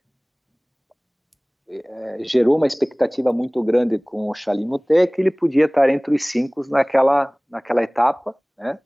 é, gerou uma expectativa muito grande com o Chalimotê que ele podia estar entre os cinco naquela, naquela etapa, né?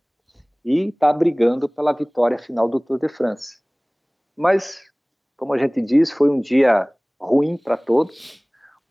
E estar tá brigando pela vitória final do Tour de France. Mas, como a gente diz, foi um dia ruim para todos.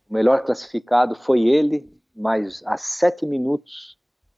O melhor classificado foi ele, mas a sete minutos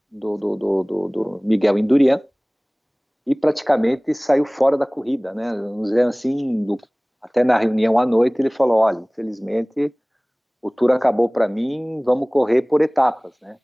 do, do, do, do Miguel Indurain e praticamente saiu fora da corrida, né? Vamos dizer assim, até na reunião à noite ele falou, olha, infelizmente o tour acabou para mim, vamos correr por etapas, né?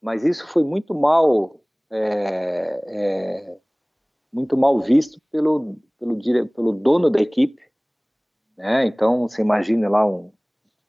Mas isso foi muito mal, é, é, muito mal visto pelo, pelo, pelo dono da equipe, né? Então você imagina lá um,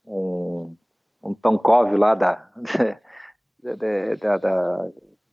um, um Tonkov lá da, da, da, da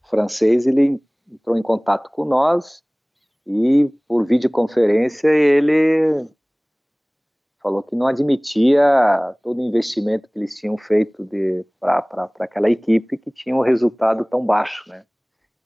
francês, ele entrou em contato com nós e por videoconferência ele falou que não admitia todo o investimento que eles tinham feito para aquela equipe que tinha um resultado tão baixo, né?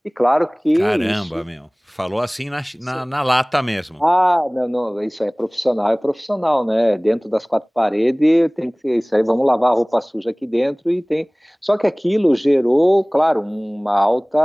E claro que. Caramba, isso... meu. Falou assim na, na, na, lata mesmo. Ah, não, não, isso é profissional, é profissional, né? Dentro das quatro paredes tem que ser isso aí, vamos lavar a roupa suja aqui dentro e tem. Só que aquilo gerou, claro, uma alta,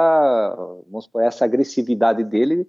vamos por essa agressividade dele.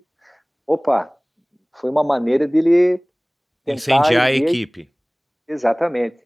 Opa, foi uma maneira dele incendiar a equipe. Exatamente.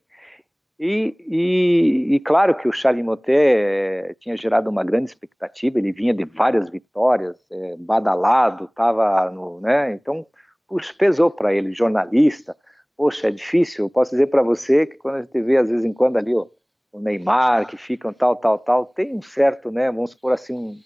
E, e, e, claro que o Charles Motet tinha gerado uma grande expectativa, ele vinha de várias vitórias, é, badalado, estava no. Né? Então, puxa, pesou para ele, jornalista. Poxa, é difícil. Eu posso dizer para você que quando a gente vê, às vezes em quando, ali ó, o Neymar, que ficam tal, tal, tal, tem um certo, né, vamos supor assim, um,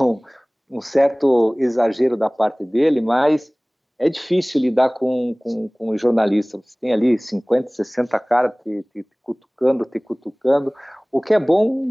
um, um certo exagero da parte dele, mas é difícil lidar com, com, com os jornalistas. Você tem ali 50, 60 caras te, te, cutucando, te cutucando. O que é bom,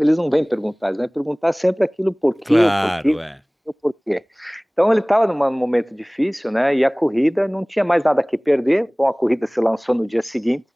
eles não vêm perguntar, eles vêm perguntar sempre aquilo porquê, claro, porquê, é. o porquê. Então ele estava num momento difícil, né? E a corrida não tinha mais nada que perder. Bom, a corrida se lançou no dia seguinte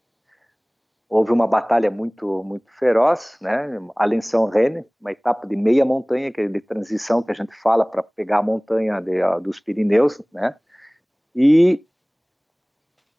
houve uma batalha muito muito feroz, né? Alenção Rennes, uma etapa de meia montanha, que é de transição que a gente fala para pegar a montanha de, dos Pirineus, né? E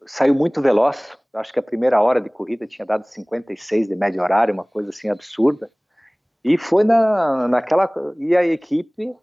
saiu muito veloz. Acho que a primeira hora de corrida tinha dado 56 de média horária, uma coisa assim absurda. E foi na, naquela e a equipe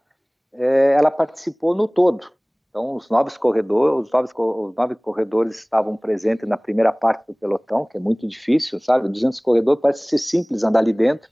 é, ela participou no todo. Então, os nove corredores, os nove, os nove corredores estavam presentes na primeira parte do pelotão, que é muito difícil, sabe? 200 corredores parece ser simples andar ali dentro,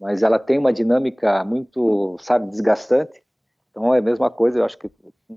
mas ela tem uma dinâmica muito, sabe, desgastante. Então, é a mesma coisa, eu acho que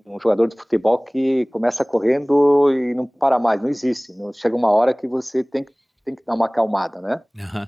um jogador de futebol que começa correndo e não para mais, não existe. Chega uma hora que você tem que, tem que dar uma acalmada, né? Uhum.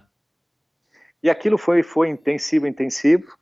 E aquilo foi, foi intensivo, intensivo,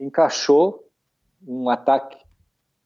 encaixou um ataque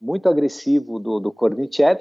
muito agressivo do, do Kornichev,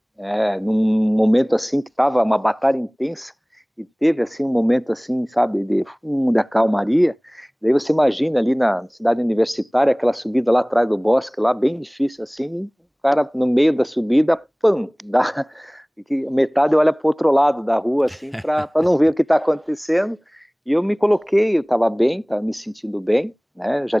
é, num momento assim que estava uma batalha intensa e teve assim um momento assim, sabe, de fundo, da calmaria. Daí você imagina ali na cidade universitária aquela subida lá atrás do bosque, lá bem difícil assim, o cara no meio da subida, pam, dá metade olha para o outro lado da rua assim para não ver o que está acontecendo. E eu me coloquei, eu estava bem, estava me sentindo bem, né? Já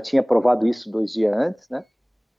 tinha provado isso dois dias antes, né?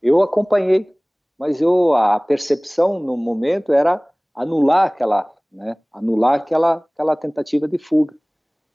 Eu acompanhei, mas eu a percepção no momento era anular aquela, né, anular aquela aquela tentativa de fuga.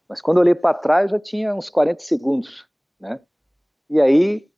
Mas quando eu olhei para trás já tinha uns 40 segundos, né? E aí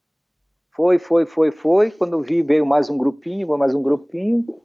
foi, foi, foi, foi. Quando eu vi veio mais um grupinho, mais um grupinho.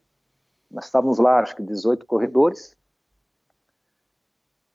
Nós estávamos lá, acho que 18 corredores.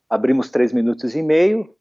Abrimos três minutos e meio.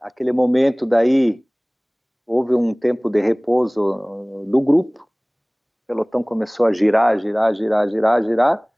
Aquele momento daí houve um tempo de repouso uh, do grupo, o pelotão começou a girar, girar, girar, girar, girar,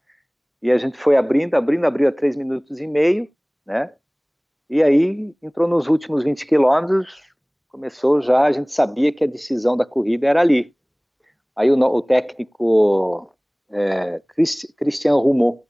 e a gente foi abrindo, abrindo, abriu a três minutos e meio, né? E aí entrou nos últimos 20 quilômetros, começou já, a gente sabia que a decisão da corrida era ali. Aí o, o técnico é, Christian Rumot.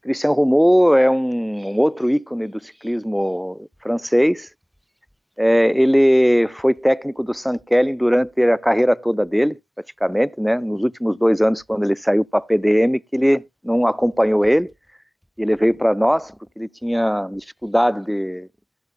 Christian Rumot é um, um outro ícone do ciclismo francês, é, ele foi técnico do San Kellen durante a carreira toda dele, praticamente, né? Nos últimos dois anos, quando ele saiu para a PDM, que ele não acompanhou ele, ele veio para nós porque ele tinha dificuldade de,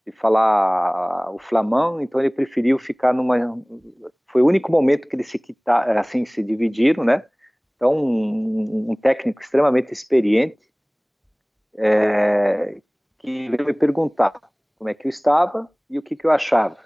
de falar o flamão, então ele preferiu ficar numa. Foi o único momento que eles se quitaram, assim, se dividiram, né? Então, um, um técnico extremamente experiente, é, que veio me perguntar como é que eu estava e o que, que eu achava.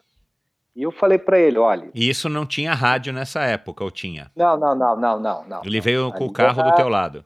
E eu falei para ele, olha... E isso não tinha rádio nessa época, ou tinha? Não, não, não, não, não. não ele veio com o carro era, do teu lado.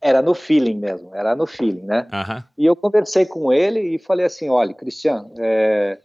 Era no feeling mesmo, era no feeling, né? Uhum. E eu conversei com ele e falei assim, olha, Cristiano, é,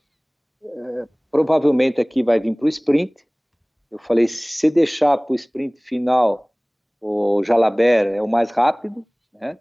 é, provavelmente aqui vai vir para o sprint. Eu falei, se deixar para o sprint final, o Jalabert é o mais rápido, né?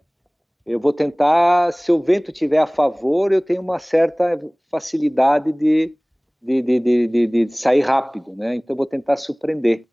Eu vou tentar, se o vento tiver a favor, eu tenho uma certa facilidade de de, de, de, de, sair rápido, né? Então vou tentar surpreender.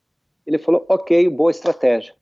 Ele falou, ok, boa estratégia.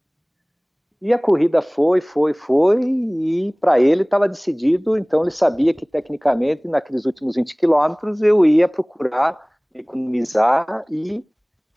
E a corrida foi, foi, foi, e para ele estava decidido, então ele sabia que tecnicamente naqueles últimos 20 quilômetros eu ia procurar economizar e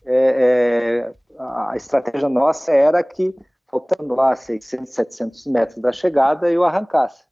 é, é, a estratégia nossa era que faltando lá 600, 700 metros da chegada eu arrancasse.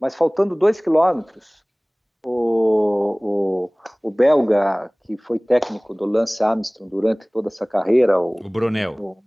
Mas faltando 2 quilômetros, o, o, o, belga, que foi técnico do Lance Armstrong durante toda essa carreira, o, o Brunel. O,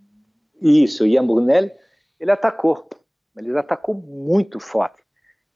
isso, o Ian Brunel, ele atacou. Ele atacou muito forte.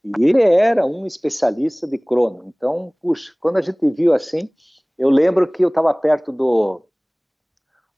E ele era um especialista de crono. Então, puxa, quando a gente viu assim, eu lembro que eu estava perto do,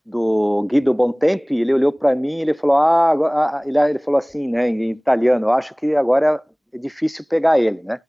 do Guido Bontempi, ele olhou para mim e ele falou, ah, ah, ele, ele falou assim, né, em italiano, eu acho que agora é difícil pegar ele, né?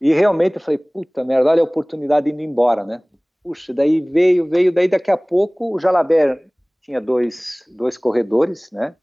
E realmente eu falei, puta merda, olha a oportunidade indo embora, né? Puxa, daí veio, veio, daí daqui a pouco o Jalabert tinha dois, dois corredores, né?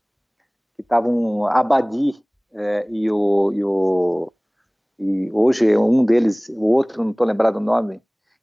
Que estavam Abadi é, e, o, e o e hoje um deles, o outro não estou lembrado o nome,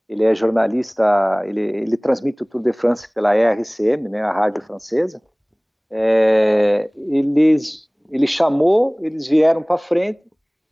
ele é jornalista, ele, ele transmite o Tour de France pela RCM, né, a rádio francesa. É, eles, ele chamou, eles vieram para frente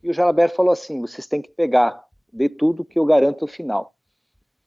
e o Jalabert falou assim: vocês têm que pegar, de tudo que eu garanto o final.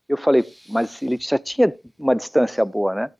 Eu falei, mas ele já tinha uma distância boa, né?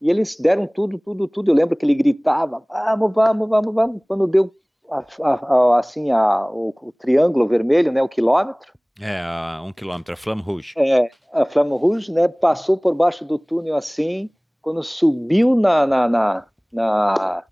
E eles deram tudo, tudo, tudo. Eu lembro que ele gritava: vamos, vamos, vamos, vamos. Quando deu a, a, a, assim o, o, triângulo vermelho, né, o quilômetro. É, um quilômetro, a Flamme Rouge. É, a Flamme Rouge, né, passou por baixo do túnel assim. Quando subiu na, na, na, na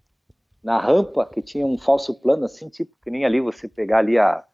na rampa, que tinha um falso plano, assim, tipo, que nem ali você pegar ali a,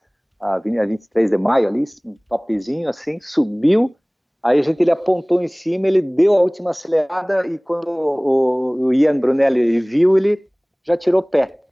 a Avenida 23 de Maio, ali, um topzinho, assim, subiu, aí a gente, ele apontou em cima, ele deu a última acelerada e quando o, o Ian Brunelli viu, ele já tirou pé.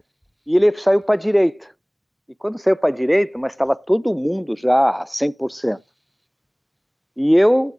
E ele saiu para a direita. E quando saiu para a direita, mas estava todo mundo já 100%. E eu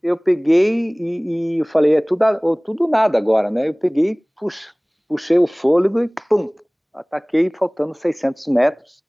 eu peguei e, e falei, é tudo, ou tudo nada agora, né? Eu peguei, puxa, puxei o fôlego e pum, ataquei faltando 600 metros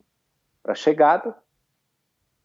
para a chegada.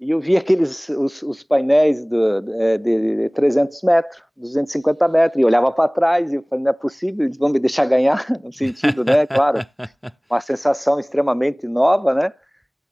E eu vi aqueles os, os painéis do, é, de, de 300 metros, 250 metros, e olhava para trás e eu falei, não é possível, eles vão me deixar ganhar, no sentido, né, claro, uma sensação extremamente nova, né,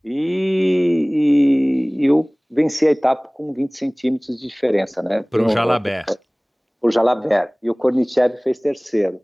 e, e, eu venci a etapa com 20 centímetros de diferença, né. Para o Jalabert. Para o Jalabert, e o Kornichev fez terceiro.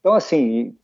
Então, assim,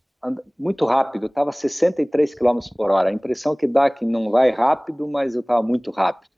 muito rápido, estava 63 km por hora. A impressão que dá é que não vai rápido, mas eu estava muito rápido.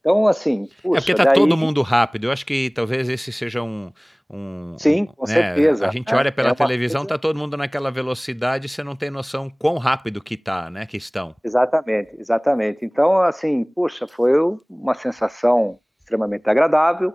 Então, assim. Puxa, é porque está daí... todo mundo rápido. Eu acho que talvez esse seja um. um Sim, com né? certeza. A gente olha é, pela é televisão, está coisa... todo mundo naquela velocidade, você não tem noção quão rápido que tá, né? Que estão. Exatamente, exatamente. Então, assim, puxa, foi uma sensação extremamente agradável.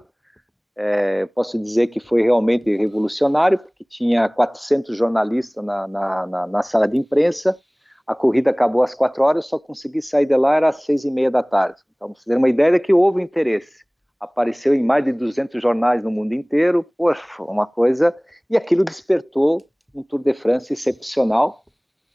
É, posso dizer que foi realmente revolucionário, porque tinha 400 jornalistas na, na, na, na, sala de imprensa. A corrida acabou às quatro horas, só consegui sair de lá era às seis e meia da tarde. Então, você ter uma ideia que houve interesse. Apareceu em mais de 200 jornais no mundo inteiro. Poxa, uma coisa. E aquilo despertou um Tour de France excepcional,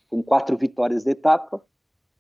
com quatro vitórias de etapa.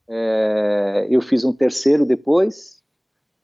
É, eu fiz um terceiro depois,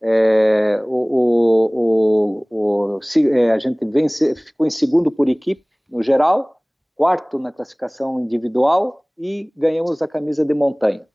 é, o, o, o, é, a gente vence, ficou em segundo por equipe no geral, quarto na classificação individual e ganhamos a camisa de montanha.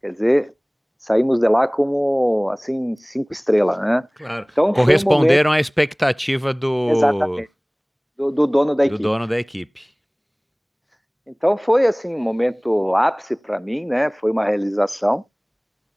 Quer dizer, saímos de lá como assim cinco estrelas, né? Claro. Então, Corresponderam um momento... à expectativa do do, do, dono da do equipe. Do dono da equipe. Então foi assim um momento ápice para mim, né? Foi uma realização.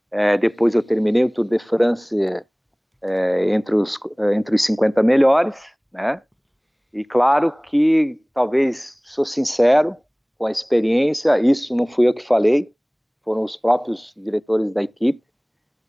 É, depois eu terminei o Tour de France é, entre, os, é, entre os 50 melhores, né? E claro que, talvez, sou sincero com a experiência, isso não fui eu que falei, foram os próprios diretores da equipe,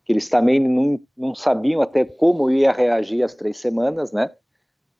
que eles também não, não sabiam até como eu ia reagir às três semanas, né?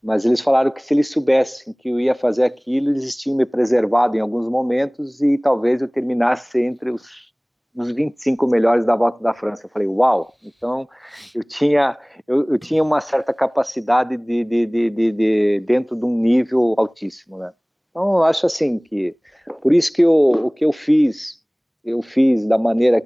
Mas eles falaram que se eles soubessem que eu ia fazer aquilo, eles tinham me preservado em alguns momentos e talvez eu terminasse entre os nos 25 melhores da volta da França. Eu falei, uau! Então, eu tinha, eu, eu tinha uma certa capacidade de, de, de, de, dentro de um nível altíssimo, né? Então, eu acho assim que, por isso que eu, o que eu fiz, eu fiz da maneira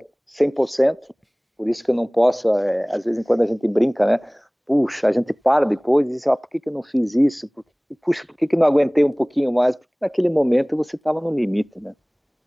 100%, por isso que eu não posso, é, às vezes, quando a gente brinca, né? Puxa, a gente para depois e diz, ah, por que, que eu não fiz isso? Por que, puxa, por que, que não aguentei um pouquinho mais? Porque naquele momento você estava no limite, né?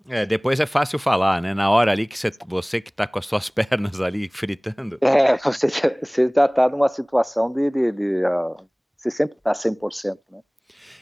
É, depois é fácil falar, né? Na hora ali que cê, você que está com as suas pernas ali fritando. É, você, você já está numa situação de. de, de uh, você sempre está 100%, né?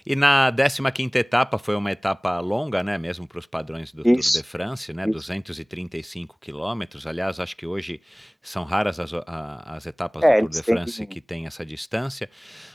E na 15 etapa foi uma etapa longa, né? Mesmo para os padrões do Isso. Tour de France, né? Isso. 235 quilômetros. Aliás, acho que hoje são raras as, as etapas é, do Tour de France que tem essa distância.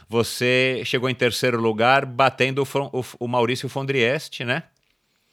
Você chegou em terceiro lugar, batendo o, o, o Maurício Fondrieste, né?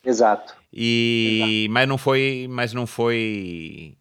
Exato. E Exato. mas não foi, mas não foi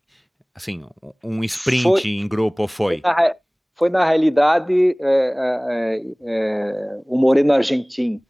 assim um sprint foi, em grupo ou foi? Foi na, foi na realidade é, é, é, é, o Moreno Argentino.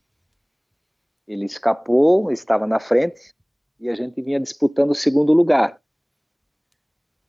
Ele escapou, estava na frente e a gente vinha disputando o segundo lugar.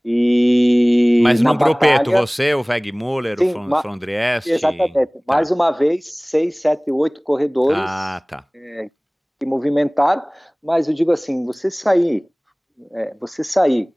E Mas no grupeto, batalha, você, o Veg Muller, sim, o Frondrieste... Exatamente. Tá. Mais uma vez, seis, sete, oito corredores ah, tá. é, que movimentaram, mas eu digo assim, você sair, é, você sair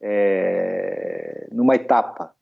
é, numa etapa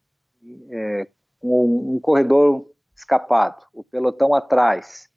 é, com um, um, corredor escapado, o pelotão atrás,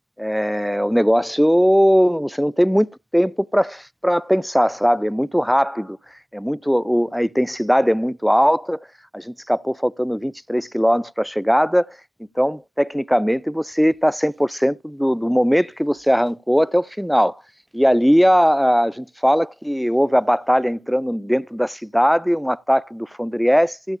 é, o negócio você não tem muito tempo para pensar, sabe? É muito rápido, é muito a intensidade é muito alta a gente escapou faltando 23 quilômetros para a chegada, então, tecnicamente, você está 100% do, do momento que você arrancou até o final. E ali a, a, gente fala que houve a batalha entrando dentro da cidade, um ataque do Fondrieste,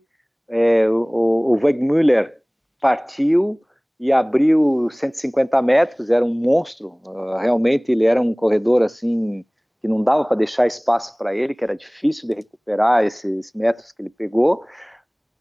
é, o, o Wegmüller partiu e abriu 150 metros, era um monstro, uh, realmente ele era um corredor assim que não dava para deixar espaço para ele, que era difícil de recuperar esses metros que ele pegou,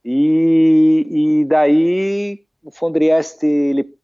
e, e daí o Fondrieste ele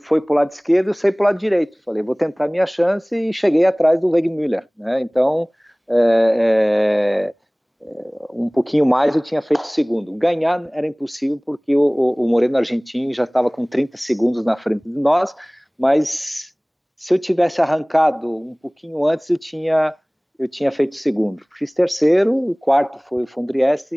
foi para o lado esquerdo eu saí para o lado direito. Falei, vou tentar minha chance e cheguei atrás do Wegmüller. Né? Então, é, é, um pouquinho mais eu tinha feito segundo. Ganhar era impossível porque o, o Moreno Argentino já estava com 30 segundos na frente de nós, mas se eu tivesse arrancado um pouquinho antes, eu tinha eu tinha feito segundo. Fiz terceiro, o quarto foi o Fondrieste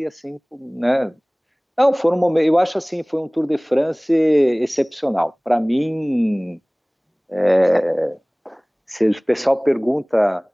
e assim, né? Não, foram momentos, eu acho assim, foi um Tour de France excepcional. Para mim, é, se o pessoal pergunta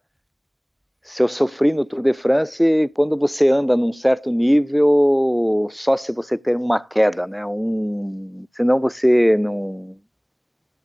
se eu sofri no Tour de France, quando você anda num certo nível, só se você tem uma queda, né? Um, senão você não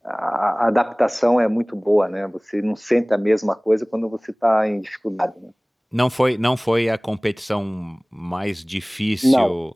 a, adaptação é muito boa, né? Você não sente a mesma coisa quando você está em dificuldade. Né? Não foi, não foi a competição mais difícil não.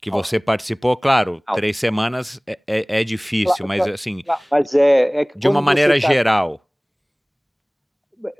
que você não. participou? Claro, não. três semanas é, é, é difícil, mas assim, mas é, é de uma maneira tá, geral.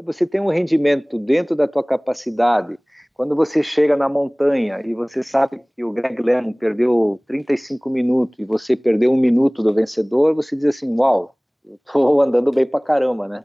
Você tem um rendimento dentro da tua capacidade. Quando você chega na montanha e você sabe que o Greg LeMond perdeu 35 minutos e você perdeu um minuto do vencedor, você diz assim, uau, eu tô andando bem pra caramba, né?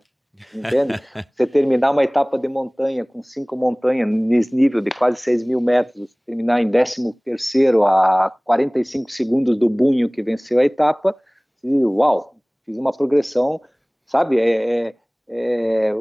Entende? você terminar uma etapa de montanha com cinco montanhas nesse nível de quase 6 mil metros, terminar em 13 terceiro a 45 segundos do Bunho que venceu a etapa, você diz, uau, fiz uma progressão, sabe? é, é é,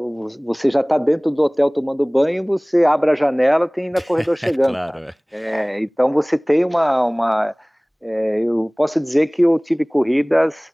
você já está dentro do hotel tomando banho, você abre a janela, tem ainda corredor chegando. claro, é. é. então você tem uma. uma é, eu posso dizer que eu tive corridas,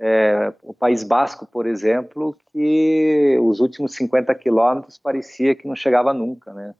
é, o País Basco, por exemplo, que os últimos 50 quilômetros parecia que não chegava nunca, né?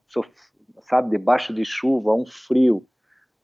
sabe, debaixo de chuva, um frio.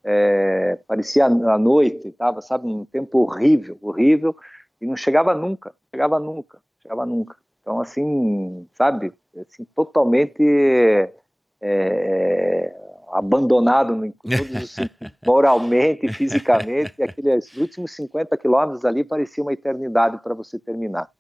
É, parecia à noite, tava, sabe, um tempo horrível, horrível, e não chegava nunca, chegava nunca, chegava nunca. Então, assim, sabe, assim, totalmente é, é abandonado todos, moralmente, fisicamente, e aqueles últimos 50 quilômetros ali parecia uma eternidade para você terminar.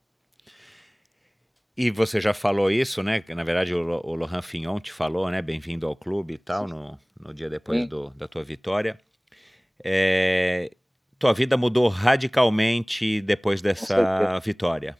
E você já falou isso, né? Na verdade, o, o Lohan Fignon te falou, né? Bem-vindo ao clube e tal, no, no dia depois do, da tua vitória. É, tua vida mudou radicalmente depois dessa vitória.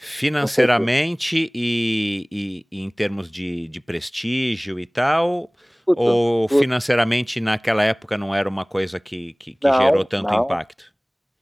Financeiramente e, e, e, em termos de, de prestígio e tal? Puta, ou puta. financeiramente naquela época não era uma coisa que, que, que não, gerou tanto não. impacto?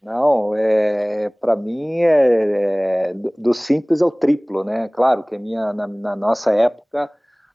Não, é, para mim é, é, do simples ao triplo, né? Claro que a minha, na, na nossa época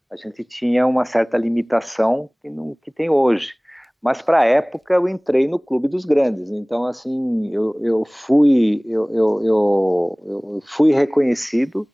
a gente tinha uma certa limitação que, não, que tem hoje. Mas para a época eu entrei no clube dos grandes, então assim eu, eu fui eu, eu, eu, fui reconhecido,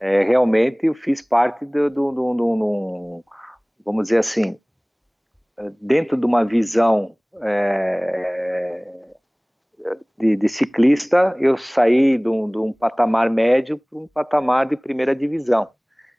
é, realmente eu fiz parte do, do, do, do, vamos dizer assim dentro de uma visão é, de, de, ciclista eu saí de um, de um patamar médio para um patamar de primeira divisão,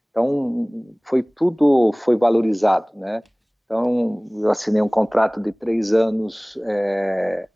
então foi tudo foi valorizado, né? Então, eu assinei um contrato de três anos é,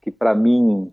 que, para mim,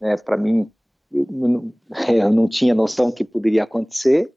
né, para mim, eu, não tinha noção que poderia acontecer.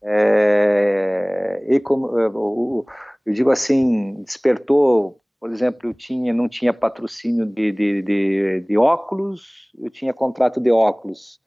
É, e como eu, eu, digo assim, despertou. Por exemplo, eu tinha, não tinha patrocínio de, de, de, de óculos, eu tinha contrato de óculos.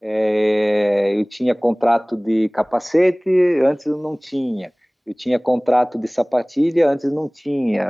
É, eu tinha contrato de capacete, antes eu não tinha. Eu tinha contrato de sapatilha, antes não tinha.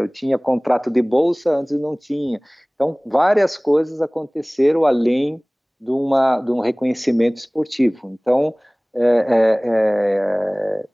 Eu tinha contrato de bolsa, antes não tinha. Então, várias coisas aconteceram além de, uma, de um reconhecimento esportivo. Então, é, é, é,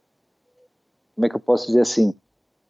como é que eu posso dizer assim?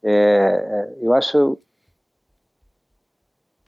É, é, eu acho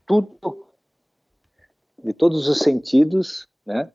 tudo, de todos os sentidos, né,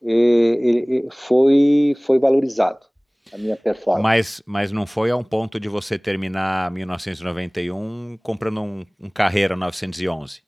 e, e foi, foi valorizado a minha performance. Mas, mas não foi a um ponto de você terminar 1991 comprando um, um Carreira 911?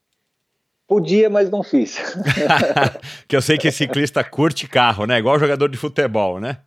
Podia, mas não fiz. que eu sei que ciclista curte carro, né? Igual jogador de futebol, né?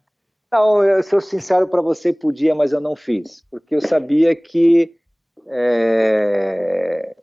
Não, eu sou sincero para você, podia, mas eu não fiz. Porque eu sabia que é,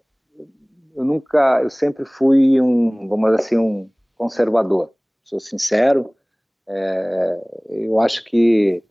eu nunca, eu sempre fui um, vamos dizer assim, um conservador. Sou sincero, é, eu acho que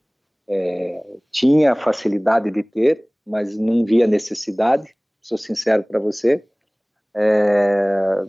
é, tinha a facilidade de ter, mas não via necessidade, sou sincero para você. É,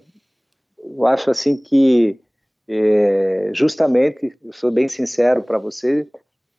eu acho assim que, é, justamente, eu sou bem sincero para você,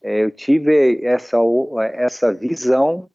é, eu tive essa, essa visão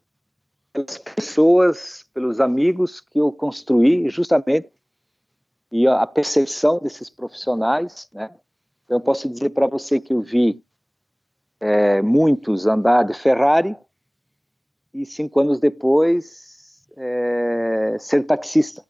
pelas pessoas, pelos amigos que eu construí, justamente, e a percepção desses profissionais, né? Então, eu posso dizer para você que eu vi é, muitos andar de Ferrari e cinco anos depois é, ser taxista.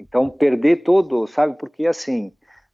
Então, perder todo, sabe? Porque, assim,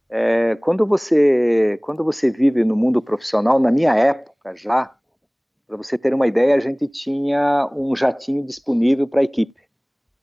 é, quando, você, quando você vive no mundo profissional, na minha época já, para você ter uma ideia, a gente tinha um jatinho disponível para a equipe.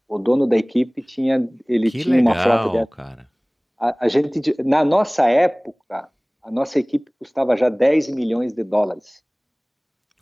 O dono da equipe tinha, ele que tinha legal, uma frota de cara a, a, gente, na nossa época, a nossa equipe custava já 10 milhões de dólares.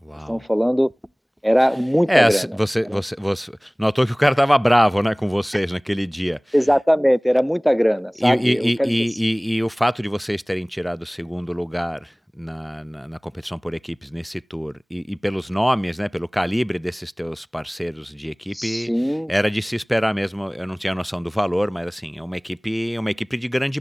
Uau. Estamos falando, era muito é, grana. Você, você, você notou que o cara estava bravo né, com vocês naquele dia. Exatamente, era muita grana. Sabe? E, e, e, e, o fato de vocês terem tirado o segundo lugar na, na, na, competição por equipes nesse tour e, e, pelos nomes, né, pelo calibre desses teus parceiros de equipe, Sim. era de se esperar mesmo. Eu não tinha noção do valor, mas assim é uma equipe, uma equipe de grande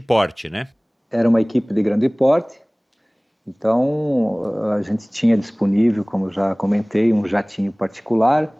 porte, né? Era uma equipe de grande porte. Então a gente tinha disponível, como já comentei, um jatinho particular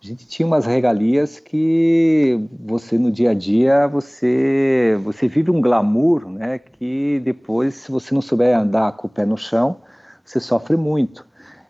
a gente tinha umas regalias que você no dia a dia você você vive um glamour, né? Que depois, se você não souber andar com o pé no chão, você sofre muito.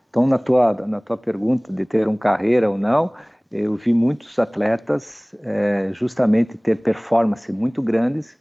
Então, na tua na tua pergunta de ter um carreira ou não, eu vi muitos atletas é, justamente ter performance muito grandes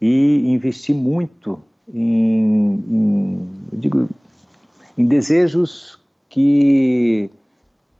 e investir muito em, em digo, em desejos que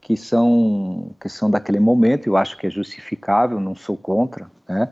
que são que são daquele momento. Eu acho que é justificável, não sou contra, né?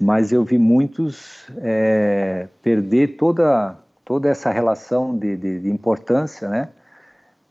Mas eu vi muitos é, perder toda toda essa relação de, de, de importância, né?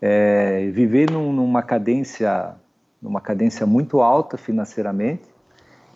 É, viver num, numa cadência numa cadência muito alta financeiramente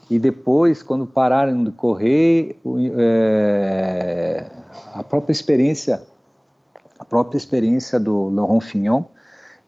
E depois, quando pararam de correr, é, a própria experiência, a própria experiência do Laurent Fignon,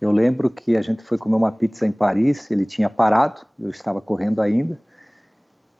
eu lembro que a gente foi comer uma pizza em Paris, ele tinha parado, eu estava correndo ainda,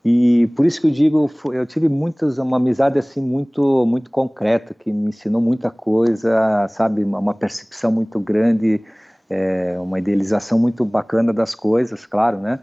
e por isso que eu digo, eu tive muitas, uma amizade assim muito, muito concreta, que me ensinou muita coisa, sabe, uma percepção muito grande, é, uma idealização muito bacana das coisas, claro, né?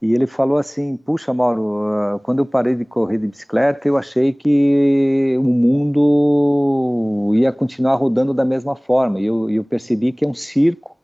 E ele falou assim: Puxa, Mauro, ah, quando eu parei de correr de bicicleta, eu achei que o mundo ia continuar rodando da mesma forma. E eu, eu percebi que é um circo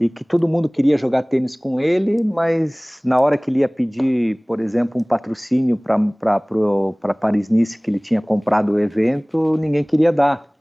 e que todo mundo queria jogar tênis com ele, mas na hora que ele ia pedir, por exemplo, um patrocínio para Paris-Nice, que ele tinha comprado o evento, ninguém queria dar.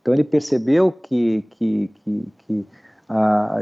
Então ele percebeu que, que, que, que ah,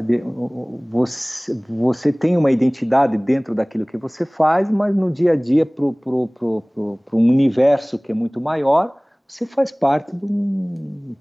você, você tem uma identidade dentro daquilo que você faz, mas no dia a dia, para um universo que é muito maior, você faz parte de um.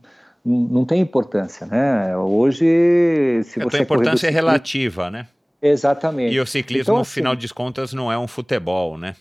Não tem importância, né? Hoje, se você. A importância é relativa, né? Exatamente. E o ciclismo, então, no assim, final de contas, não é um futebol, né?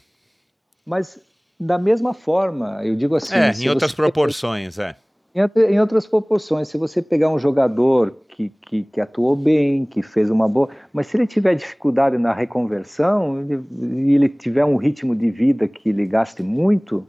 Mas da mesma forma, eu digo assim. É, em outras proporções, é. Em, outras proporções, se você pegar um jogador que, que, que, atuou bem, que fez uma boa, mas se ele tiver dificuldade na reconversão e ele tiver um ritmo de vida que ele gaste muito,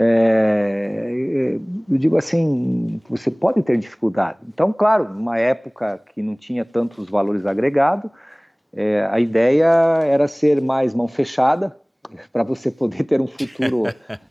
é, eu digo assim, você pode ter dificuldade. Então, claro, numa época que não tinha tantos valores agregados, é, a ideia era ser mais mão fechada, para você poder ter um futuro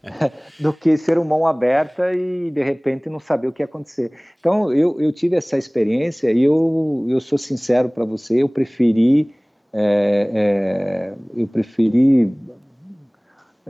do que ser uma mão aberta e de repente não saber o que ia acontecer. Então eu, eu tive essa experiência e eu, eu sou sincero para você, eu preferi é, é, eu preferi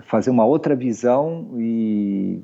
fazer uma outra visão e,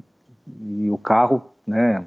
e o carro, né?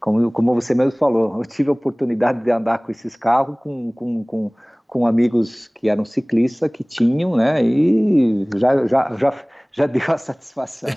Como, como você mesmo falou, eu tive a oportunidade de andar com esses carros com, com, com com amigos que eram ciclistas, que tinham, né? E já, já, já, já deu a satisfação.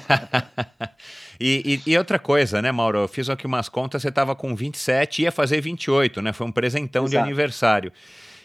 e, e, e, outra coisa, né, Mauro? Eu fiz aqui umas contas, você estava com 27 e ia fazer 28, né? Foi um presentão Exato. de aniversário.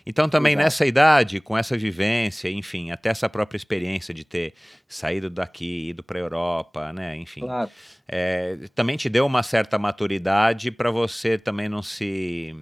Então, também Exato. nessa idade, com essa vivência, enfim, até essa própria experiência de ter saído daqui, ido para a Europa, né? Enfim, claro. é, também te deu uma certa maturidade para você também não se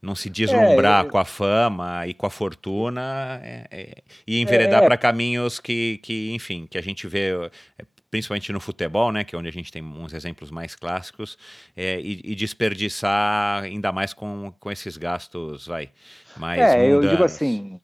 não se deslumbrar é, com a fama e com a fortuna é, é, e enveredar é, para caminhos que, que, enfim, que a gente vê é, principalmente no futebol, né, que é onde a gente tem uns exemplos mais clássicos, é, e, e, desperdiçar ainda mais com, com esses gastos, vai, mais É, mundanos. eu digo assim,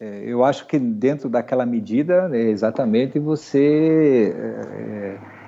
eu acho que dentro daquela medida, né, exatamente, você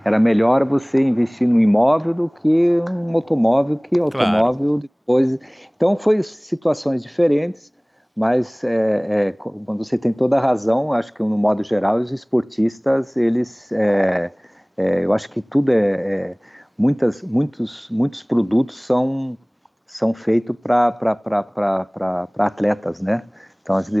era melhor você investir no imóvel do que um automóvel que automóvel claro. depois. Então foi situações diferentes, mas é, é, quando você tem toda a razão, acho que no modo geral os esportistas eles, é, é eu acho que tudo é, é, muitas, muitos, muitos produtos são são feitos para atletas, né? Então a gente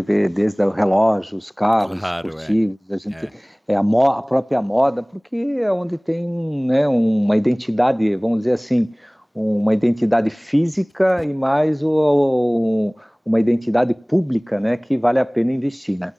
vê desde o relógio, os carros claro, é. esportivos, a gente é a, a, própria moda, porque é onde tem né, uma identidade, vamos dizer assim, uma identidade física e mais o, uma identidade pública, né, que vale a pena investir, né?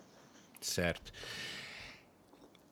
Certo.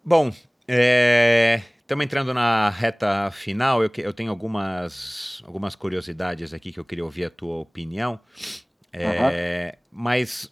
Bom, é, estamos entrando na reta final. Eu, eu, tenho algumas, algumas curiosidades aqui que eu queria ouvir a tua opinião. É, uhum. Mas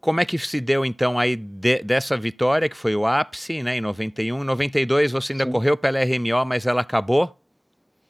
como é que se deu então aí de, dessa vitória, que foi o ápice, né, em 91? Em 92 você ainda Sim. correu pela RMO, mas ela acabou?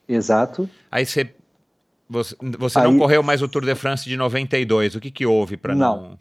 Exato. Aí você, você, você aí, não correu mais o Tour de France de 92. O que, que houve para não? não...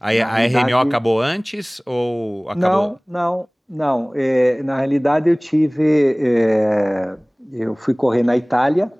Aí, a realidade... RMO acabou antes ou acabou? Não, não, não. É, na realidade eu tive, é, eu fui correr na Itália,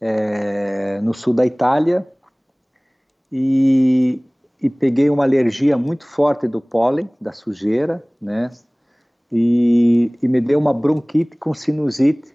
é, no sul da Itália, e e peguei uma alergia muito forte do pólen, da sujeira, né? E, e me deu uma bronquite com sinusite.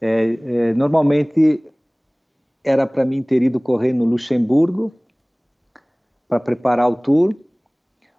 É, é, normalmente era para mim ter ido correr no Luxemburgo para preparar o tour,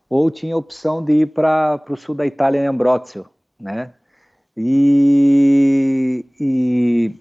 ou tinha a opção de ir para o sul da Itália, em Ambrozio, né? E, e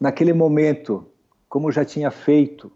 naquele momento, como eu já tinha feito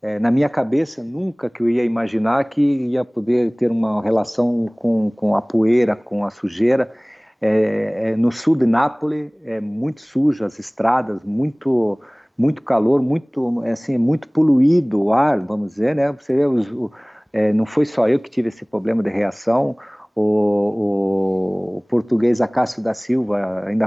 é, na minha cabeça, nunca que eu ia imaginar que ia poder ter uma relação com, com a poeira, com a sujeira. É, é, no sul de Nápoles é muito sujo as estradas, muito muito calor, muito assim, muito poluído o ar, vamos dizer, né? Você vê, os, o, é, não foi só eu que tive esse problema de reação. O, o, o português Acácio da Silva ainda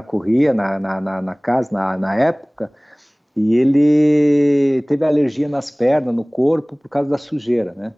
corria na, na, na, na casa na, na época e ele teve alergia nas pernas, no corpo, por causa da sujeira, né?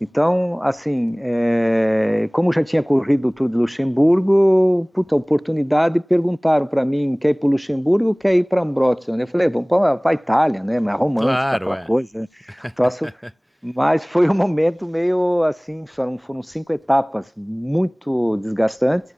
Então, assim, é, como já tinha corrido o Tour de Luxemburgo, puta, oportunidade, perguntaram para mim, quer ir para Luxemburgo ou quer ir para Ambrosio? Eu falei, vamos para a Itália, né? Mas romântica, claro, aquela é. coisa. Né? mas foi um momento meio assim, foram, foram cinco etapas muito desgastantes,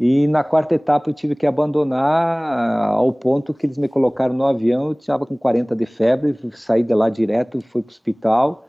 e na quarta etapa eu tive que abandonar ao ponto que eles me colocaram no avião, eu estava com 40 de febre, saí de lá direto, fui para o hospital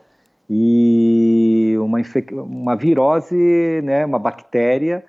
e uma, uma virose, né, uma bactéria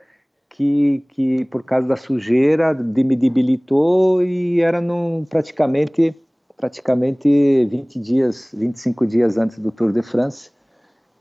que, que por causa da sujeira me debilitou e era num, praticamente praticamente 20 dias, 25 dias antes do Tour de France.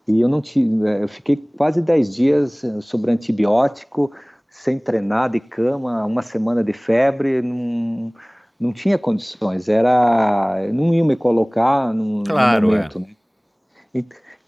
E eu não tive, eu fiquei quase 10 dias sobre antibiótico, sem treinar, de cama, uma semana de febre, não, não tinha condições, era, não ia me colocar num, claro, num momento, é. né?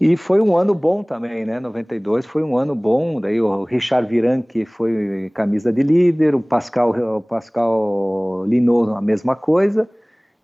E, e, foi um ano bom também, né? 92 foi um ano bom. Daí o Richard Viran, que foi camisa de líder, o Pascal, o Pascal Linot, a mesma coisa.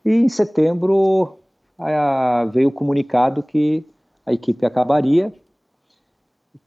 E em setembro a, veio o comunicado que a equipe acabaria,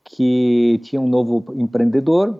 que tinha um novo empreendedor,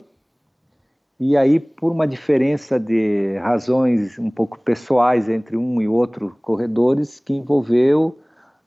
e aí, por uma diferença de razões um pouco pessoais entre um e outro corredores, que envolveu,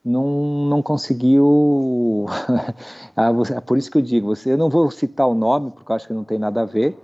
não, não conseguiu. Ah, é por isso que eu digo, eu não vou citar o nome, porque eu acho que não tem nada a ver,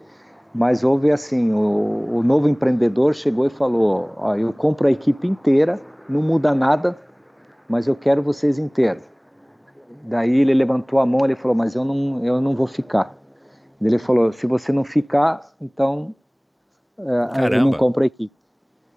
mas houve assim: o, o novo empreendedor chegou e falou: ó, eu compro a equipe inteira, não muda nada, mas eu quero vocês inteiros. Daí ele levantou a mão e falou: mas eu não, eu não vou ficar. Ele falou: se você não ficar, então é, ele não compra a equipe.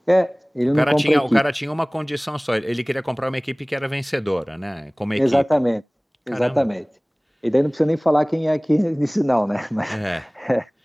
É, ele o cara tinha, O cara tinha uma condição só, ele queria comprar uma equipe que era vencedora, né? Como equipe. Exatamente, Caramba. exatamente. E daí não precisa nem falar quem é que disse não, né? Mas, é. É.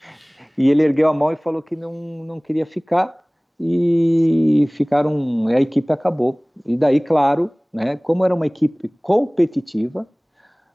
E ele ergueu a mão e falou que não, não queria ficar e ficaram, a equipe acabou. E daí, claro, né, como era uma equipe competitiva,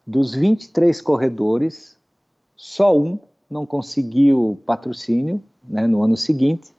dos 23 corredores, só um não conseguiu patrocínio né, no ano seguinte,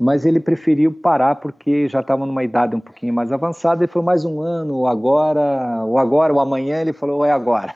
mas ele preferiu parar porque já estava numa idade um pouquinho mais avançada. Ele falou mais um ano, ou agora, ou agora, ou amanhã. Ele falou, é agora.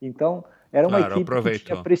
Então, era uma claro, equipe que tinha, pre...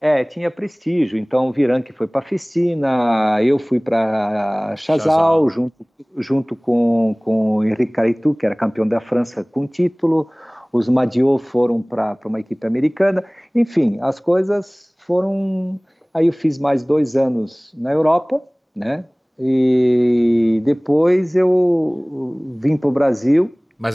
é, tinha prestígio. Então, o Viran que foi para a Piscina, eu fui para Chazal, junto, junto com, com Henrique Caritu, que era campeão da França com título os Madiot foram para uma equipe americana. Enfim, as coisas foram. Aí eu fiz mais dois anos na Europa, né? E depois eu vim para o Brasil. Mas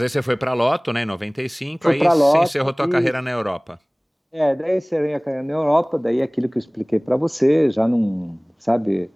aí você foi para a Loto, né, em 95, foi aí você encerrou tua e... carreira na Europa. É, daí encerrei a carreira na Europa, daí aquilo que eu expliquei para você, já não, sabe,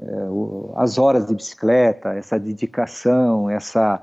é, o, as horas de bicicleta, essa dedicação, essa,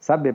sabe,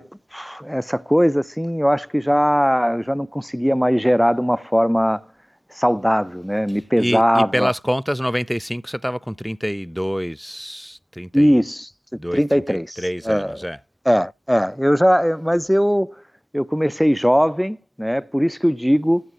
essa coisa assim, eu acho que já já não conseguia mais gerar de uma forma saudável, né? Me pesava. E, e pelas contas, 95 você estava com 32, 30, Isso, 33. 33 anos, é. É, é, eu já, mas eu eu comecei jovem, né? Por isso que eu digo,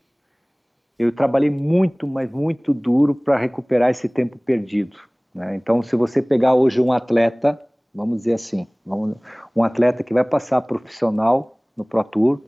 eu trabalhei muito, mas muito duro para recuperar esse tempo perdido. Né? Então, se você pegar hoje um atleta vamos dizer assim, vamos, um atleta que vai passar profissional no Pro Tour,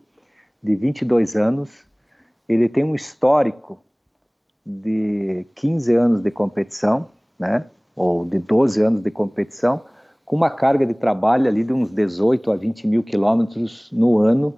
de 22 anos, ele tem um histórico de 15 anos de competição, né, ou de 12 anos de competição, com uma carga de trabalho ali de uns 18 a 20 mil quilômetros no ano,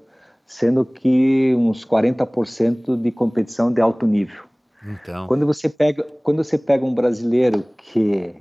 sendo que uns 40% de competição de alto nível. Então. Quando você pega, quando você pega um brasileiro que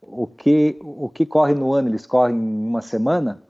o que, o que corre no ano, eles correm em uma semana.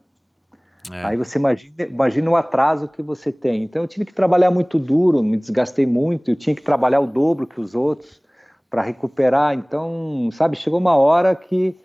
É. Aí você imagina, imagina o atraso que você tem. Então eu tive que trabalhar muito duro, me desgastei muito, eu tinha que trabalhar o dobro que os outros para recuperar. Então, sabe, chegou uma hora que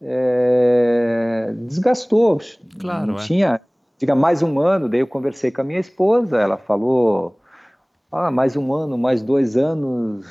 é, desgastou. Claro, não é. tinha diga mais um ano, daí eu conversei com a minha esposa, ela falou, ah, mais um ano, mais dois anos,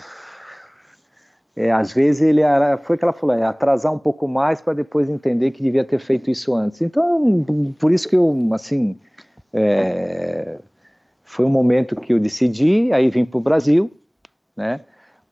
é, às vezes ele era, foi que ela falou, é atrasar um pouco mais para depois entender que devia ter feito isso antes. Então, por isso que eu, assim, é, foi um momento que eu decidi, aí vim para o Brasil, né?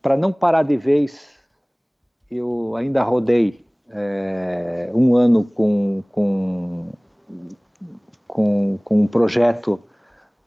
Para não parar de vez, eu ainda rodei é, um ano com, com, com, com um projeto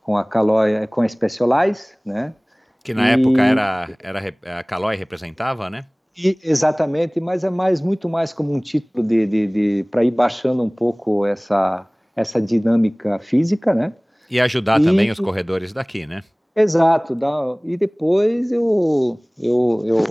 com a Calói, com a Specialize, né? Que na e... época era, era a Calói representava, né? E, exatamente, mas é mais muito mais como um título de, de, de para ir baixando um pouco essa essa dinâmica física, né? E ajudar e, também os corredores daqui, né? Exato. Dá, e depois eu, eu, eu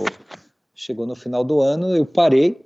chegou no final do ano, eu parei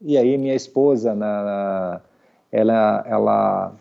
e aí minha esposa, na, na, ela, ela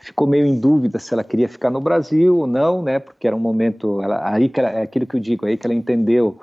ficou meio em dúvida se ela queria ficar no Brasil ou não, né? Porque era um momento, ela, aí que ela, é aquilo que eu digo, aí que ela entendeu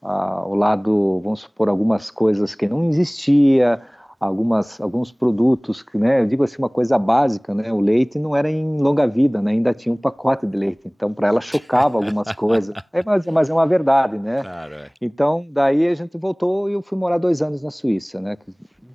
ah, o lado, vamos supor, algumas coisas que não existia, algumas alguns produtos que, né? Eu digo assim uma coisa básica, né? O leite não era em longa vida, né? Ainda tinha um pacote de leite, então para ela chocava algumas coisas. É, mas, mas, é uma verdade, né? Claro, é. Então daí a gente voltou e eu fui morar dois anos na Suíça, né?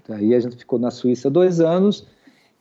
Daí a gente ficou na Suíça dois anos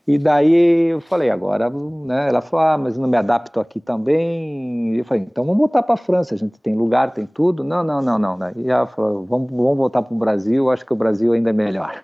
e daí eu falei, agora, né? Ela falou, ah, mas não me adapto aqui também. Eu falei, então vamos voltar para a França, a gente tem lugar, tem tudo. Não, não, não, não. E ela falou, vamos, vamos voltar para o Brasil, acho que o Brasil ainda é melhor.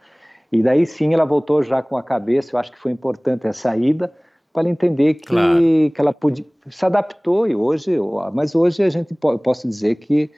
E daí sim ela voltou já com a cabeça, eu acho que foi importante a saída, para ela entender que, claro. que ela podia, se adaptou e hoje, mas hoje a gente, eu posso dizer que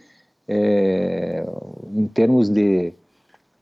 é, em termos de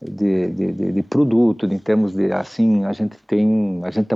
de, de, de, produto, em termos de assim, a gente tem, a gente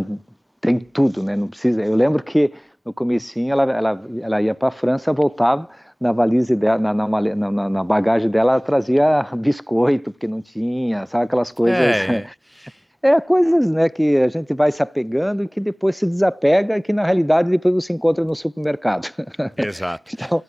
tem tudo, né? Não precisa. Eu lembro que no comecinho ela, ela, ela ia para a França, voltava na valise dela, na, na, na, na, bagagem dela, ela trazia biscoito porque não tinha, sabe aquelas coisas. É. é. coisas né, que a gente vai se apegando e que depois se desapega e que na realidade depois você encontra no supermercado. Exato. então,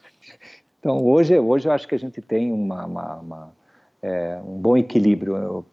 então hoje, hoje eu acho que a gente tem uma, uma, uma é, um bom equilíbrio. Eu,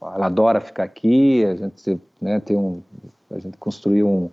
ela adora ficar aqui, a gente né, tem um, a gente construiu um,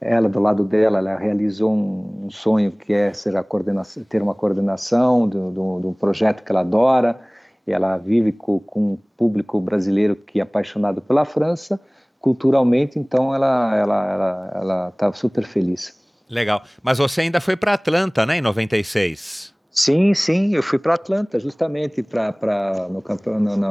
ela do lado dela, ela realizou um, um sonho que é ser a coordenação, ter uma coordenação de um projeto que ela adora. E ela vive com, com um público brasileiro que é apaixonado pela França, culturalmente, então ela ela ela ela está super feliz. Legal. Mas você ainda foi para Atlanta, né, em 96? Sim, sim, eu fui para Atlanta justamente para no campeonato na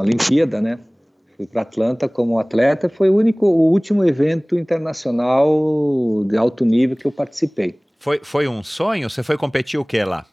Olimpíada, né? Fui para Atlanta como atleta, foi o único, o último evento internacional de alto nível que eu participei. Foi, foi um sonho? Você foi competir o que lá?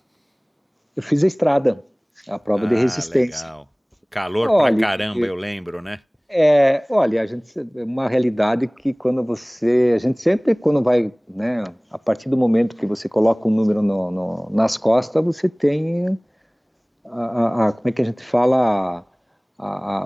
Eu fiz a estrada, a prova ah, de resistência. Legal. Calor Olha, pra caramba, eu, eu lembro, né? É, olha, a gente é uma realidade que quando você, a gente sempre quando vai, né, a partir do momento que você coloca um número no, no, nas costas, você tem a, a, a, como é que a gente fala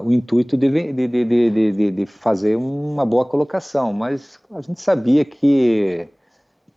o intuito de, de, de, de, fazer uma boa colocação, mas a gente sabia que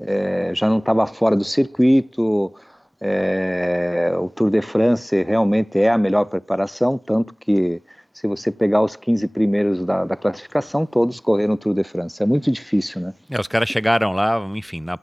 é, já não estava fora do circuito, é, o Tour de France realmente é a melhor preparação, tanto que se você pegar os 15 primeiros da, da classificação, todos correram o Tour de France. É muito difícil, né? É, os caras chegaram lá, enfim, na,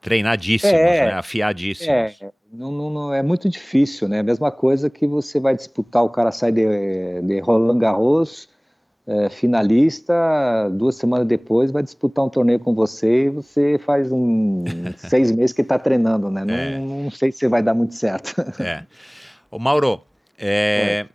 treinadíssimos, é, né? afiadíssimos. É, não, não, não, é muito difícil, né? A mesma coisa que você vai disputar, o cara sai de, de Roland Garros, é, finalista, duas semanas depois vai disputar um torneio com você e você faz um seis meses que está treinando, né? Não, é. não, sei se vai dar muito certo. É. Ô Mauro, é,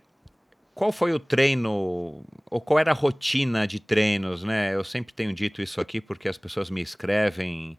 qual foi o treino, ou qual era a rotina de treinos, né? Eu sempre tenho dito isso aqui porque as pessoas me escrevem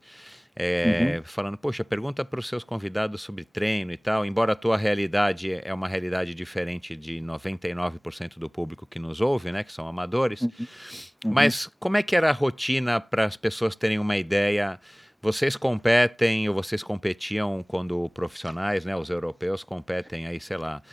é, uhum. falando, poxa, pergunta para os seus convidados sobre treino e tal, embora a tua realidade é uma realidade diferente de 99% do público que nos ouve, né, que são amadores, uhum. Uhum. mas como é que era a rotina para as pessoas terem uma ideia... Vocês competem ou vocês competiam quando profissionais, né? Os europeus competem aí, sei lá,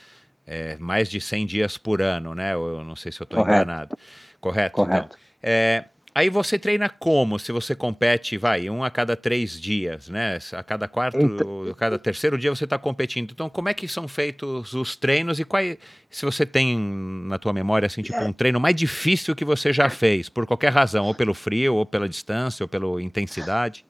é, mais de 100 dias por ano, né? Eu não sei se eu estou enganado. Correto? Correto. Então, é, Aí você treina como? Se você compete, vai, um a cada três dias, né? A cada quarto, então... a cada terceiro dia você está competindo. Então, como é que são feitos os treinos e qual, se você tem na tua memória assim, tipo um treino mais difícil que você já fez, por qualquer razão, ou pelo frio, ou pela distância, ou pela intensidade?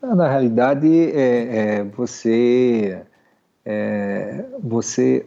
Na realidade, é, é você, é, você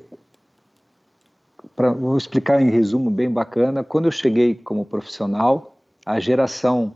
pra, vou explicar em resumo bem bacana. Quando eu cheguei como profissional, a geração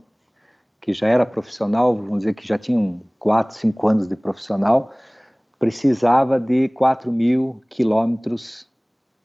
que já era profissional, vamos dizer que já tinham 4, 5 anos de profissional, precisava de 4 mil quilômetros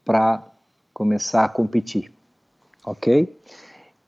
para começar a competir, ok?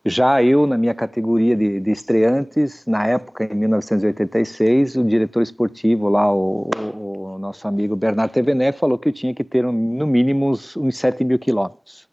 Já eu, na minha categoria de, de, estreantes, na época, em 1986, o diretor esportivo lá, o, o, o nosso amigo Bernardo Tevené, falou que eu tinha que ter no mínimo uns, uns 7 mil quilômetros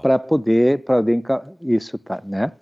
para poder, para isso, tá, né?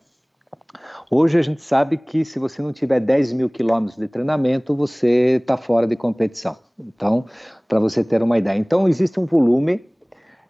Hoje a gente sabe que se você não tiver 10 mil quilômetros de treinamento, você está fora de competição. Então, para você ter uma ideia. Então, existe um volume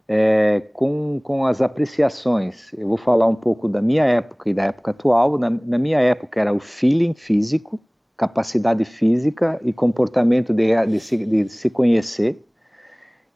é, com, com as apreciações. Eu vou falar um pouco da minha época e da época atual. Na, na minha época era o feeling físico, capacidade física e comportamento de, de, se, de se conhecer.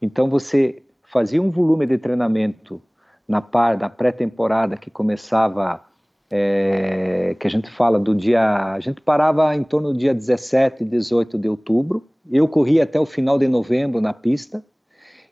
Então, você fazia um volume de treinamento na par da pré-temporada que começava é, que a gente fala do dia. A gente parava em torno do dia 17 e 18 de outubro. Eu corria até o final de novembro na pista.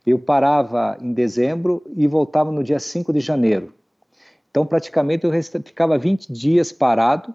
Eu parava em dezembro e voltava no dia 5 de janeiro. Então, praticamente, eu ficava 20 dias parado.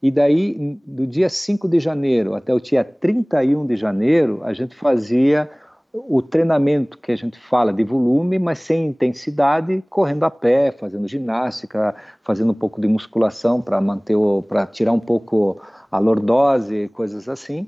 E daí, do dia 5 de janeiro até o dia 31 de janeiro, a gente fazia o treinamento que a gente fala de volume, mas sem intensidade, correndo a pé, fazendo ginástica, fazendo um pouco de musculação para manter para tirar um pouco a lordose, coisas assim.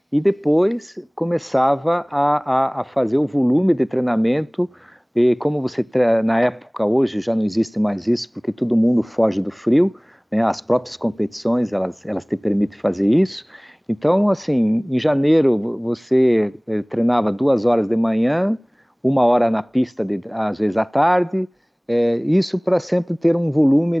E depois começava a, a, a fazer o volume de treinamento e como você na época hoje já não existe mais isso porque todo mundo foge do frio, né? As próprias competições elas elas te permitem fazer isso. Então, assim, em janeiro você eh, treinava duas horas de manhã, uma hora na pista, de, às vezes à tarde, é, isso para sempre ter um volume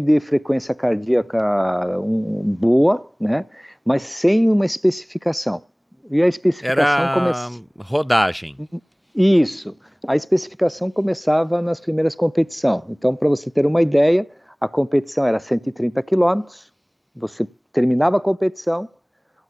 de frequência cardíaca um, boa, né? Mas sem uma especificação. E a especificação Era come... rodagem. Isso. A especificação começava nas primeiras competições. Então, para você ter uma ideia, a competição era 130 quilômetros. Você terminava a competição,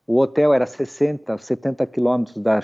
o hotel era 60, 70 quilômetros da,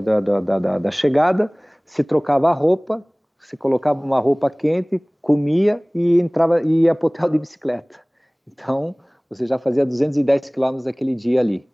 da, da, da, da chegada, se trocava a roupa, se colocava uma roupa quente, comia e entrava e ia para o hotel de bicicleta. Então, você já fazia 210 quilômetros daquele dia ali.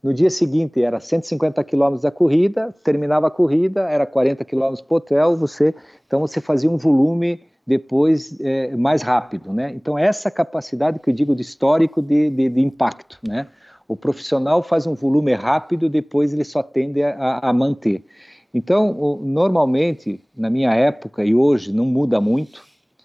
No dia seguinte era 150 quilômetros da corrida, terminava a corrida, era 40 quilômetros para o hotel, você, então você fazia um volume depois é, mais rápido, né? Então essa capacidade que eu digo de histórico de, de, de impacto, né? O profissional faz um volume rápido, depois ele só tende a, a manter. Então, o, normalmente, na minha época e hoje, não muda muito,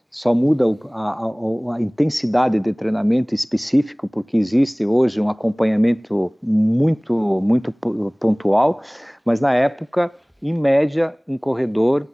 só muda a, a, a, intensidade de treinamento específico, porque existe hoje um acompanhamento muito, muito pontual, mas na época, em média, um corredor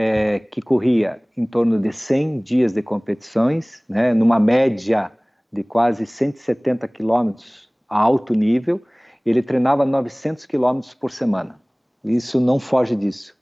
é, que corria em torno de 100 dias de competições, né, numa média de quase 170 quilômetros a alto nível, ele treinava 900 quilômetros por semana. Isso não foge disso,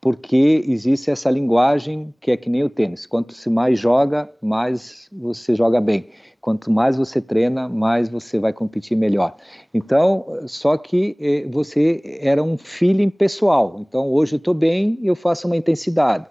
porque existe essa linguagem que é que nem o tênis. Quanto se mais joga, mais você joga bem. Quanto mais você treina, mais você vai competir melhor. Então, só que eh, você era um feeling pessoal. Então, hoje eu estou bem e eu faço uma intensidade.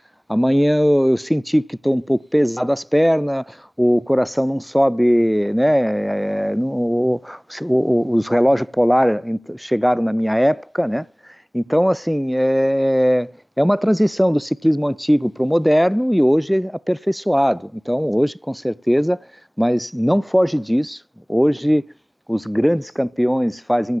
Amanhã eu senti que estou um pouco pesado as pernas, o coração não sobe, né? É, no, o, os relógios polar chegaram na minha época, né? Então, assim, é, é uma transição do ciclismo antigo para o moderno e hoje aperfeiçoado. Então, hoje, com certeza, mas não foge disso. Hoje, os grandes campeões fazem em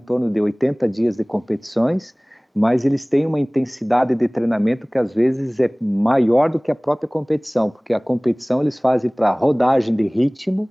torno de 80 dias de competições mas eles têm uma intensidade de treinamento que às vezes é maior do que a própria competição, porque a competição eles fazem para rodagem de ritmo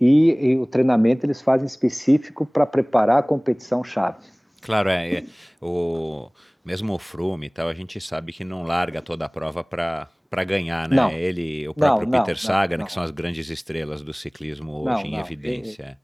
e, e, o treinamento eles fazem específico para preparar a competição chave. Claro, é, é, o mesmo o Frume e tal, a gente sabe que não larga toda a prova para para ganhar, né? Não. Ele, o próprio não, Peter não, Sagan, que são as grandes estrelas do ciclismo hoje em evidência.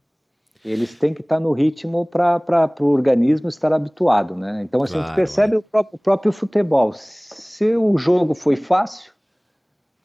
Eles têm que estar no ritmo para o organismo estar habituado, né? Então assim, claro, a gente percebe é. o, próprio, o próprio futebol. Se o jogo foi fácil,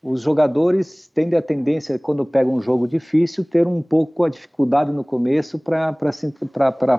os jogadores tendem a tendência, quando pegam um jogo difícil, ter um pouco a dificuldade no começo para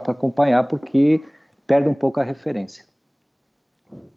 acompanhar, porque perde um pouco a referência.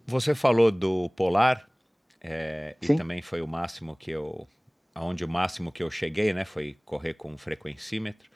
Você falou do Polar, é, e também foi o máximo que eu, aonde o máximo que eu cheguei, né, foi correr com um frequencímetro.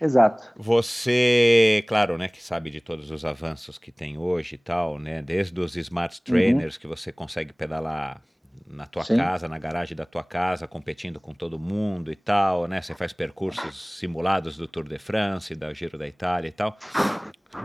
Exato. Você, claro, né, que sabe de todos os avanços que tem hoje e tal, né, desde os smart uhum. trainers uhum. que você consegue pedalar na tua Sim. casa, na garagem da tua casa, competindo com todo mundo e tal, né? Você faz percursos simulados do Tour de France, da Giro da Itália e tal.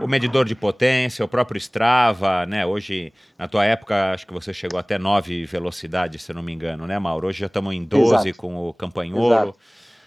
O medidor de potência, o próprio Strava, né? Hoje, na tua época, acho que você chegou até 9 velocidades, se não me engano, né, Mauro? Hoje já estamos em 12 Exato. com o Campanholo. Exato.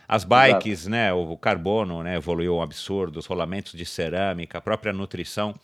As bikes, Exato. né, o carbono, né, evoluiu um absurdo, os rolamentos de cerâmica, a própria nutrição.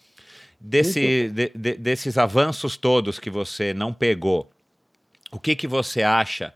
Desse, de, de, desses avanços todos que você não pegou, o que, que você acha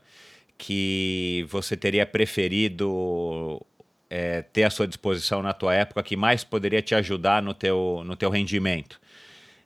que você teria preferido é, ter à sua disposição na tua época que mais poderia te ajudar no teu, no teu rendimento?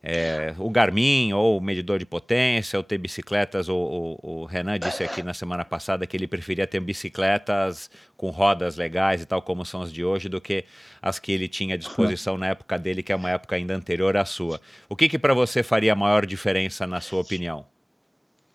É, o Garmin ou o medidor de potência, ou ter bicicletas, o, o, o, Renan disse aqui na semana passada que ele preferia ter bicicletas com rodas legais e tal, como são as de hoje, do que as que ele tinha à disposição na época dele, que é uma época ainda anterior à sua. O que, que para você faria maior diferença, na sua opinião?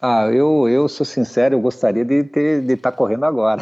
Ah, eu, eu sou sincero, eu gostaria de estar de tá correndo agora,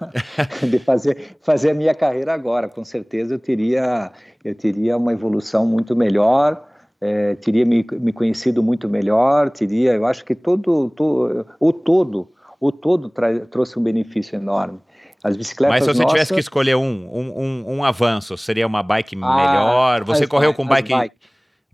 de fazer, fazer a minha carreira agora. Com certeza eu teria, eu teria uma evolução muito melhor, é, teria me, me conhecido muito melhor, teria, eu acho que todo, todo o todo, o todo trouxe um benefício enorme. As bicicletas Mas se você nossas... tivesse que escolher um, um, um, um avanço, seria uma bike ah, melhor? Você correu com bike... bike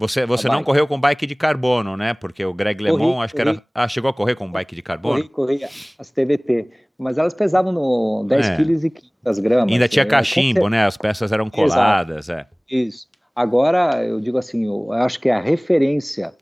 você, você não correu com bike de carbono, né? Porque o Greg LeMond, acho corri. que era. Ah, chegou a correr com bike de carbono? Corri, corri as TVT. Mas elas pesavam no 10 é. kg e 500 gramas. Ainda tinha cachimbo, né? As peças eram coladas. É. Isso. Agora, eu digo assim, eu acho que a referência,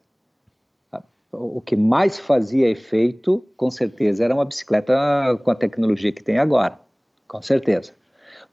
o que mais fazia efeito, com certeza, era uma bicicleta com a tecnologia que tem agora. Com certeza.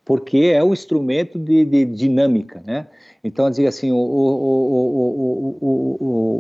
Porque é o instrumento de, de dinâmica, né? Então, dizer assim, o, o,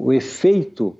o, efeito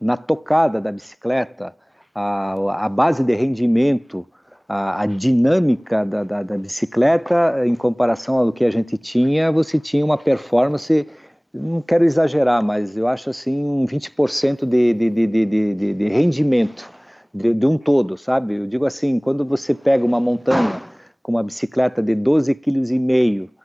na tocada da bicicleta, a, a base de rendimento, a, a dinâmica da, da, da, bicicleta, em comparação ao que a gente tinha, você tinha uma performance, não quero exagerar, mas eu acho assim, um 20% de, de, de, de, de, de rendimento de, de um todo, sabe? Eu digo assim, quando você pega uma montanha com uma bicicleta de 12,5 kg,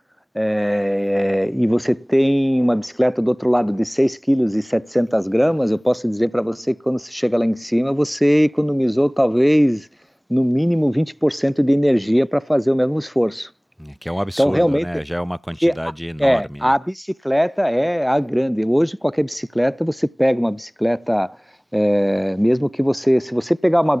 é, e você tem uma bicicleta do outro lado de 6 kg e 700 gramas, eu posso dizer para você que quando você chega lá em cima, você economizou talvez no mínimo 20% de energia para fazer o mesmo esforço. É, que é um absurdo, então, realmente, né? Já é uma quantidade é, enorme. É, A bicicleta é a grande. Hoje, qualquer bicicleta, você pega uma bicicleta, é, mesmo que você... Se você pegar uma.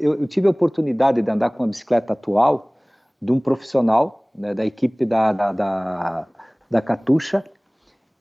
Eu, eu tive a oportunidade de andar com uma bicicleta atual de um profissional né, da equipe da, da, da, da Catuxa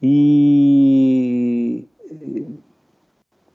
e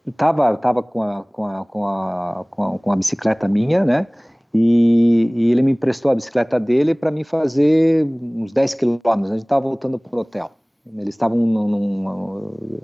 estava tava com, a, com, a, com, a, com, a, com a bicicleta minha, né? E, e, ele me emprestou a bicicleta dele para mim fazer uns 10 quilômetros. A gente estava voltando para o hotel. Eles estavam num, num,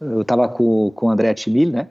Eu estava com, com o André Timil, né?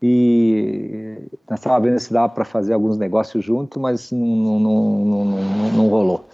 E nós estávamos vendo se dava para fazer alguns negócios junto, mas não, não, não, não, não rolou.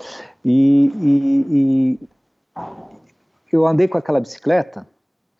E, e, e eu andei com aquela bicicleta,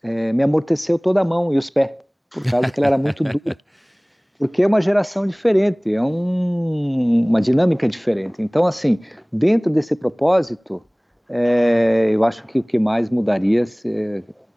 é, me amorteceu toda a mão e os pés, por causa que ela era muito dura. Porque é uma geração diferente, é um, uma dinâmica diferente. Então, assim, dentro desse propósito, é, eu acho que o que mais mudaria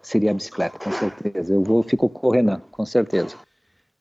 seria a bicicleta, com certeza. Eu vou fico correndo, com certeza.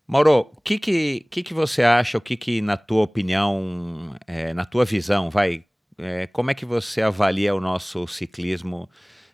Mauro, o que, que, que, que você acha, o que, que na tua opinião, é, na tua visão, vai, é, como é que você avalia o nosso ciclismo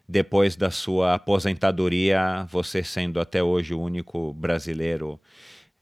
depois da sua aposentadoria, você sendo até hoje o único brasileiro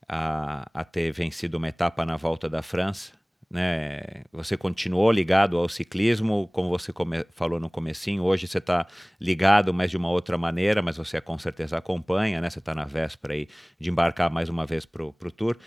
a, a ter vencido uma etapa na volta da França? Né? Você continuou ligado ao ciclismo, como você falou no comecinho, hoje você está ligado, mas de uma outra maneira, mas você com certeza acompanha, né? Você está na véspera aí de embarcar mais uma vez para o Tour.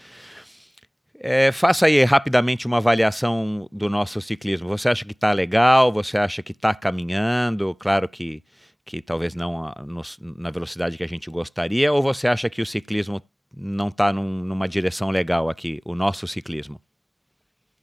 É, faça aí rapidamente uma avaliação do nosso ciclismo. Você acha que está legal? Você acha que está caminhando? Claro que, que talvez não a, no, na velocidade que a gente gostaria. Ou você acha que o ciclismo não está num, numa direção legal aqui, o nosso ciclismo?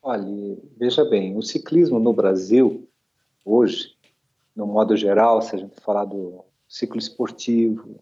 Olha, veja bem, o ciclismo no Brasil, hoje, no modo geral, se a gente falar do ciclo esportivo,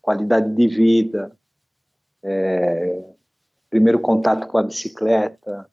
qualidade de vida, é, primeiro contato com a bicicleta,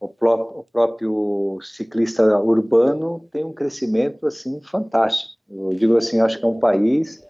o, pró o, próprio ciclista urbano tem um crescimento assim fantástico. Eu digo assim, acho que é um país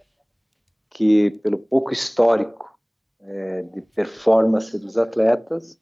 que, pelo pouco histórico é, de performance dos atletas,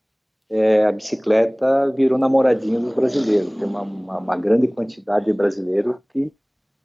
é, a bicicleta virou namoradinha dos brasileiros. Tem uma, uma, uma grande quantidade de brasileiros que,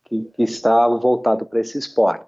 que, que está voltado para esse esporte.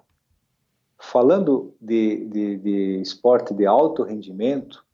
Falando de, de, de esporte de alto rendimento,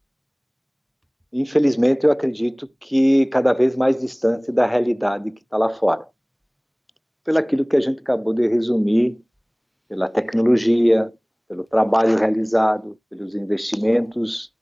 infelizmente eu acredito que cada vez mais distante da realidade que está lá fora. Pelo aquilo que a gente acabou de resumir, pela tecnologia, pelo trabalho realizado, pelos investimentos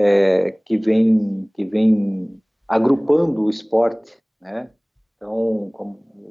é, que vem que vem agrupando o esporte, né? Então,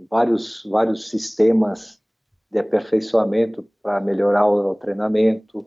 vários vários sistemas de aperfeiçoamento para melhorar o, o treinamento,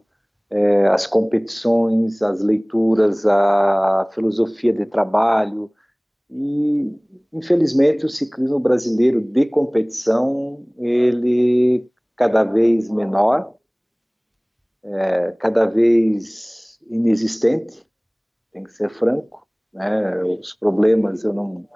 é, as competições, as leituras, a filosofia de trabalho. E, infelizmente, o ciclismo brasileiro de competição, ele cada vez menor, é, cada vez inexistente, tem que ser franco. Né? Os problemas eu não,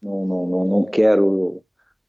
não, não, não quero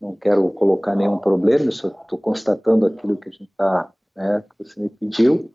não quero colocar nenhum problema, eu só estou constatando aquilo que a gente está, né, que você me pediu.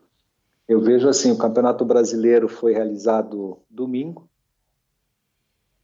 Eu vejo assim, o Campeonato Brasileiro foi realizado domingo,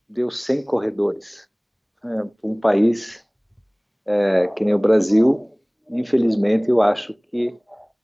deu 100 corredores. É, um país é, que nem o Brasil, infelizmente, eu acho que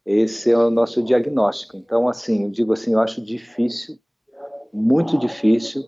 esse é o nosso diagnóstico. Então, assim, eu digo assim, eu acho difícil, muito difícil,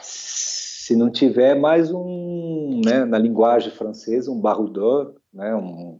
se não tiver mais um, né, na linguagem francesa, um barrudor, né, um,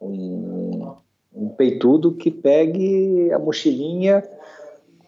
um, um peitudo que pegue a mochilinha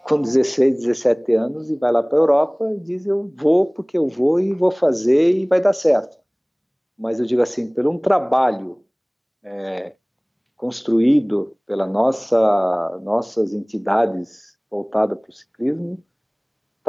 com 16, 17 anos e vai lá para a Europa e diz eu vou porque eu vou e vou fazer e vai dar certo. Mas eu digo assim, pelo um trabalho é, construído pela nossa nossas entidades voltadas para o ciclismo,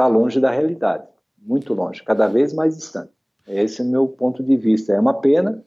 está longe da realidade muito longe, cada vez mais distante. Esse é o meu ponto de vista. É uma pena,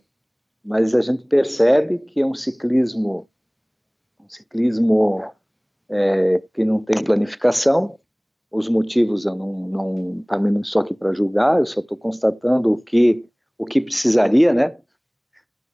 mas a gente percebe que é um ciclismo, um ciclismo é, que não tem planificação. Os motivos eu não, não também não estou aqui para julgar, eu só estou constatando o que o que precisaria, né?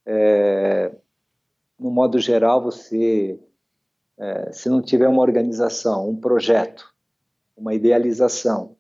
É, no modo geral, você, é, se não tiver uma organização, um projeto, uma idealização,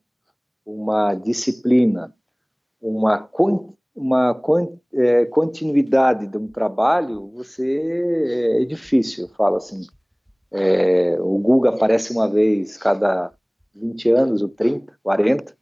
uma disciplina, uma, uma é, continuidade de um trabalho, você é, é difícil. Eu falo assim, é, o Google aparece uma vez cada 20 anos, ou 30, 40.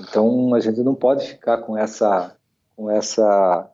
Então a gente não pode ficar com essa, com essa,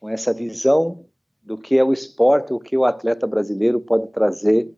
com essa visão do que é o esporte, o que o atleta brasileiro pode trazer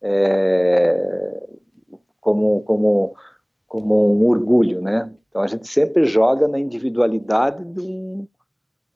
é, como, como como um orgulho, né? Então a gente sempre joga na individualidade de um,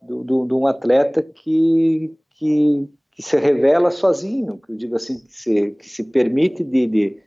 do, do, de um atleta que, que, que, se revela sozinho, que eu digo assim, que se, que se permite de, de,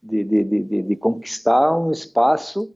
de, de, de conquistar um espaço,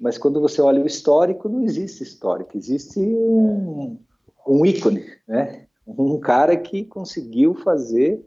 mas quando você olha o histórico, não existe histórico, existe um, um ícone, né? Um cara que conseguiu fazer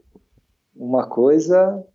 uma coisa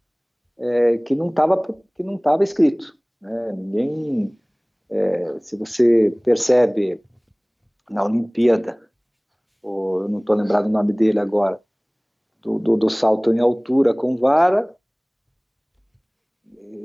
é, que não estava que não estava escrito. Né? Ninguém, é, se você percebe na Olimpíada, ou, eu não estou lembrado o nome dele agora, do, do, do, salto em altura com vara,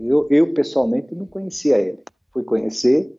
eu, eu pessoalmente não conhecia ele. Fui conhecer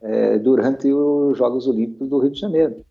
é, durante os Jogos Olímpicos do Rio de Janeiro.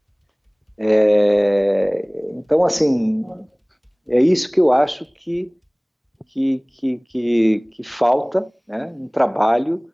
É, então, assim, é isso que eu acho que que, que, que, que falta né, um trabalho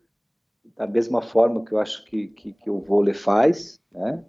da mesma forma que eu acho que, que, que o vôlei faz, né?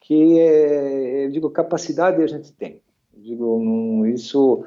que é, eu digo, capacidade a gente tem. Eu digo, isso,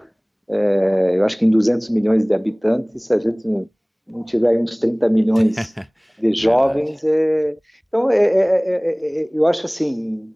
é, eu acho que em 200 milhões de habitantes, a gente não tiver uns 30 milhões de jovens. É, então, é, é, é, eu acho assim,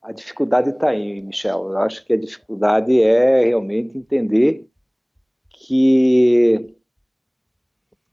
a dificuldade está aí, Michel. Eu acho que a dificuldade é realmente entender que,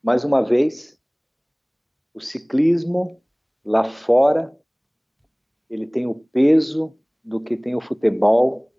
mais uma vez, o ciclismo lá fora ele tem o peso do que tem o futebol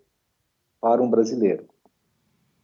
para um brasileiro.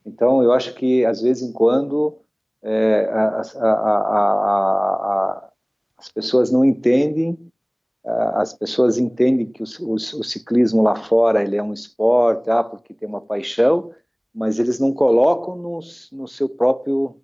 Então, eu acho que, às vezes em quando, é, a, a, a, as pessoas não entendem, as pessoas entendem que o, o, o, ciclismo lá fora ele é um esporte, ah, porque tem uma paixão, mas eles não colocam no, no seu próprio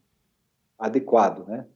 adequado, né?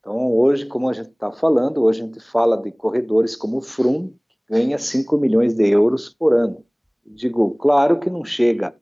Então, hoje, como a gente está falando, hoje a gente fala de corredores como o Froome, que ganha 5 milhões de euros por ano. Digo, claro que não chega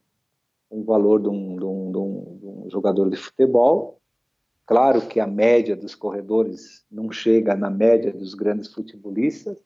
o valor de um, de, um, de, um, de um, jogador de futebol, claro que a média dos corredores não chega na média dos grandes futebolistas,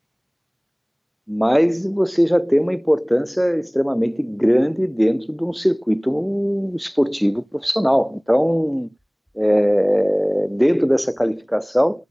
mas você já tem uma importância extremamente grande dentro de um circuito esportivo profissional. Então, é, dentro dessa qualificação,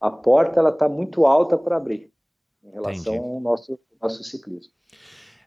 a porta ela está muito alta para abrir em relação Entendi. ao nosso, nosso ciclismo.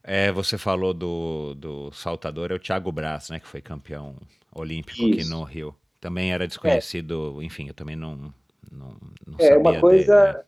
É, você falou do, do saltador, é o Thiago Braz, né, que foi campeão olímpico Isso. aqui no Rio. Também era desconhecido, é. enfim, eu também não, não, não é, sabia uma coisa, dele, né?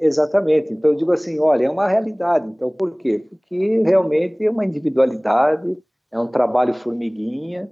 Exatamente. Então eu digo assim, olha, é uma realidade. Então por quê? Porque realmente é uma individualidade, é um trabalho formiguinha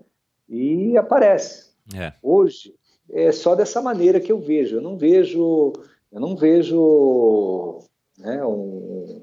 e aparece. É. Hoje é só dessa maneira que eu vejo. Eu não vejo, eu não vejo, né, um,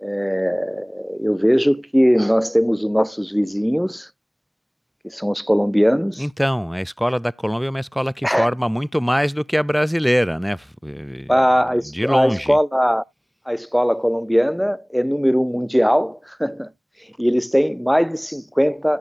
é, eu vejo que nós temos os nossos vizinhos que são os colombianos. Então, a escola da Colômbia é uma escola que forma muito mais do que a brasileira, né? A, a, De longe. A escola, a escola colombiana é número um mundial e eles têm mais de 50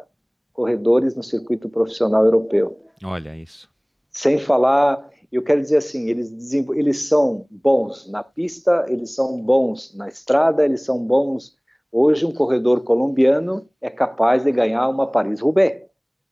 corredores no circuito profissional europeu. Olha isso. Sem falar, eu quero dizer assim, eles, eles são bons na pista, eles são bons na estrada, eles são bons. Hoje, um corredor colombiano é capaz de ganhar uma Paris-Roubaix,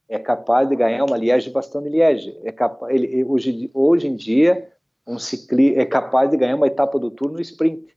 é capaz de ganhar uma Liège-Bastogne-Liège, é capaz, ele, hoje, hoje em dia, um ciclista é capaz de ganhar uma etapa do Tour no sprint,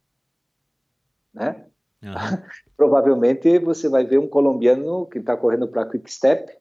né? Uhum. Provavelmente você vai ver um colombiano que está correndo para Quick Step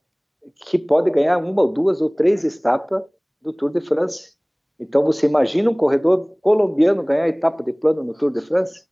que pode ganhar uma ou duas ou três etapas do Tour de France. Então você imagina um corredor colombiano ganhar a etapa de plano no Tour de France?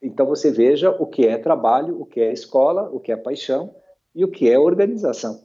Então você veja o que é trabalho, o que é escola, o que é paixão e o que é organização.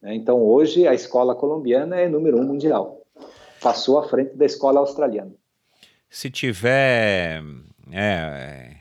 Né? Então hoje a escola colombiana é número um mundial. Passou à frente da escola australiana. Se tiver é,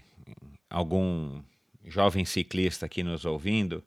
algum jovem ciclista aqui nos ouvindo,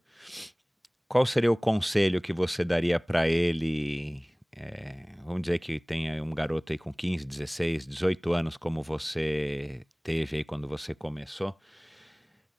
qual seria o conselho que você daria para ele? É, vamos dizer que tenha um garoto aí com 15, 16, 18 anos, como você teve aí quando você começou.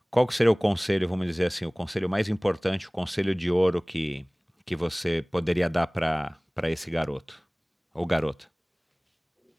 Qual que seria o conselho, vamos dizer assim, o conselho mais importante, o conselho de ouro que, que você poderia dar para esse garoto ou garota?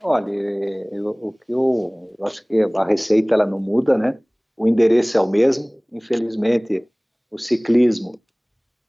Olha, eu, o que eu, eu acho que a receita ela não muda, né? o endereço é o mesmo. Infelizmente, o ciclismo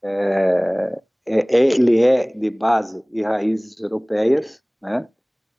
é, é, é, ele é de base e raízes europeias, né?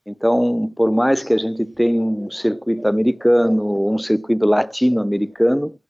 Então, por mais que a gente tenha um circuito americano, um circuito latino-americano,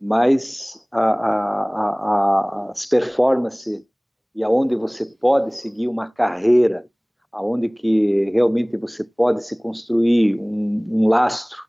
mas a, a, a, as performances e aonde você pode seguir uma carreira, aonde que realmente você pode se construir um, um lastro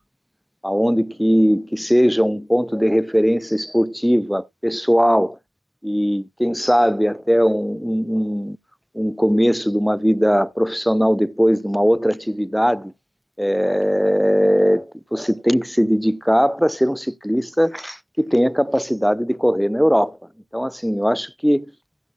aonde que, que seja um ponto de referência esportiva, pessoal e quem sabe até um, um, um começo de uma vida profissional depois de uma outra atividade, é, você tem que se dedicar para ser um ciclista que tenha capacidade de correr na Europa. Então, assim, eu acho que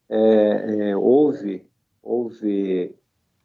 é, é, houve, houve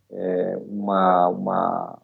é, uma, uma,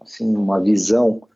assim, uma visão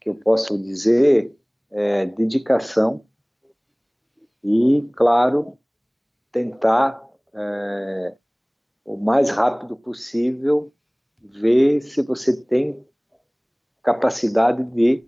que eu posso dizer é dedicação e, claro, tentar é, o mais rápido possível ver se você tem capacidade de.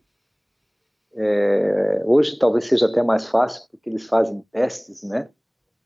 É, hoje talvez seja até mais fácil porque eles fazem testes, né?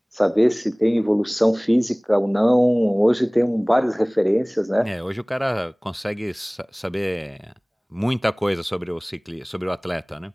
Saber se tem evolução física ou não. Hoje tem várias referências, né? É, hoje o cara consegue saber muita coisa sobre o cicli, sobre o atleta, né?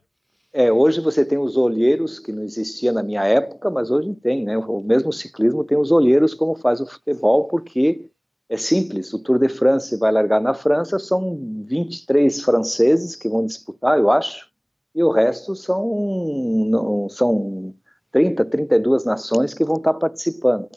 É, hoje você tem os olheiros, que não existia na minha época, mas hoje tem, né? O mesmo ciclismo tem os olheiros como faz o futebol, porque é simples, o Tour de France vai largar na França, são 23 franceses que vão disputar, eu acho, e o resto são, não, são 30, 32 nações que vão estar participando.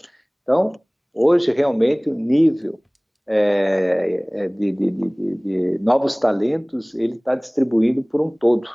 Então, hoje, realmente, o nível é, é de, de, de, de, novos talentos, ele está distribuído por um todo.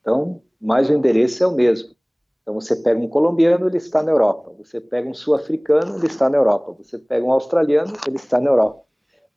Então, mas o endereço é o mesmo. Então, você pega um colombiano, ele está na Europa. Você pega um sul-africano, ele está na Europa. Você pega um australiano, ele está na Europa.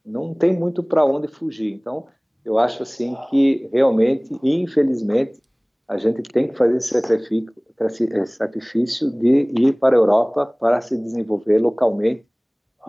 Não tem muito para onde fugir. Então, eu acho assim que realmente, infelizmente, a gente tem que fazer esse sacrifício, sacrifício de ir para a Europa para se desenvolver localmente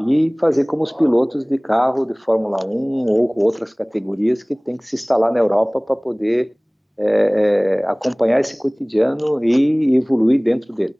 e fazer como os pilotos de carro de Fórmula 1 ou outras categorias que tem que se instalar na Europa para poder é, é, acompanhar esse cotidiano e evoluir dentro dele.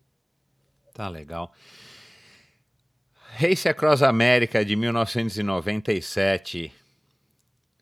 Tá legal. Race Across America de 1997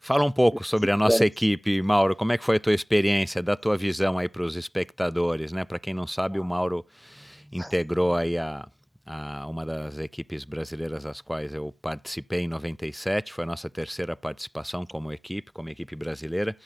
Fala um pouco sobre a nossa equipe, Mauro. Como é que foi a tua experiência, da tua visão aí para os espectadores, né? Para quem não sabe, o Mauro integrou aí a, a, uma das equipes brasileiras às quais eu participei em 97. Foi a nossa terceira participação como equipe, como equipe brasileira.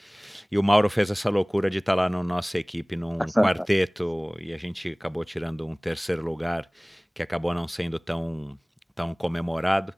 E o Mauro fez essa loucura de estar tá lá na no nossa equipe num quarteto e a gente acabou tirando um terceiro lugar que acabou não sendo tão, tão comemorado.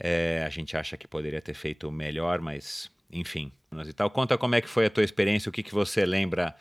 É, a gente acha que poderia ter feito melhor, mas enfim. E tal. Conta como é que foi a tua experiência, o que, que você lembra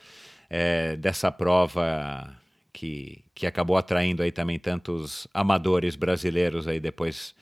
é, dessa prova que, que acabou atraindo aí também tantos amadores brasileiros aí depois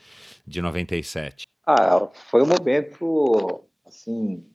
de 97. Ah, foi um momento assim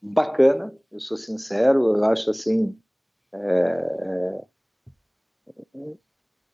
bacana. Eu sou sincero, eu acho assim é, é,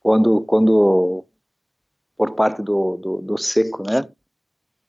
quando quando por parte do, do, do Seco, né?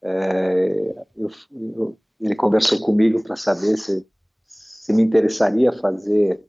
É, eu, eu, ele conversou comigo para saber se, se me interessaria fazer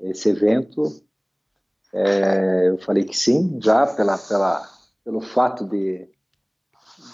esse evento. É, eu falei que sim, já pela, pela, pelo fato de,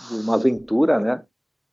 de uma aventura, né?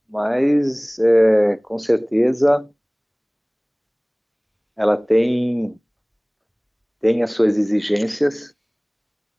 Mas é, com certeza ela tem tem as suas exigências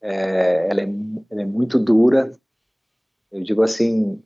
é, ela, é, ela, é, muito dura. Eu digo assim,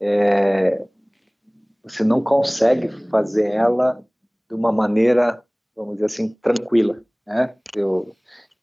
é, você não consegue fazer ela de uma maneira, vamos dizer assim, tranquila. Né? Eu,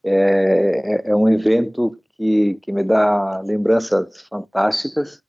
é, é, é um evento que, que me dá lembranças fantásticas,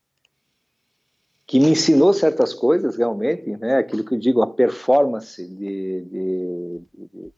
que me ensinou certas coisas realmente, né? aquilo que eu digo, a performance de, de, de,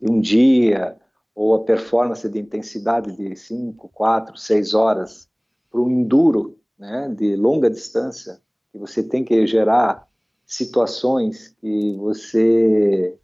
de um dia, ou a performance de intensidade de 5, 4, 6 horas para o enduro né, de longa distância, que você tem que gerar situações que você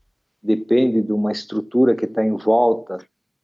depende de uma estrutura que está em volta,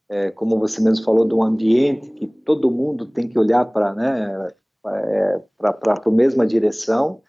é, como você mesmo falou, de um ambiente que todo mundo tem que olhar para né, é, a mesma direção,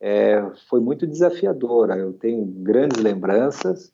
é, foi muito desafiadora. Eu tenho grandes lembranças,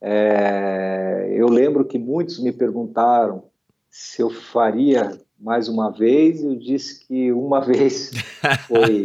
é, eu lembro que muitos me perguntaram se eu faria mais uma vez, eu disse que uma vez foi,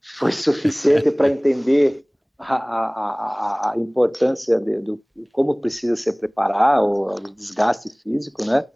foi suficiente para entender a, a, a, a importância de, do como precisa se preparar, o, o desgaste físico, né?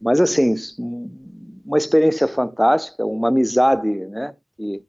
Mas assim, uma experiência fantástica, uma amizade, né? Que,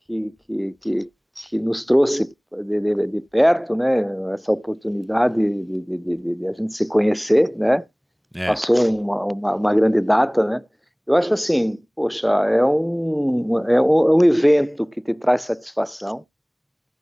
que, que, que, que nos trouxe de, de, de, perto, né, essa oportunidade de, de, a gente se conhecer, né, é. passou uma, uma, uma, grande data, né, eu acho assim, poxa, é um, é um, é um evento que te traz satisfação,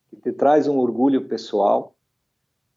que te traz um orgulho pessoal,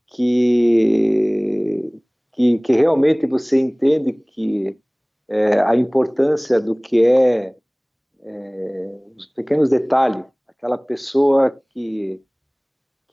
que, que, que realmente você entende que é, a importância do que é, é os pequenos detalhes aquela pessoa que,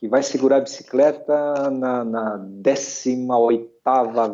que vai segurar a bicicleta na, na 18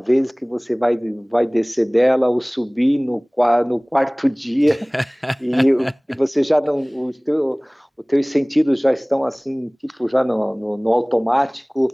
vez que você vai, vai descer dela ou subir no, no quarto dia e, e, você já não. O teu, os teus sentidos já estão assim, tipo, já no, no, no automático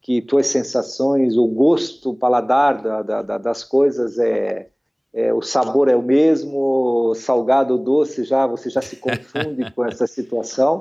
que tuas sensações, o gosto, o paladar da, da, das coisas é, é, o sabor é o mesmo, salgado ou doce já você já se confunde com essa situação.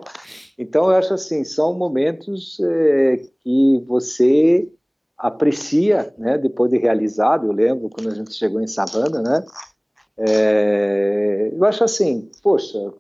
Então eu acho assim são momentos é, que você aprecia, né? Depois de realizado, eu lembro quando a gente chegou em Savana, né? É, eu acho assim, poxa,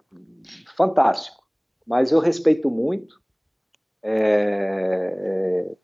fantástico. Mas eu respeito muito. É, é,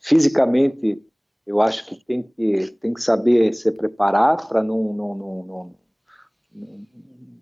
fisicamente eu acho que tem que, tem que saber se preparar para não, não, não, não,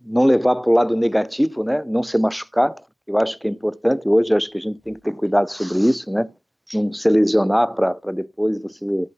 não levar para o lado negativo, né? não se machucar, eu acho que é importante. Hoje acho que a gente tem que ter cuidado sobre isso, né? não se lesionar para depois você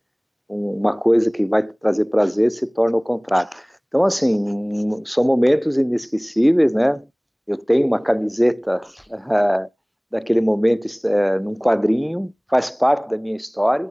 uma coisa que vai trazer prazer se torna o contrário. Então, assim, são momentos inesquecíveis, né? Eu tenho uma camiseta uh, daquele momento uh, num quadrinho, faz parte da minha história,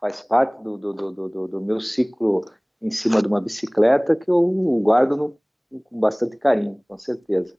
faz parte do, do, do, do, meu ciclo em cima de uma bicicleta que eu guardo no, com bastante carinho, com certeza.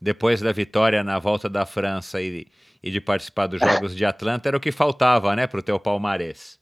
Depois da vitória na volta da França e, e de participar dos Jogos de Atlanta, era o que faltava, né, para o teu palmarés.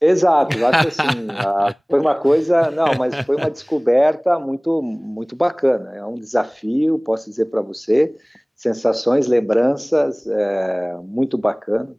Exato, acho assim, a, foi uma coisa, não, mas foi uma descoberta muito, muito bacana. É um desafio, posso dizer para você, sensações, lembranças, é, muito bacana,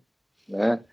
né?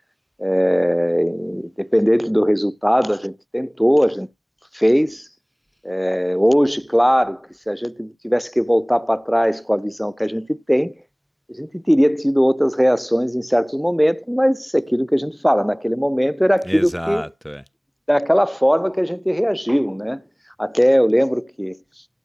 É, independente do resultado, a gente tentou, a gente fez. É, hoje, claro, que se a gente tivesse que voltar para trás com a visão que a gente tem, a gente teria tido outras reações em certos momentos, mas aquilo que a gente fala, naquele momento era aquilo Exato, que, é. daquela forma que a gente reagiu, né? Até eu lembro que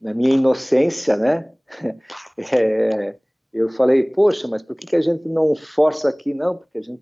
na minha inocência, né, é, eu falei, poxa, mas por que, que a gente não força aqui, não? Porque a gente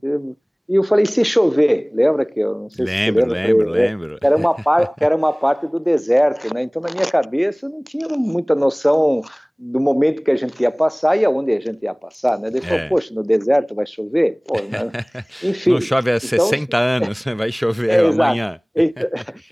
e eu falei, se chover, lembra que eu não sei lembro, se lembra? Lembro, lembro. Era uma, parte, era uma parte do deserto, né? Então, na minha cabeça, eu não tinha muita noção do momento que a gente ia passar e aonde a gente ia passar, né? Daí é. poxa, no deserto vai chover? Pô, né? Enfim. Não chove há então, 60 anos, vai chover é, amanhã. Então,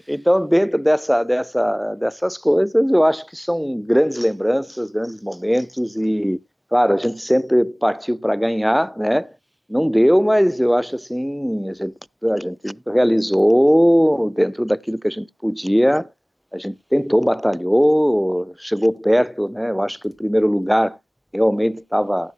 então, dentro dessa, dessa, dessas coisas, eu acho que são grandes lembranças, grandes momentos e, claro, a gente sempre partiu para ganhar, né? Não deu, mas eu acho assim, a gente, a gente realizou dentro daquilo que a gente podia, a gente tentou, batalhou, chegou perto, né? Eu acho que o primeiro lugar realmente estava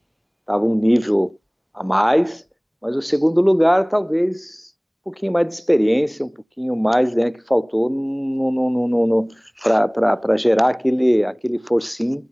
tava um nível a mais, mas o segundo lugar talvez um pouquinho mais de experiência, um pouquinho mais né, que faltou para gerar aquele, aquele forcinho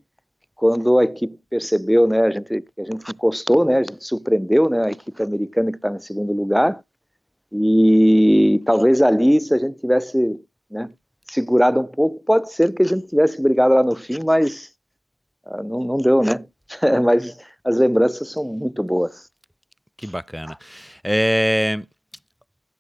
quando a equipe percebeu, né, a gente, a gente encostou, né, a gente surpreendeu, né, a equipe americana que estava em segundo lugar, e talvez ali, se a gente tivesse, né, segurado um pouco, pode ser que a gente tivesse brigado lá no fim, mas uh, não, não deu, né, mas as lembranças são muito boas. Que bacana. É,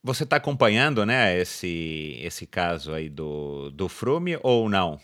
você está acompanhando, né, esse, esse caso aí do, do Frume ou não?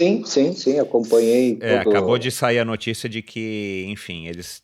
Sim, sim, sim, acompanhei. É, todo... acabou de sair a notícia de que, enfim, eles.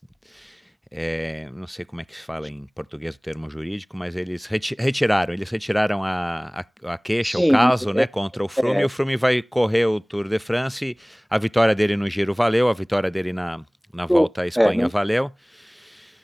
É, não sei como é que se fala em português o termo jurídico, mas eles reti retiraram, eles retiraram a, a, a queixa, Sim, o caso, é, né, contra o Froome, é. e o Froome vai correr o Tour de France, a vitória dele no Giro valeu, a vitória dele na, na volta à Espanha é, valeu.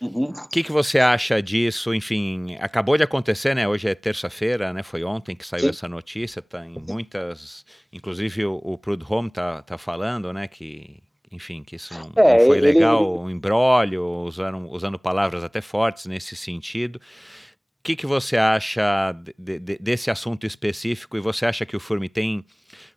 O uhum. que, que você acha disso? Enfim, acabou de acontecer, né? Hoje é terça-feira, né? Foi ontem que saiu Sim. essa notícia. Tá em muitas, inclusive o, o Prudhomme tá, tá falando, né? Que, enfim, que isso não, é, não foi ele, legal, um embrólio, usando, usando palavras até fortes nesse sentido. O que, que você acha de, de, desse assunto específico? E você acha que o Furmi tem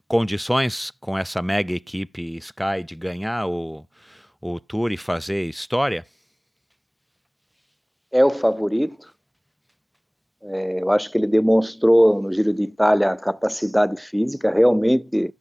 condições com essa mega equipe Sky de ganhar o, o Tour e fazer história? É o favorito. É, eu acho que ele demonstrou no Giro de Itália a capacidade física, realmente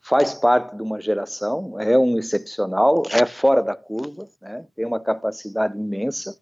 faz parte de uma geração, é um excepcional, é fora da curva, né? tem uma capacidade imensa.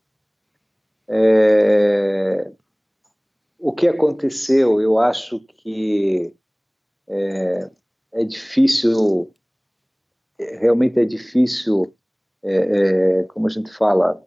É... O que aconteceu, eu acho que é, é difícil, realmente é difícil, é, é como a gente fala,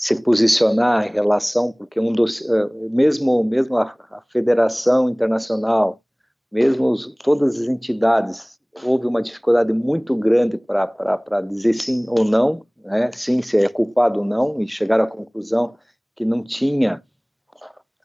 se posicionar em relação, porque um dos, eh, mesmo, mesmo a, a Federação Internacional, mesmo os, todas as entidades houve uma dificuldade muito grande para dizer sim ou não, né? sim, se é culpado ou não, e chegaram à conclusão que não tinha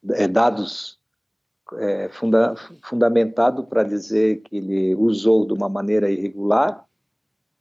é, dados é, funda, fundamentado para dizer que ele usou de uma maneira irregular,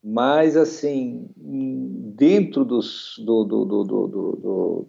mas assim dentro dos, do, do, do, do,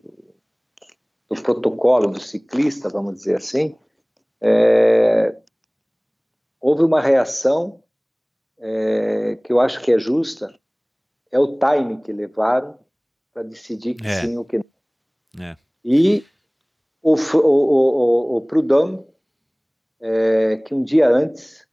do protocolo do ciclista, vamos dizer assim, é, houve uma reação é, que eu acho que é justa, é o time que levaram para decidir que é. sim ou que não. É. E o, o, o, o Proudhon, é, que um dia antes,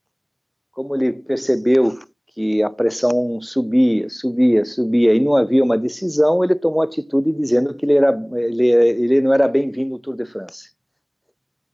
como ele percebeu que a pressão subia, subia, subia e não havia uma decisão, ele tomou atitude dizendo que ele, era, ele, ele não era bem-vindo no Tour de France.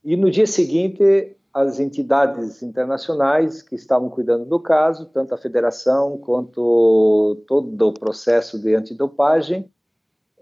E no dia seguinte, as entidades internacionais que estavam cuidando do caso, tanto a federação quanto todo o processo de antidopagem,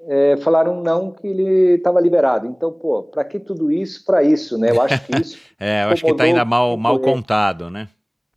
é, falaram não que ele estava liberado. Então, pô, para que tudo isso? Para isso, né? Eu acho que isso. é, eu acho que está ainda mal, mal contado, né?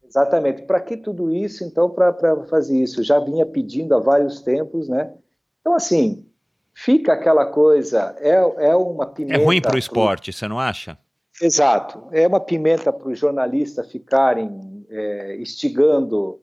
Exatamente. Para que tudo isso, então, para fazer isso? Já vinha pedindo há vários tempos, né? Então, assim, fica aquela coisa, é, é uma pimenta. É ruim para o esporte, você não acha? Exato. É uma pimenta para os jornalistas ficarem é, instigando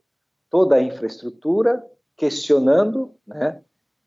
toda a infraestrutura, questionando, né?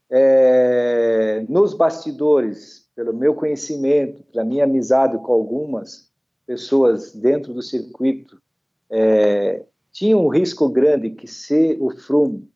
É, nos bastidores, pelo meu conhecimento, pela minha amizade com algumas pessoas dentro do circuito, é, tinha um risco grande que se o Froome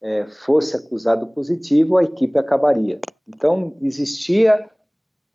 é, fosse acusado positivo, a equipe acabaria. Então, existia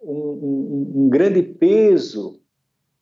um, um, um grande peso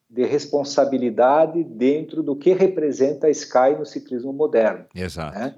de responsabilidade dentro do que representa a Sky no ciclismo moderno. Exato. Né?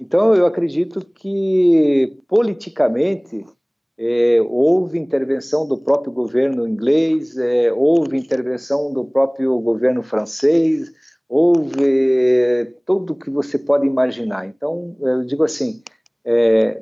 Então, eu acredito que, politicamente, é, houve intervenção do próprio governo inglês, é, houve intervenção do próprio governo francês, houve tudo que você pode imaginar. Então, eu digo assim, é,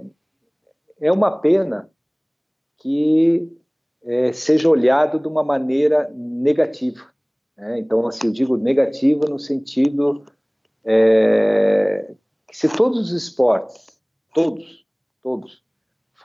é uma pena que é, seja olhado de uma maneira negativa. Né? Então, assim, eu digo negativa no sentido é, que se todos os esportes, todos, todos,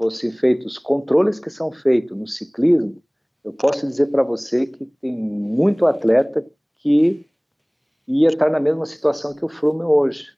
fossem feitos controles que são feitos no ciclismo, eu posso dizer para você que tem muito atleta que ia estar na mesma situação que o Froome hoje,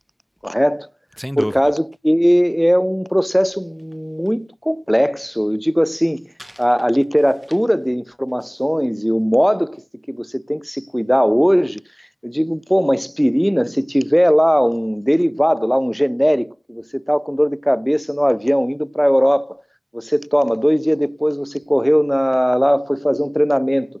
correto? Sem Por causa que é um processo muito complexo. Eu digo assim, a, a, literatura de informações e o modo que, que você tem que se cuidar hoje eu digo, pô, uma aspirina, se tiver lá um derivado, lá um genérico, que você estava tá com dor de cabeça no avião indo para a Europa, você toma, dois dias depois você correu na, lá, foi fazer um treinamento,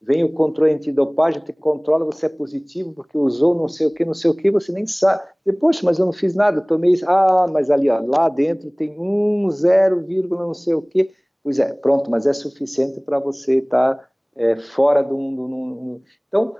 vem o controle antidopagem, te controla, você é positivo porque usou não sei o que, não sei o que, você nem sabe. Poxa, mas eu não fiz nada, tomei isso. Ah, mas ali, ó, lá dentro tem um, zero, vírgula, não sei o que. Pois é, pronto, mas é suficiente para você estar tá, é, fora do, do, do, Então,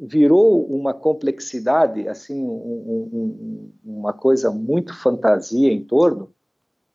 virou uma complexidade, assim, um, um, uma coisa muito fantasia em torno,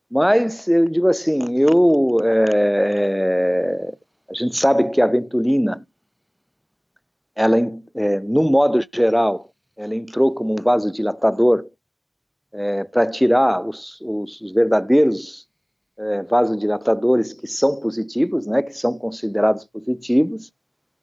mas eu digo assim, eu, é, a gente sabe que a ventulina, ela, é, no modo geral, ela entrou como um vasodilatador é, para tirar os, os, os verdadeiros é, vasodilatadores que são positivos, né, que são considerados positivos,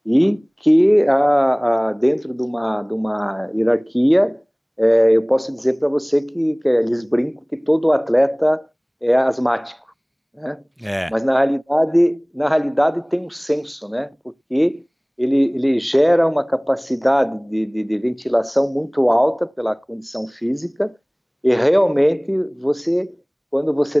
e que a, a, dentro de uma, de uma hierarquia, é, eu posso dizer para você que, que eles brincam que todo atleta é asmático, né? É. Mas na realidade, na realidade tem um senso, né? Porque ele, ele gera uma capacidade de, de, de ventilação muito alta pela condição física e realmente você, quando você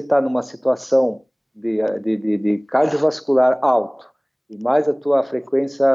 está numa situação de, de, de cardiovascular alto e mais a tua frequência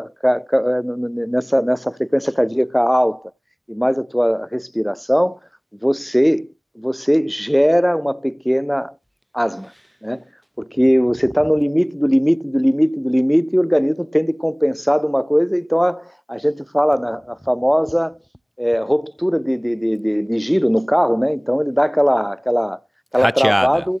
nessa nessa frequência cardíaca alta e mais a tua respiração, você você gera uma pequena asma, né? Porque você está no limite do limite do limite do limite e o organismo tende a compensar de uma coisa. Então a, a gente fala na, na famosa é, ruptura de, de, de, de, giro no carro, né? Então ele dá aquela aquela aquela travada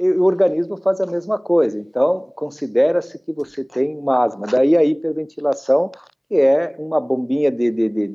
e o organismo faz a mesma coisa. Então, considera-se que você tem uma asma. Daí a hiperventilação, que é uma bombinha de, de, de,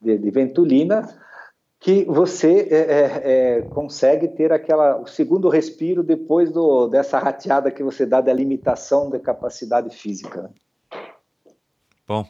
de, de, Ventolina, que você é, é, é, consegue ter aquela o segundo respiro depois do, dessa rateada que você dá da limitação da capacidade física. Bom,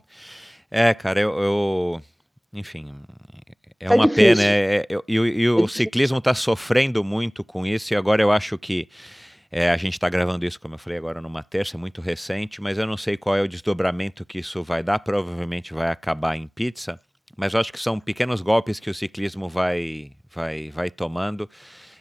é, cara, eu, eu enfim, é, é uma difícil. pena. É, é, e, e, o ciclismo está sofrendo muito com isso, e agora eu acho que é, a gente está gravando isso, como eu falei agora, numa terça, muito recente, mas eu não sei qual é o desdobramento que isso vai dar. Provavelmente vai acabar em pizza, mas eu acho que são pequenos golpes que o ciclismo vai, vai, vai tomando.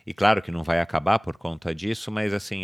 E claro que não vai acabar por conta disso, mas assim,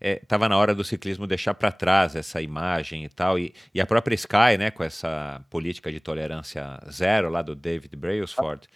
estava é, na hora do ciclismo deixar para trás essa imagem e tal. E, e, a própria Sky, né, com essa política de tolerância zero lá do David Brailsford,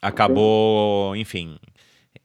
acabou, enfim,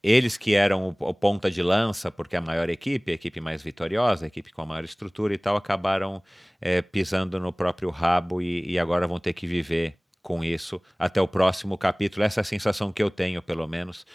eles que eram o, o, ponta de lança, porque a maior equipe, a equipe mais vitoriosa, a equipe com a maior estrutura e tal, acabaram é, pisando no próprio rabo e, e, agora vão ter que viver com isso até o próximo capítulo. Essa é a sensação que eu tenho, pelo menos.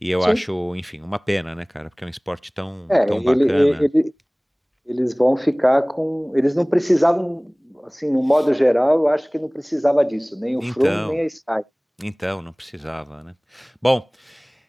E eu Sim. acho, enfim, uma pena, né, cara? Porque é um esporte tão, é, tão bacana. Ele, ele, eles vão ficar com. Eles não precisavam, assim, no modo geral, eu acho que não precisava disso, nem o então, Froome, nem a Sky. Então, não precisava, né? Bom.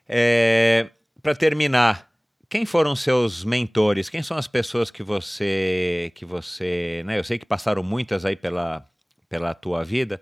É, Para terminar, quem foram seus mentores? Quem são as pessoas que você, que você, né? Eu sei que passaram muitas aí pela, pela tua vida,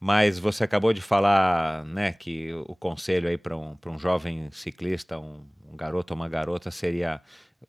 mas você acabou de falar, né, que o conselho aí para um, um jovem ciclista, um, um garoto ou uma garota seria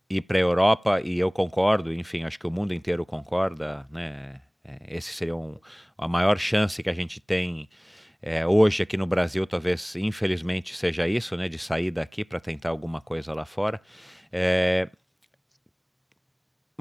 ir para a Europa e eu concordo, enfim, acho que o mundo inteiro concorda, né? É, esse seria um, a maior chance que a gente tem é, hoje aqui no Brasil, talvez, infelizmente, seja isso, né? De sair daqui para tentar alguma coisa lá fora. É,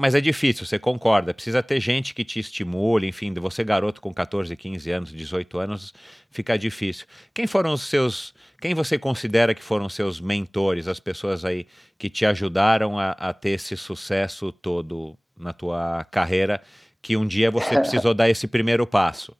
mas é difícil, você concorda. Precisa ter gente que te estimule, enfim, você garoto com 14, 15 anos, 18 anos, fica difícil. Quem foram os seus. Quem você considera que foram seus mentores, as pessoas aí que te ajudaram a, a ter esse sucesso todo na tua carreira, que um dia você precisou dar esse primeiro passo?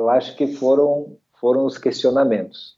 eu acho que foram, foram os questionamentos.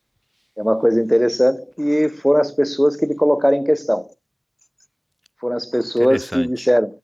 É uma coisa interessante que foram as pessoas que me colocaram em questão. Foram as pessoas que disseram.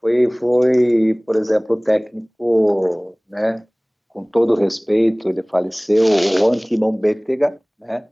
Foi, foi, por exemplo, o técnico, né, com todo respeito, ele faleceu, o Juan Timon Bétega, né,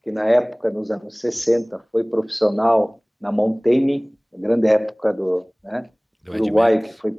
que na época, nos anos 60, foi profissional na Montaigne, grande época do, né, do Uruguai, que foi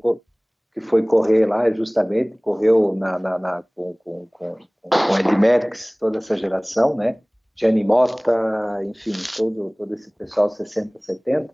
que foi correr lá, justamente, correu na, na, na com, com, com, com Ed Merckx, toda essa geração, né? Gianni Motta, enfim, todo, todo esse pessoal 60, 70,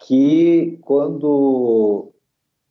que quando,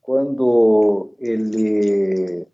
quando ele,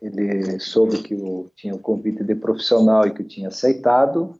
ele soube que eu tinha o convite de profissional e que eu tinha aceitado,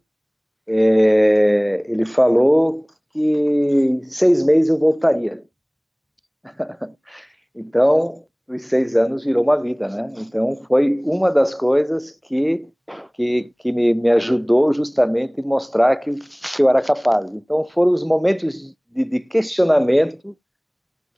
é, ele falou que em seis meses eu voltaria. então, os seis anos virou uma vida, né? Então, foi uma das coisas que, que, que me, me ajudou justamente a mostrar que, que eu era capaz. Então, foram os momentos de, de questionamento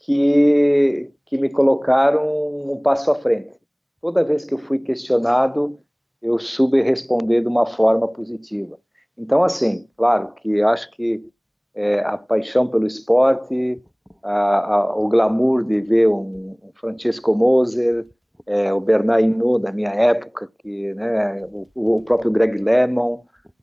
que, que me colocaram um passo à frente. Toda vez que eu fui questionado, eu soube responder de uma forma positiva. Então, assim, claro que acho que é, a paixão pelo esporte, a, a, o glamour de ver um, um Francesco Moser, é, o Bernard Hinault da minha época, que, né, o, o próprio Greg Lemon,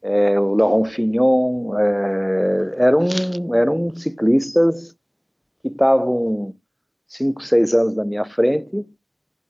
é, o Laurent Fignon, é, eram, eram ciclistas que estavam cinco, seis anos na minha frente,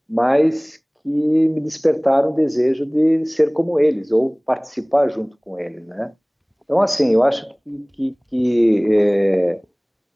mas que me despertaram o desejo de ser como eles ou participar junto com eles, né? Então, assim, eu acho que, que, que é,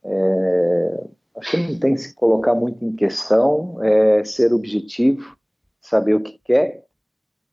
é, acho que não tem que se colocar muito em questão, é ser objetivo, saber o que quer.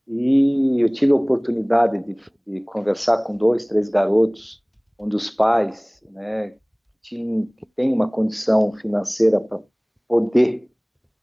E eu tive a oportunidade de, de conversar com dois, três garotos, um dos pais, né, que tem uma condição financeira para poder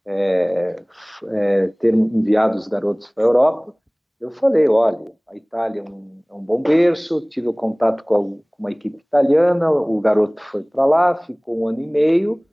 é, é, ter enviado os garotos para a Europa. Eu falei, olha, a Itália é um, é um bom berço, tive o contato com, a, com uma equipe italiana, o garoto foi para lá, ficou um ano e meio,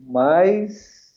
mas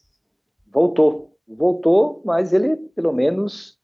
voltou. Voltou, mas ele pelo menos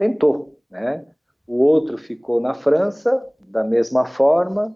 tentou, né? O outro ficou na França, da mesma forma,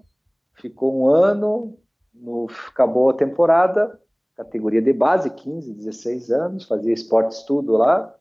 ficou um ano, no, acabou a temporada, categoria de base, 15, 16 anos, fazia esporte estudo lá,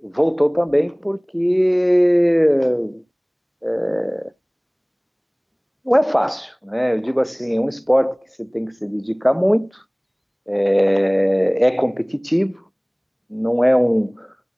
voltou também porque é, não é fácil, né? Eu digo assim, é um esporte que você tem que se dedicar muito, é, é competitivo, não é um,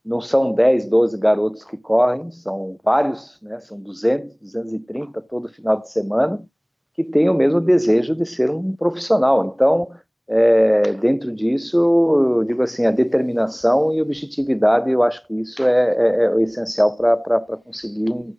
não são 10, 12 garotos que correm, são vários, né? São 200, 230 todo final de semana que têm o mesmo desejo de ser um profissional. Então, é, dentro disso, eu digo assim, a determinação e objetividade, eu acho que isso é, é, é o essencial para conseguir um,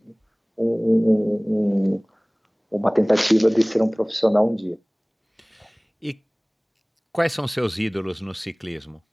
um, um, uma tentativa de ser um profissional um dia. E quais são seus ídolos no ciclismo?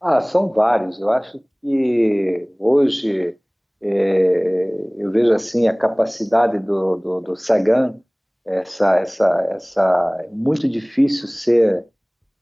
Ah, são vários. Eu acho que hoje é, eu vejo assim a capacidade do, do, do Sagan, essa, essa, essa, é muito difícil ser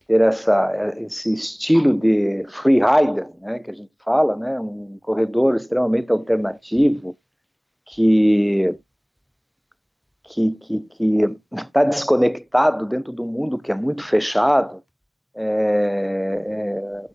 ter essa, esse estilo de freerider, né, que a gente fala, né, um corredor extremamente alternativo que que que está desconectado dentro do mundo que é muito fechado. É, é,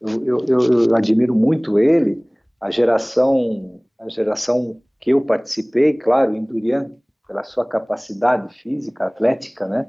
eu, eu, eu, admiro muito ele, a geração a geração que eu participei, claro, em Durian, pela sua capacidade física, atlética, né?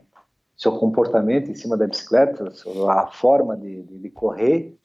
seu comportamento em cima da bicicleta, a forma de, de, correr,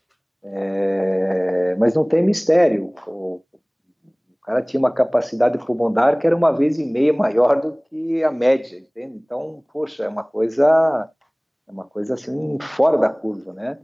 é, mas não tem mistério. O, cara tinha uma capacidade pulmonar que era uma vez e meia maior do que a média, entende? Então, poxa, é uma coisa, é uma coisa assim fora da curva, né?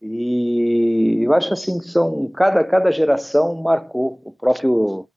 E eu acho assim que são cada cada geração marcou o próprio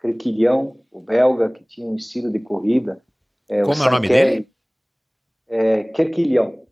Kerquilhão, o belga que tinha um estilo de corrida. É, Como o é o nome dele? É, Kerquilhão.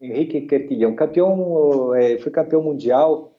Henrique Kerquilhão, campeão, é, foi campeão mundial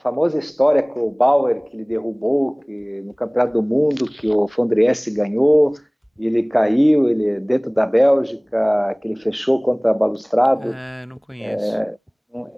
famosa história com o Bauer, que ele derrubou que, no Campeonato do Mundo, que o Fondriesse ganhou, e ele caiu, ele dentro da Bélgica, que ele fechou contra a balustrado. É, não conheço. É,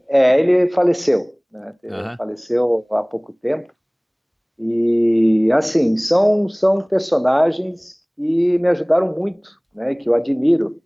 é ele faleceu, né? Ele faleceu há pouco tempo. E, assim, são, são personagens que me ajudaram muito, né? Que eu admiro.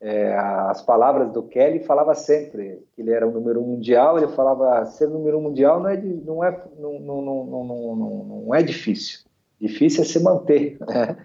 É, as palavras do Kelly falava sempre que ele era o número um mundial. Ele falava ser número um mundial não é não é não, não, não, não, não é difícil. Difícil é se manter. Né?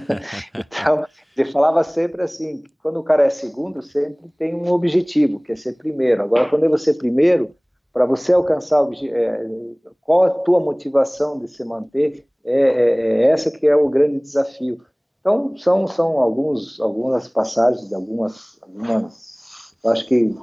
então ele falava sempre assim: quando o cara é segundo, sempre tem um objetivo, que é ser primeiro. Agora, quando é você primeiro, para você alcançar é, qual a tua motivação de se manter, é, é, é essa que é o grande desafio. Então, são, são alguns, algumas passagens, algumas, algumas. Eu acho que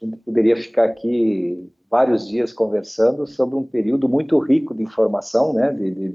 a gente poderia ficar aqui vários dias conversando sobre um período muito rico de informação, né, de, de,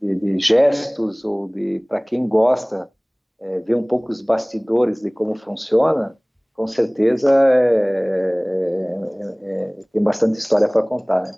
de, de, gestos, ou de para quem gosta é, ver um pouco os bastidores de como funciona, com certeza é, é, é tem bastante história para contar. Né?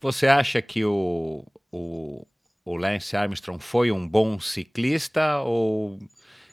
Você acha que o, o o Lance Armstrong foi um bom ciclista ou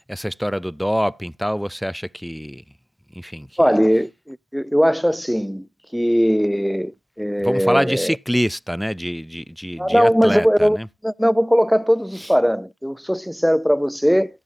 essa história do doping e tal, você acha que, enfim... Que... Olha, eu, acho assim que... É... Vamos falar de ciclista, né? De, de, de, ah, de não, atleta, eu, eu, né? Não, eu vou colocar todos os parâmetros. Eu sou sincero para você,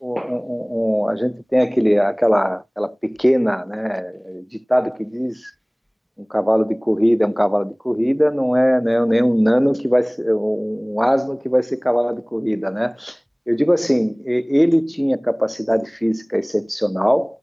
um, um, um, a gente tem aquele, aquela, aquela pequena né, ditado que diz um cavalo de corrida é um cavalo de corrida, não é né, nem um nano que vai ser, um asno que vai ser cavalo de corrida, né? Eu digo assim, ele tinha capacidade física excepcional,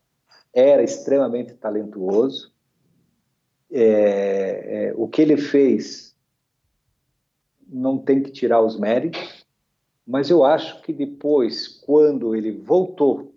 era extremamente talentuoso, é, é, o que ele fez não tem que tirar os méritos, mas eu acho que depois, quando ele voltou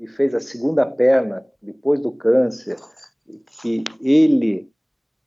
e fez a segunda perna, depois do câncer, que ele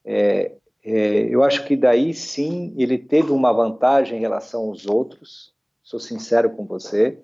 é, é, eu acho que daí sim ele teve uma vantagem em relação aos outros, sou sincero com você,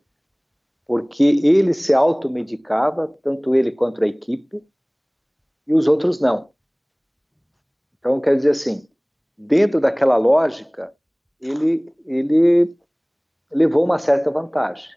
porque ele se automedicava, tanto ele quanto a equipe, e os outros não. Então, quer dizer assim, dentro daquela lógica, ele, ele levou uma certa vantagem.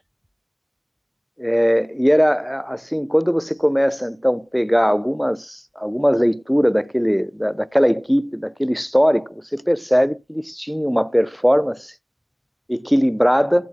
É, e era assim, quando você começa então pegar algumas algumas leituras daquele da, daquela equipe, daquele histórico, você percebe que eles tinham uma performance equilibrada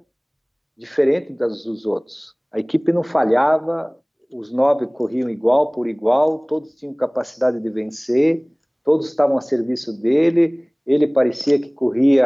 diferente das dos outros. A equipe não falhava, os nove corriam igual por igual, todos tinham capacidade de vencer, todos estavam a serviço dele, ele parecia que corria,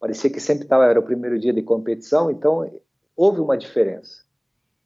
parecia que sempre estava, era o primeiro dia de competição, então houve uma diferença.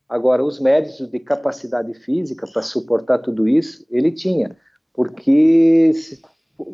Agora, os médicos de capacidade física para suportar tudo isso, ele tinha, porque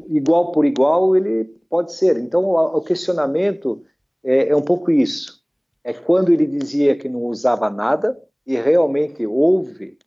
igual por igual ele pode ser. Então, o questionamento é, é um pouco isso. É quando ele dizia que não usava nada e realmente houve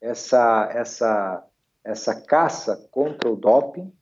essa essa essa caça contra o doping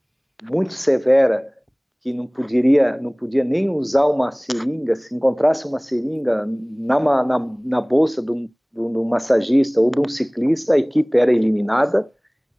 muito severa que não poderia não podia nem usar uma seringa se encontrasse uma seringa na, na, na bolsa de um, de um massagista ou de um ciclista a equipe era eliminada.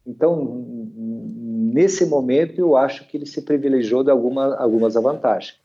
Então nesse momento eu acho que ele se privilegiou de alguma, algumas vantagens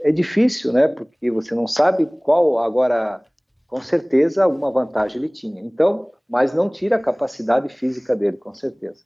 é difícil né porque você não sabe qual agora com certeza alguma vantagem ele tinha então mas não tira a capacidade física dele com certeza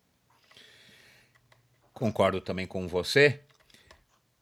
Concordo também com você.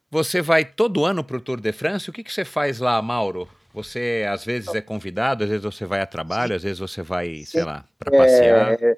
Você vai todo ano para o Tour de France? O que, que você faz lá, Mauro? Você às vezes é convidado, às vezes você vai a trabalho, às vezes você vai, sei lá, para passear. É,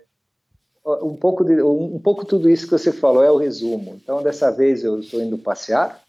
um pouco de, um, pouco tudo isso que você falou é o resumo. Então dessa vez eu estou indo passear,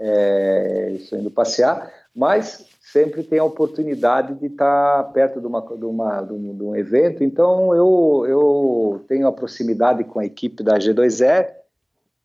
é, indo passear, mas sempre tem a oportunidade de estar perto de, uma, de, uma, de, um, de um evento. Então eu eu tenho a proximidade com a equipe da G2E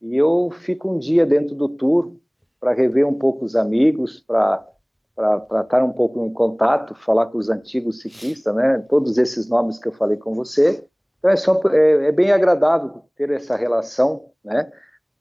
e eu fico um dia dentro do tour para rever um pouco os amigos, para para estar um pouco em contato, falar com os antigos ciclistas, né? Todos esses nomes que eu falei com você. Então é, só, é, é bem agradável ter essa relação, né?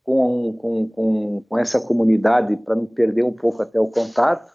Com, com, com, com essa comunidade para não perder um pouco até o contato.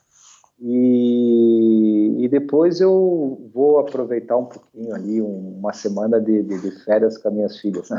E, e depois eu vou aproveitar um pouquinho ali, um, uma semana de, de, de férias com as minhas filhas.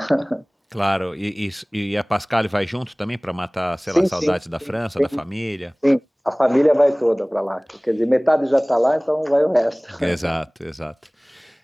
Claro, e, e, e a Pascal vai junto também para matar, sei lá, sim, saudades sim, da França, sim, da família? Sim, a família vai toda para lá. Quer dizer, metade já está lá, então vai o resto. Exato, exato.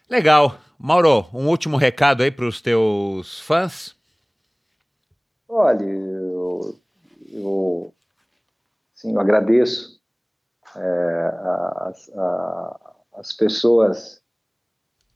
Legal. Mauro, um último recado aí para os teus fãs? Olha, eu, eu, sim, eu agradeço é, as, as pessoas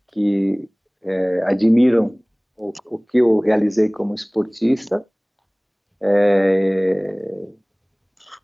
que é, admiram o, o que eu realizei como esportista. É,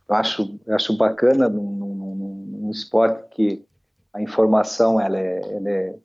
acho, acho bacana num, num, num, esporte que a informação ela, é, ela, é,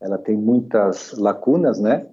ela tem muitas lacunas, né?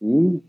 E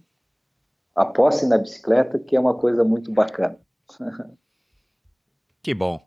aposte na bicicleta, que é uma coisa muito bacana. Que bom.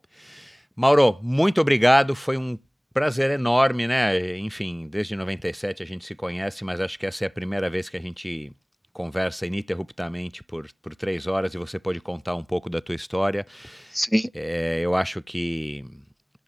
Mauro, muito obrigado. Foi um prazer enorme, né? Enfim, desde 97 a gente se conhece, mas acho que essa é a primeira vez que a gente conversa ininterruptamente por, por três horas e você pode contar um pouco da tua história. Sim. É, eu acho que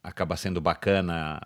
acaba sendo bacana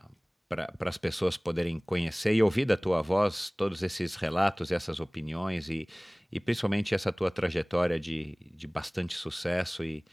para as pessoas poderem conhecer e ouvir da tua voz todos esses relatos, essas opiniões e, e principalmente essa tua trajetória de, de bastante sucesso e,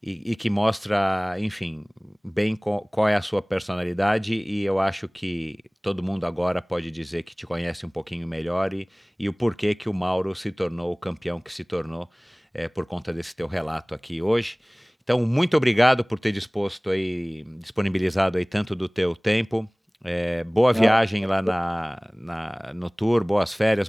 e, e, que mostra, enfim, bem qual, qual, é a sua personalidade e eu acho que todo mundo agora pode dizer que te conhece um pouquinho melhor e, e o porquê que o Mauro se tornou o campeão que se tornou é, por conta desse teu relato aqui hoje. Então, muito obrigado por ter disposto aí, disponibilizado aí tanto do teu tempo. É, boa viagem lá na, na, no tour, boas férias,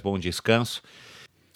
bom descanso.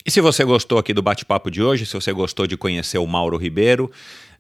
E se você gostou aqui do bate-papo de hoje, se você gostou de conhecer o Mauro Ribeiro,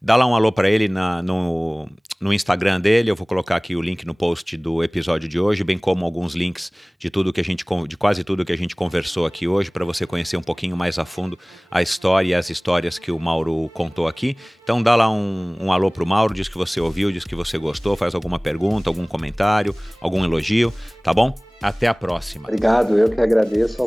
Dá lá um alô para ele na, no, no Instagram dele. Eu vou colocar aqui o link no post do episódio de hoje, bem como alguns links de tudo que a gente de quase tudo que a gente conversou aqui hoje para você conhecer um pouquinho mais a fundo a história e as histórias que o Mauro contou aqui. Então dá lá um, um alô pro Mauro, diz que você ouviu, diz que você gostou, faz alguma pergunta, algum comentário, algum elogio, tá bom? Até a próxima. Obrigado, eu que agradeço a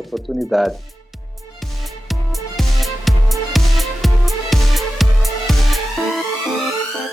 oportunidade.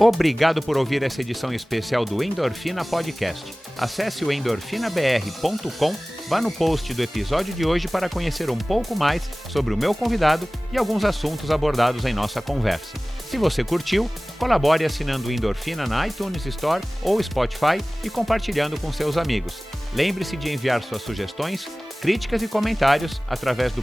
Obrigado por ouvir essa edição especial do Endorfina Podcast. Acesse o endorfinabr.com, vá no post do episódio de hoje para conhecer um pouco mais sobre o meu convidado e alguns assuntos abordados em nossa conversa. Se você curtiu, colabore assinando o Endorfina na iTunes Store ou Spotify e compartilhando com seus amigos. Lembre-se de enviar suas sugestões, críticas e comentários através do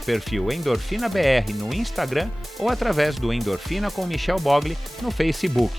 perfil EndorfinaBR no Instagram ou através do Endorfina com Michel Bogli no Facebook.